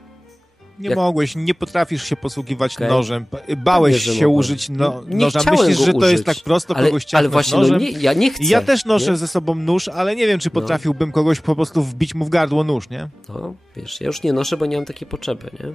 Nie Jak... mogłeś, nie potrafisz się posługiwać okay. nożem. Bałeś się mogłem. użyć no, nie, noża. Myślisz, że to jest tak prosto ale, kogoś Ale właśnie, no nożem? No nie, ja nie chcę. Ja też noszę nie? ze sobą nóż, ale nie wiem, czy no. potrafiłbym no. kogoś po prostu wbić mu w gardło nóż, nie? No, wiesz, ja już nie noszę, bo nie mam takiej potrzeby, nie?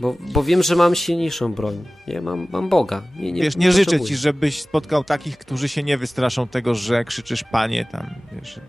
Bo, bo wiem, że mam silniejszą broń. Nie, mam, mam Boga. Nie, nie, wiesz, nie, nie życzę ci, żebyś spotkał takich, którzy się nie wystraszą tego, że krzyczysz panie tam, wiesz.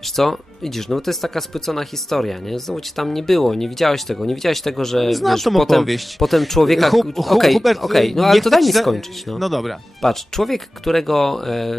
Wiesz co? Widzisz, no to jest taka spłycona historia, nie? Znowu ci tam nie było, nie widziałeś tego, nie widziałeś tego, że Znam wiesz, tą potem, opowieść. potem człowieka... Okej, okay, okej, okay, no ale to daj mi skończyć, no. No dobra. Patrz, człowiek, którego e,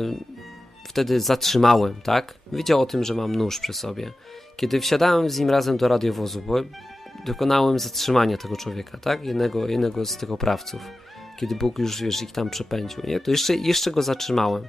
wtedy zatrzymałem, tak? Wiedział o tym, że mam nóż przy sobie. Kiedy wsiadałem z nim razem do radiowozu, bo dokonałem zatrzymania tego człowieka, tak? Jednego, jednego z tych oprawców. Kiedy Bóg już, wiesz, ich tam przepędził, nie? To jeszcze, jeszcze go zatrzymałem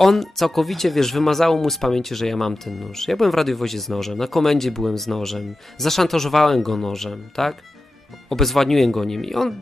on całkowicie, wiesz, wymazało mu z pamięci, że ja mam ten nóż. Ja byłem w radiowozie z nożem, na komendzie byłem z nożem, zaszantażowałem go nożem, tak? Obezwładniłem go nim i on,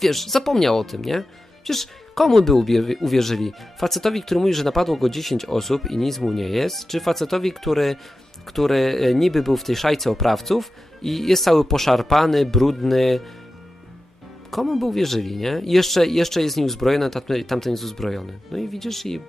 wiesz, zapomniał o tym, nie? Przecież komu by uwierzyli? Facetowi, który mówi, że napadło go 10 osób i nic mu nie jest, czy facetowi, który, który e, niby był w tej szajce oprawców i jest cały poszarpany, brudny, komu by uwierzyli, nie? I jeszcze, jeszcze jest nieuzbrojony, tamten, tamten jest uzbrojony. No i widzisz, i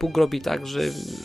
Bóg robi tak, że,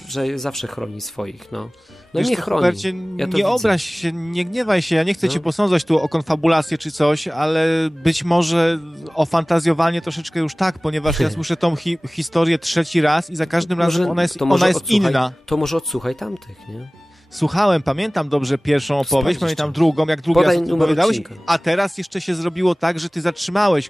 że zawsze chroni swoich, no. No Wiesz, nie chroni. Hubercie, ja nie widzę. obraź się, nie gniewaj się, ja nie chcę no. cię posądzać tu o konfabulację czy coś, ale być może o fantazjowanie troszeczkę już tak, ponieważ ja słyszę tą hi historię trzeci raz i za każdym razem ona jest, ona jest inna. To może odsłuchaj tamtych, nie? Słuchałem, pamiętam dobrze pierwszą opowieść, pamiętam drugą, jak drugi raz opowiadałeś, a teraz jeszcze się zrobiło tak, że ty zatrzymałeś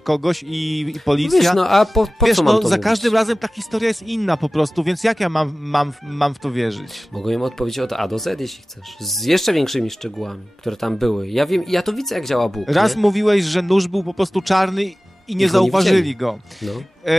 kogoś i, i policja... Wiesz, no a po, po wiesz, co no, mam to za mówić? każdym razem ta historia jest inna po prostu, więc jak ja mam, mam, mam w to wierzyć? Mogę im odpowiedzieć od A do Z, jeśli chcesz. Z jeszcze większymi szczegółami, które tam były. Ja wiem, ja to widzę, jak działa Bóg. Raz nie? mówiłeś, że nóż był po prostu czarny i nie zauważyli nie go. No. E,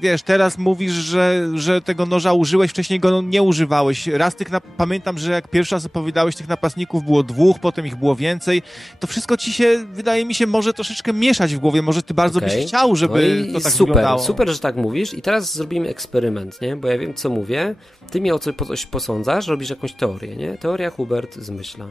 wiesz, teraz mówisz, że, że tego noża użyłeś, wcześniej go nie używałeś. Raz tych, pamiętam, że jak pierwszy raz opowiadałeś, tych napastników było dwóch, potem ich było więcej. To wszystko ci się, wydaje mi się, może troszeczkę mieszać w głowie. Może ty bardzo okay. byś chciał, żeby no to tak super, wyglądało. Super, że tak mówisz. I teraz zrobimy eksperyment, nie? Bo ja wiem, co mówię. Ty mnie o coś posądzasz, robisz jakąś teorię, nie? Teoria Hubert zmyśla.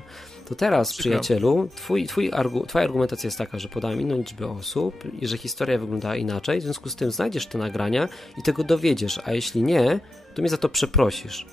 To teraz, przyjacielu, twój, twój argu, twoja argumentacja jest taka, że podałem inną liczbę osób i że historia wyglądała inaczej, w związku z tym znajdziesz te nagrania i tego dowiedziesz, a jeśli nie, to mnie za to przeprosisz.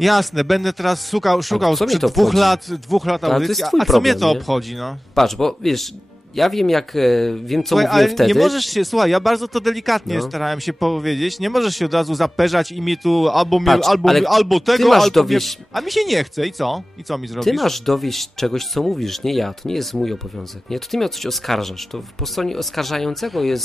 Jasne, będę teraz szukał, szukał sprzed dwóch lat, dwóch lat audycji, a co problem, mnie to nie? obchodzi, no? Patrz, bo wiesz, ja wiem, jak e, wiem, co Słuchaj, mówiłem wtedy. Nie możesz się, słuchaj, ja bardzo to delikatnie no. starałem się powiedzieć. Nie możesz się od razu zaperzać i mi tu albo, Patrz, mi, albo, albo tego, albo dowieść... a mi się nie chce. I co? I co mi zrobisz? Ty masz dowieść czegoś, co mówisz, nie ja. To nie jest mój obowiązek. Nie, to ty miał coś oskarżasz. To po stronie oskarżającego jest.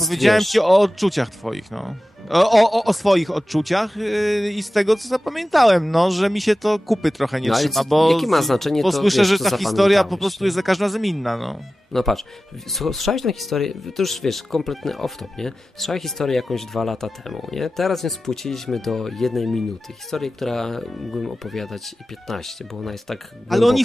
Powiedziałem wiesz... ci o odczuciach twoich, no. O, o, o, swoich odczuciach yy, i z tego, co zapamiętałem, no, że mi się to kupy trochę nie no, trzyma, co, bo, jakie ma znaczenie bo to, słyszę, wiesz, że ta historia po prostu jest za każdym razem inna, no. No patrz, słyszałeś tę historię, to już wiesz, kompletny off-top, nie? Słyszałeś historię jakąś dwa lata temu, nie? Teraz ją spłuciliśmy do jednej minuty. Historię, która mógłbym opowiadać i 15, bo ona jest tak głęboka, Ale oni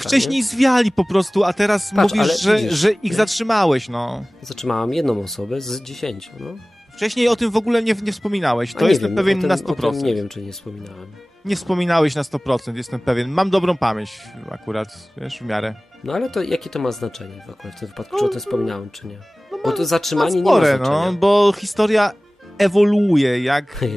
wcześniej nie? zwiali po prostu, a teraz patrz, mówisz, że, widzisz, że ich nie? zatrzymałeś, no. Zatrzymałem jedną osobę z dziesięciu, no. Wcześniej o tym w ogóle nie, nie wspominałeś. To jestem wiem, pewien tym, na 100%. nie wiem, czy nie wspominałem. Nie wspominałeś na 100%, jestem pewien. Mam dobrą pamięć akurat, wiesz, w miarę. No ale to jakie to ma znaczenie w, akurat w tym wypadku, czy o tym wspominałem, czy nie? No, bo to zatrzymanie spore, nie ma znaczenia. No, bo historia ewoluuje, jak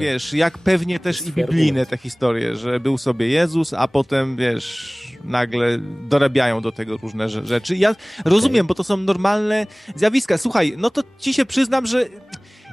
wiesz, jak pewnie też i biblijne te historie, że był sobie Jezus, a potem wiesz, nagle dorabiają do tego różne rzeczy. Ja rozumiem, okay. bo to są normalne zjawiska. Słuchaj, no to ci się przyznam, że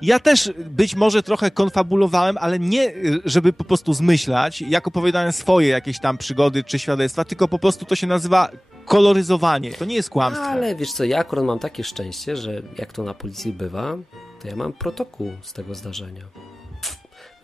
ja też być może trochę konfabulowałem, ale nie, żeby po prostu zmyślać, jak opowiadałem swoje jakieś tam przygody czy świadectwa, tylko po prostu to się nazywa koloryzowanie. To nie jest kłamstwo. Ale wiesz co, ja akurat mam takie szczęście, że jak to na policji bywa, to ja mam protokół z tego zdarzenia.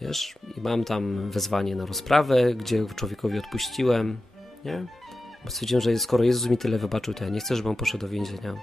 Wiesz, i mam tam wezwanie na rozprawę, gdzie człowiekowi odpuściłem, nie? Bo stwierdziłem, że skoro Jezus mi tyle wybaczył, to ja nie chcę, żeby on poszedł do więzienia.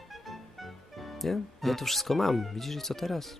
Nie? Ja to wszystko mam. Widzisz i co teraz?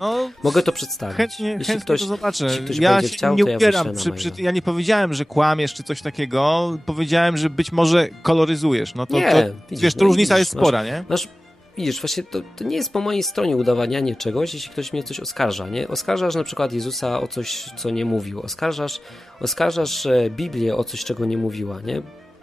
No, Mogę to przedstawić. Chętnie, Jeśli chętnie ktoś, to zobaczę. Ktoś ja się chciał, nie upieram. Ja, przy, przy, ja, nie powiedziałem, że kłamiesz czy coś takiego. Powiedziałem, że być może koloryzujesz. No to, nie, to widzisz, wiesz, to no różnica widzisz, jest spora, masz, nie? Masz, widzisz, właśnie to, to, nie jest po mojej stronie udowadnianie czegoś, jeśli ktoś mnie coś oskarża, nie? Oskarżasz na przykład Jezusa o coś, co nie mówił. Oskarżasz, oskarżasz e, Biblię o coś, czego nie mówiła, nie?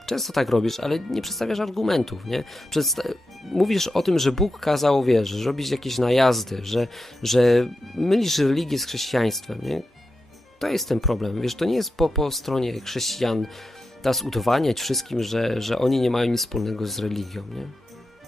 często tak robisz, ale nie przedstawiasz argumentów, nie? Przedsta mówisz o tym, że Bóg kazał, wiesz, robić jakieś najazdy, że, że mylisz religię z chrześcijaństwem, nie? To jest ten problem, wiesz, to nie jest po, po stronie chrześcijan teraz udowadniać wszystkim, że, że oni nie mają nic wspólnego z religią, nie?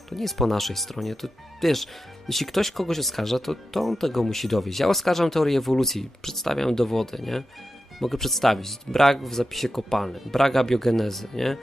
To nie jest po naszej stronie, to wiesz, jeśli ktoś kogoś oskarża, to, to on tego musi dowieść. Ja oskarżam teorię ewolucji, przedstawiam dowody, nie? Mogę przedstawić brak w zapisie kopalnym, brak abiogenezy, nie?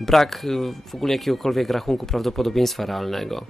Brak y, w ogóle jakiegokolwiek rachunku prawdopodobieństwa realnego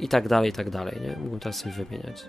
i tak dalej, i tak dalej, nie? Mógłbym teraz sobie wymieniać.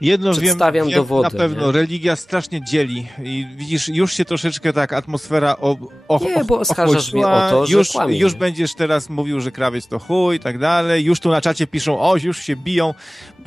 Jedno Przedstawiam wiem, dowody. Na pewno, nie? religia strasznie dzieli i widzisz, już się troszeczkę tak atmosfera o, o, Nie, bo oskarżasz mnie o to, że już, kłamie. już będziesz teraz mówił, że krawiec to chuj i tak dalej, już tu na czacie piszą, o, już się biją.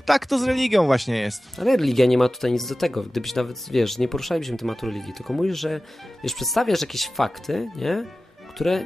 Tak to z religią właśnie jest. Ale religia nie ma tutaj nic do tego. Gdybyś nawet, wiesz, nie poruszalibyśmy tematu religii, tylko mówisz, że wiesz, przedstawiasz jakieś fakty, nie? Które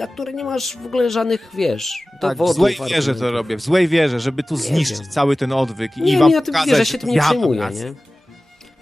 na które nie masz w ogóle żadnych, wiesz, Tak, w dowodów. złej wierze argumentów. to robię, w złej wierze, żeby tu Nie zniszczyć wiem. cały ten odwyk i Nie, wam nie, ja tym pokazać, wierzę, się to tym nie przejmuję, nie?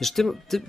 Wiesz, ty, ty,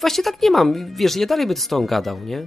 właśnie tak nie mam, wiesz, ja dalej będę z tą gadał, nie?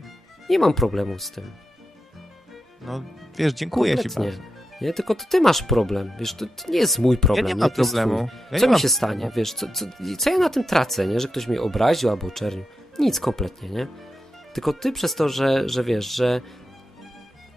Nie mam problemu z tym. No, wiesz, dziękuję ci Kompletnie. bardzo. Nie, tylko to ty masz problem, wiesz, to, to nie jest mój problem. Ja nie mam problemu. Ja co nie mi mam się stanie, wiesz, co, co, co ja na tym tracę, nie? Że ktoś mnie obraził albo oczernił. Nic kompletnie, nie? Tylko ty przez to, że, że wiesz, że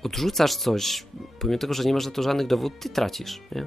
odrzucasz coś, pomimo tego, że nie masz na to żadnych dowodów, ty tracisz, nie?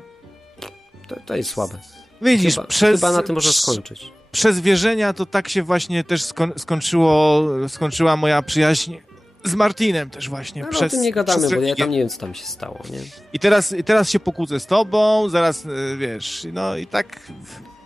To, to jest słabe. Widzisz, Chyba, przez, chyba na tym można skończyć. przez wierzenia to tak się właśnie też skoń, skończyło, skończyła moja przyjaźń z Martinem też właśnie. No, ale przez, o tym nie gadamy, przez bo ja tam nie wiem, co tam się stało, nie? I teraz, i teraz się pokłócę z tobą, zaraz, e, wiesz, no i tak...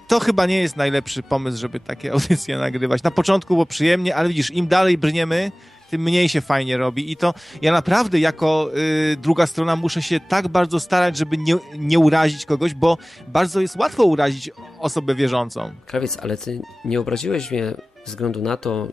To chyba nie jest najlepszy pomysł, żeby takie audycje nagrywać. Na początku było przyjemnie, ale widzisz, im dalej brniemy, tym mniej się fajnie robi. I to ja naprawdę jako y, druga strona muszę się tak bardzo starać, żeby nie, nie urazić kogoś, bo bardzo jest łatwo urazić osobę wierzącą. Krawiec, ale ty nie obraziłeś mnie względu na to,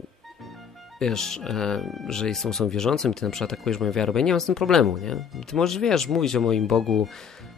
wiesz, e, że są, są wierzącym, ty na przykład atakujesz moją wiarę, bo ja nie mam z tym problemu, nie? Ty możesz, wiesz, mówić o moim Bogu,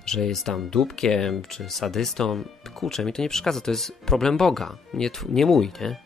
że jest tam dupkiem, czy sadystą, kurczę, mi to nie przeszkadza, to jest problem Boga, nie, nie mój, nie?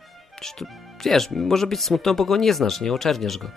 To, wiesz, może być smutno, bo go nie znasz, nie oczerniasz go.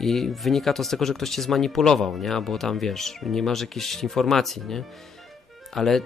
I wynika to z tego, że ktoś cię zmanipulował, nie? Albo tam, wiesz, nie masz jakiejś informacji, nie? Ale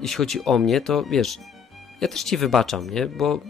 jeśli chodzi o mnie, to wiesz, ja też ci wybaczam, nie? Bo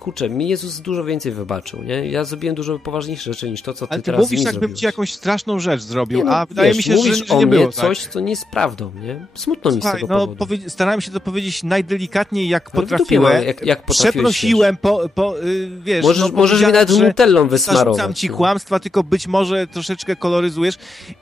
kurczę, mi Jezus dużo więcej wybaczył, nie? Ja zrobiłem dużo poważniejsze rzeczy niż to, co ty, Ale ty teraz mówisz, mi jakbym ci jakąś straszną rzecz zrobił, Nie, no, a wydaje wiesz, mi się, że, mówisz że o nie było coś, tak. co nie jest prawdą, nie? Smutno mi z Słuchaj, tego no, powodu. starałem się to powiedzieć najdelikatniej, jak Ale potrafiłem. mam, jak- jak Przeprosiłem, po, po, y, wiesz... Możesz, no, możesz mi nawet że nutellą Zarzucam wysmarować. ci no. kłamstwa, tylko być może troszeczkę koloryzujesz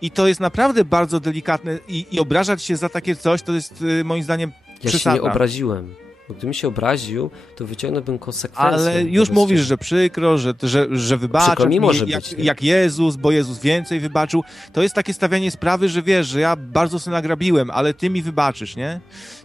i to jest naprawdę bardzo delikatne i, i obrażać się za takie coś, to jest y, moim zdaniem Ja się nie obraziłem. Bo gdybym się obraził, to wyciągnąłbym konsekwencje. Ale już mówisz, że przykro, że, że, że wybaczasz mi może jak, być, jak Jezus, bo Jezus więcej wybaczył. To jest takie stawianie sprawy, że wiesz, że ja bardzo sobie nagrabiłem, ale ty mi wybaczysz, nie?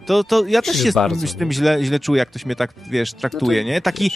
To, to ja też się z bardzo, tym, z tym nie? źle, źle czuję, jak ktoś mnie tak, wiesz, traktuje, No to- nie? Taki,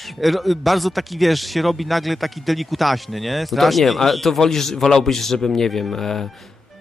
bardzo taki, wiesz, się robi nagle taki delikutaśny, nie? No to nie wiem, a to wolisz, wolałbyś, żebym, nie wiem, e,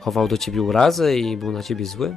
chował do ciebie urazę i był na ciebie zły?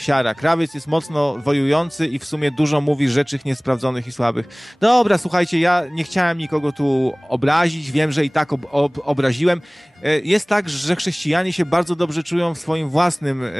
Siara. Krawiec jest mocno wojujący i w sumie dużo mówi rzeczy niesprawdzonych i słabych. Dobra, słuchajcie, ja nie chciałem nikogo tu obrazić, wiem, że i tak ob ob obraziłem. E, Jest tak, że chrześcijanie się bardzo dobrze czują w swoim własnym, e,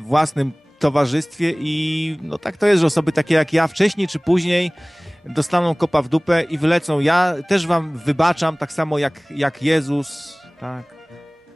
własnym towarzystwie i no tak to jest, że osoby takie jak ja wcześniej czy później dostaną kopa w dupę i wylecą. Ja też wam wybaczam, tak samo jak, jak Jezus, tak.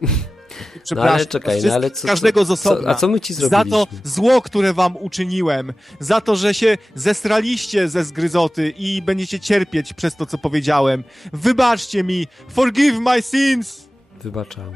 Przepraszam, ale czekaj, no ale co- każdego z co- osobna. a co my ci Za to zrobiliśmy? zło, które wam uczyniłem, za to, że się zesraliście ze zgryzoty i będziecie cierpieć przez to, co powiedziałem. Wybaczcie mi! Forgive my sins! Wybaczam.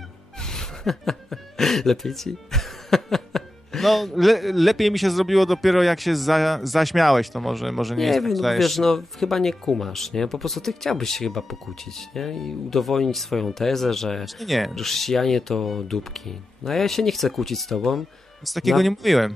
Lepiej ci? No, le lepiej mi się zrobiło dopiero jak się za zaśmiałeś, to może, może nie, Nie jest wiem, tak no, wiesz, no chyba nie kumasz, nie? Po prostu ty chciałbyś się chyba pokłócić, nie? I udowodnić swoją tezę, że, Nie, chrześcijanie to dupki. No ja się nie chcę kłócić z tobą. nic takiego No. nie mówiłem.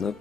No,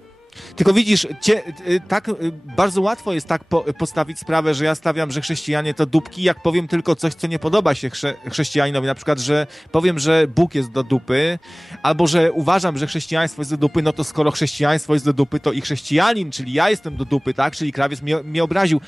Tylko widzisz, cie, y, tak, y, bardzo łatwo jest tak po, postawić sprawę, że ja stawiam, że chrześcijanie to dupki, jak powiem tylko coś, co nie podoba się chrze, chrześcijaninowi. Na przykład, że powiem, że Bóg jest do dupy, albo że uważam, że chrześcijaństwo jest do dupy, no to skoro chrześcijaństwo jest do dupy, to i chrześcijanin, czyli ja jestem do dupy, tak? Czyli krawiec mnie, mnie obraził.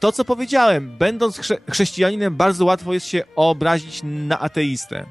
to, co powiedziałem, będąc chrze chrześcijaninem, bardzo łatwo jest się obrazić na ateistę.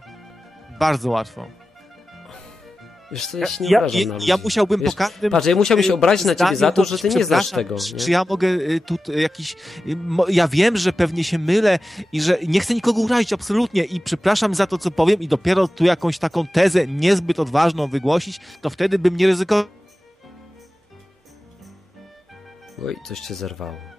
Bardzo łatwo. Wiesz co, ja się nie ja, ja, ja musiałbym Wiesz, po każdym... Patrz, ja musiałbym się obrazić na ciebie za to, że ty nie znasz tego. Czy, Nie? czy ja mogę y, tu y, jakiś... y, Ja wiem, że pewnie się mylę i że nie chcę nikogo urazić absolutnie i przepraszam za to, co powiem i dopiero tu jakąś taką tezę niezbyt odważną wygłosić, to wtedy bym nie ryzykował Oj, coś cię zerwało.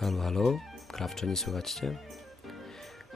Halo, halo? Krawcze, nie słychać cię?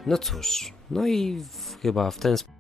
No cóż, no i w, chyba w ten sposób.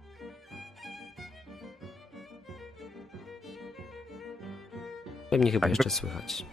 Pewnie chyba Tak, jeszcze słychać.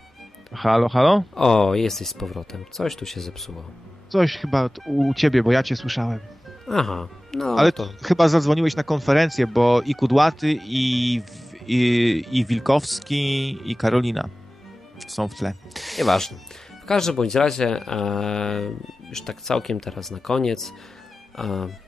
Halo, halo? O, jesteś z powrotem. Coś tu się zepsuło. Coś chyba u ciebie, bo ja cię słyszałem. Aha, no Ale to... chyba zadzwoniłeś na konferencję, bo i Kudłaty, i, i, i Wilkowski, i Karolina są w tle. Nieważne. W każdym bądź razie, e, już tak całkiem teraz na koniec,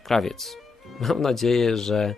krawiec. Mam nadzieję, że.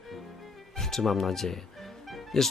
Czy mam nadzieję? Wiesz,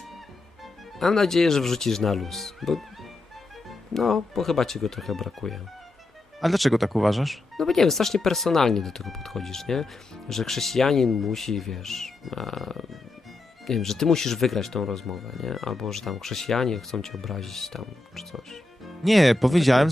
mam nadzieję, że wrzucisz na luz, bo. No, bo chyba ci go trochę brakuje. A dlaczego tak uważasz? No bo nie wiem, strasznie personalnie do tego podchodzisz, nie? Że chrześcijanin musi, wiesz. A, nie wiem, że ty musisz wygrać tą rozmowę, nie? Albo że tam chrześcijanie chcą cię obrazić tam, czy coś. Nie, powiedziałem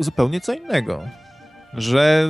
zupełnie co innego. Że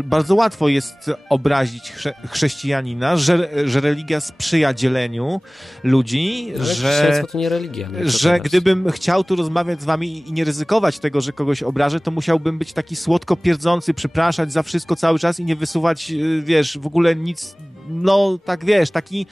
y, bardzo łatwo jest obrazić chrze chrześcijanina, że, że religia sprzyja dzieleniu ludzi, Ale że, to nie religia. Co że gdybym chciał tu rozmawiać z wami i nie ryzykować tego, że kogoś obrażę, to musiałbym być taki słodko pierdzący, przepraszać za wszystko cały czas i nie wysuwać, y, wiesz, w ogóle nic, no tak wiesz, taki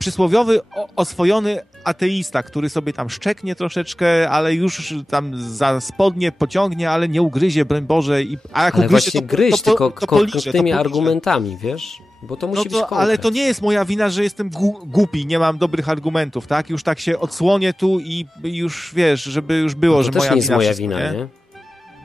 przysłowiowy, oswojony ateista, który sobie tam szczeknie troszeczkę, ale już tam za spodnie pociągnie, ale nie ugryzie, broń Boże. I, a jak Ale ugryzie, to, gryź, to, to, tylko to, to to konkretnymi argumentami, wiesz? Bo to musi No być to, konkret. ale to nie jest moja wina, że jestem gu- głupi, nie mam dobrych argumentów, tak? Już tak się odsłonię tu i już wiesz, żeby już było, to że moja nie jest wina moja wszystko, wina, nie?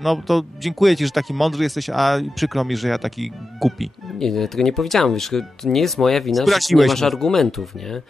No to dziękuję ci, że taki mądry jesteś, a przykro mi, że ja taki głupi. Nie, nie, tego nie powiedziałem, wiesz, to nie jest moja wina, że nie masz mnie. argumentów, nie?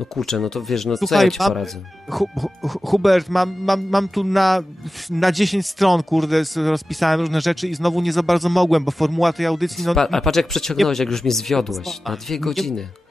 No kurczę, no to wiesz, no co Słuchaj, ja ci mam- poradzę? Hu, Hu- Hubert, mam, mam, mam tu na, na 10 stron, kurde, rozpisałem różne rzeczy i znowu nie za bardzo mogłem, bo formuła tej audycji, no... Pa, ale patrz jak przeciągnąłeś, jak już mnie zwiodłeś. Na dwie Nie- godziny. fo-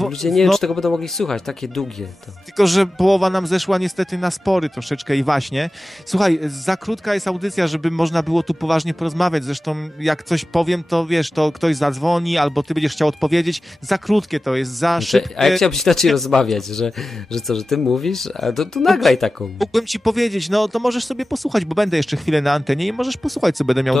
Ludzie nie wiem, no, czy tego będą mogli słuchać, takie długie to. Tylko, że połowa nam zeszła niestety na spory troszeczkę i właśnie. Słuchaj, za krótka jest audycja, żeby można było tu poważnie porozmawiać. Zresztą jak coś powiem, to wiesz, to ktoś zadzwoni albo ty będziesz chciał odpowiedzieć. Za krótkie to jest, za szybkie. a jak chciałbyś inaczej rozmawiać, że, że co, że ty mówisz, a to, to nagraj taką. Mógłbym ci powiedzieć, no to możesz sobie posłuchać, bo będę jeszcze chwilę na antenie i możesz posłuchać, co będę miał To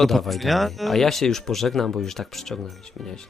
do dawaj, powiedzenia. dawaj. A ja się już pożegnam, bo już tak przyciągnęliśmy nieźle.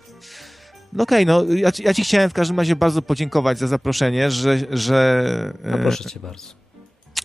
No okej, no ja, ci- ja ci chciałem w każdym razie bardzo podziękować za zaproszenie, że, że No e, proszę cię bardzo.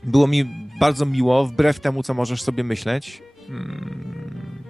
było mi bardzo miło, wbrew temu, co możesz sobie myśleć. Mm,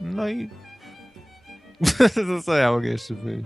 No i to co ja mogę jeszcze powiedzieć?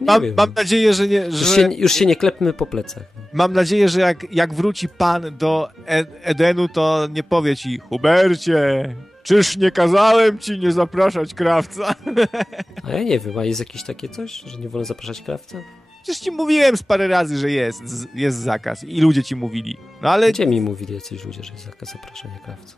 Mam, mam nadzieję, że nie, Już, że, się, już się nie klepmy po plecach. mam nadzieję, że jak, jak wróci pan do e Edenu, to nie powie ci Hubercie, czyż nie kazałem ci nie zapraszać krawca? A ja nie wiem, a jest jakieś takie coś, że nie wolno zapraszać krawca? Przecież ci mówiłem z parę razy, że jest, jest zakaz i ludzie ci mówili. No ale Gdzie mi mówili jacyś ludzie, że jest zakaz zapraszania krawca?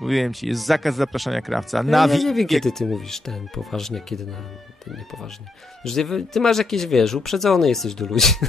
Mówiłem ci, jest zakaz zapraszania krawca. Ja, Na ja wi- nie wiem, kiedy ty mówisz ten poważnie, kiedy na ten niepoważnie. Ty, ty masz jakieś, wiesz, uprzedzony jesteś do ludzi.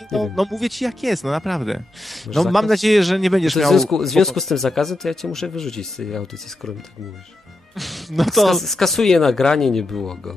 nie no, wiem. no mówię ci jak jest, no naprawdę. Masz No zakaz? mam nadzieję, że nie będziesz To w miał... związku, w związku z tym zakazem, to ja cię muszę wyrzucić z tej audycji, skoro mi tak mówisz. No to Skas, skasuję nagranie, nie było go.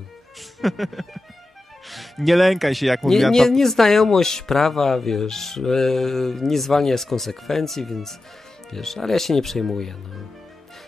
nie lękaj się, jak Nie, mówiłem. nie, nieznajomość prawa, wiesz, e, nie zwalnia z konsekwencji, więc wiesz, ale ja się nie przejmuję. No.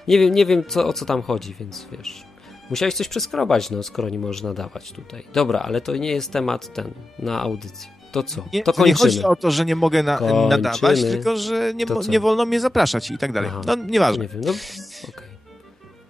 Nie wiem, nie wiem co, o co tam chodzi, więc wiesz. Musiałeś coś przeskrobać, no, skoro nie możesz nadawać tutaj. Dobra, ale to nie jest temat ten na audycji. To co? Nie, to to nie chodzi o to, że nie mogę na, nadawać, tylko że nie, nie wolno mnie zapraszać i tak dalej. Aha. No nieważne. Nie wiem, no okej.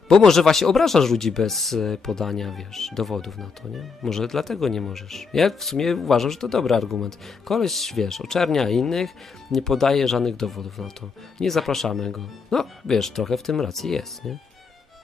Bo może właśnie obrażasz ludzi bez e, podania, wiesz, dowodów na to, nie? Może dlatego nie możesz. Ja w sumie uważam, że to dobry argument. Koleś, wiesz, oczernia innych, nie podaje żadnych dowodów na to. Nie zapraszamy go. No, wiesz, trochę w tym racji jest, nie?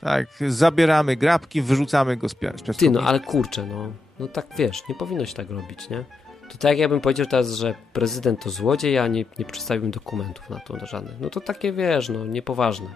Tak, zabieramy grabki, wyrzucamy go z, pia- z Ty, no ale kurczę, no. No tak, wiesz, nie powinno się tak robić, nie? To tak jakbym powiedział teraz, że prezydent to złodziej, a nie, nie przedstawił dokumentów na to żadnych. No to takie, wiesz, no niepoważne.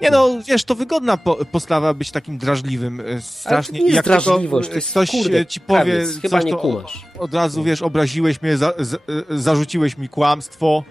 Nie no, wiesz, to wygodna po postawa być takim drażliwym e, strasznie. Ale to nie jest drażliwość, to jest, ktoś kurde, ci powie, krawiec, chyba coś, nie kumasz. Od razu, wiesz, obraziłeś mnie, za, z, zarzuciłeś mi kłamstwo.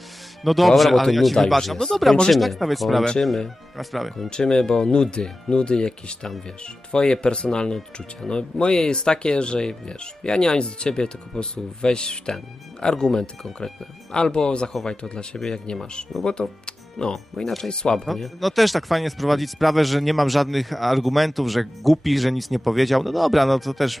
No dobrze, dobra, ale ja ci wybaczam. No dobra, kończymy, możesz tak stawiać sprawę. Kończymy, sprawę. kończymy, bo nudy, nudy jakieś tam, wiesz, twoje personalne odczucia. No moje jest takie, że, wiesz, ja nie mam nic do ciebie, tylko po prostu weź ten, argumenty konkretne. Albo zachowaj to dla siebie, jak nie masz. No bo to, no, bo inaczej słabo, No, nie? no też tak fajnie sprowadzić sprawę, że nie mam żadnych argumentów, że głupi, że nic nie powiedział. No dobra, no to też,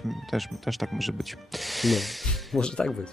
też, też tak może być. No, może tak być.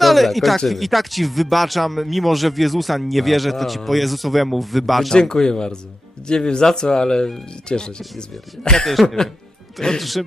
No Dobra, ale i tak, i tak ci wybaczam, mimo że w Jezusa nie wierzę, to ci po Jezusowemu wybaczam. Dziękuję bardzo. Nie wiem za co, ale cieszę się niezmiernie. Ja też nie wiem.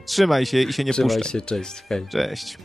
Trzymaj się i się nie Trzymaj puszczaj. się, cześć. Hej. Cześć.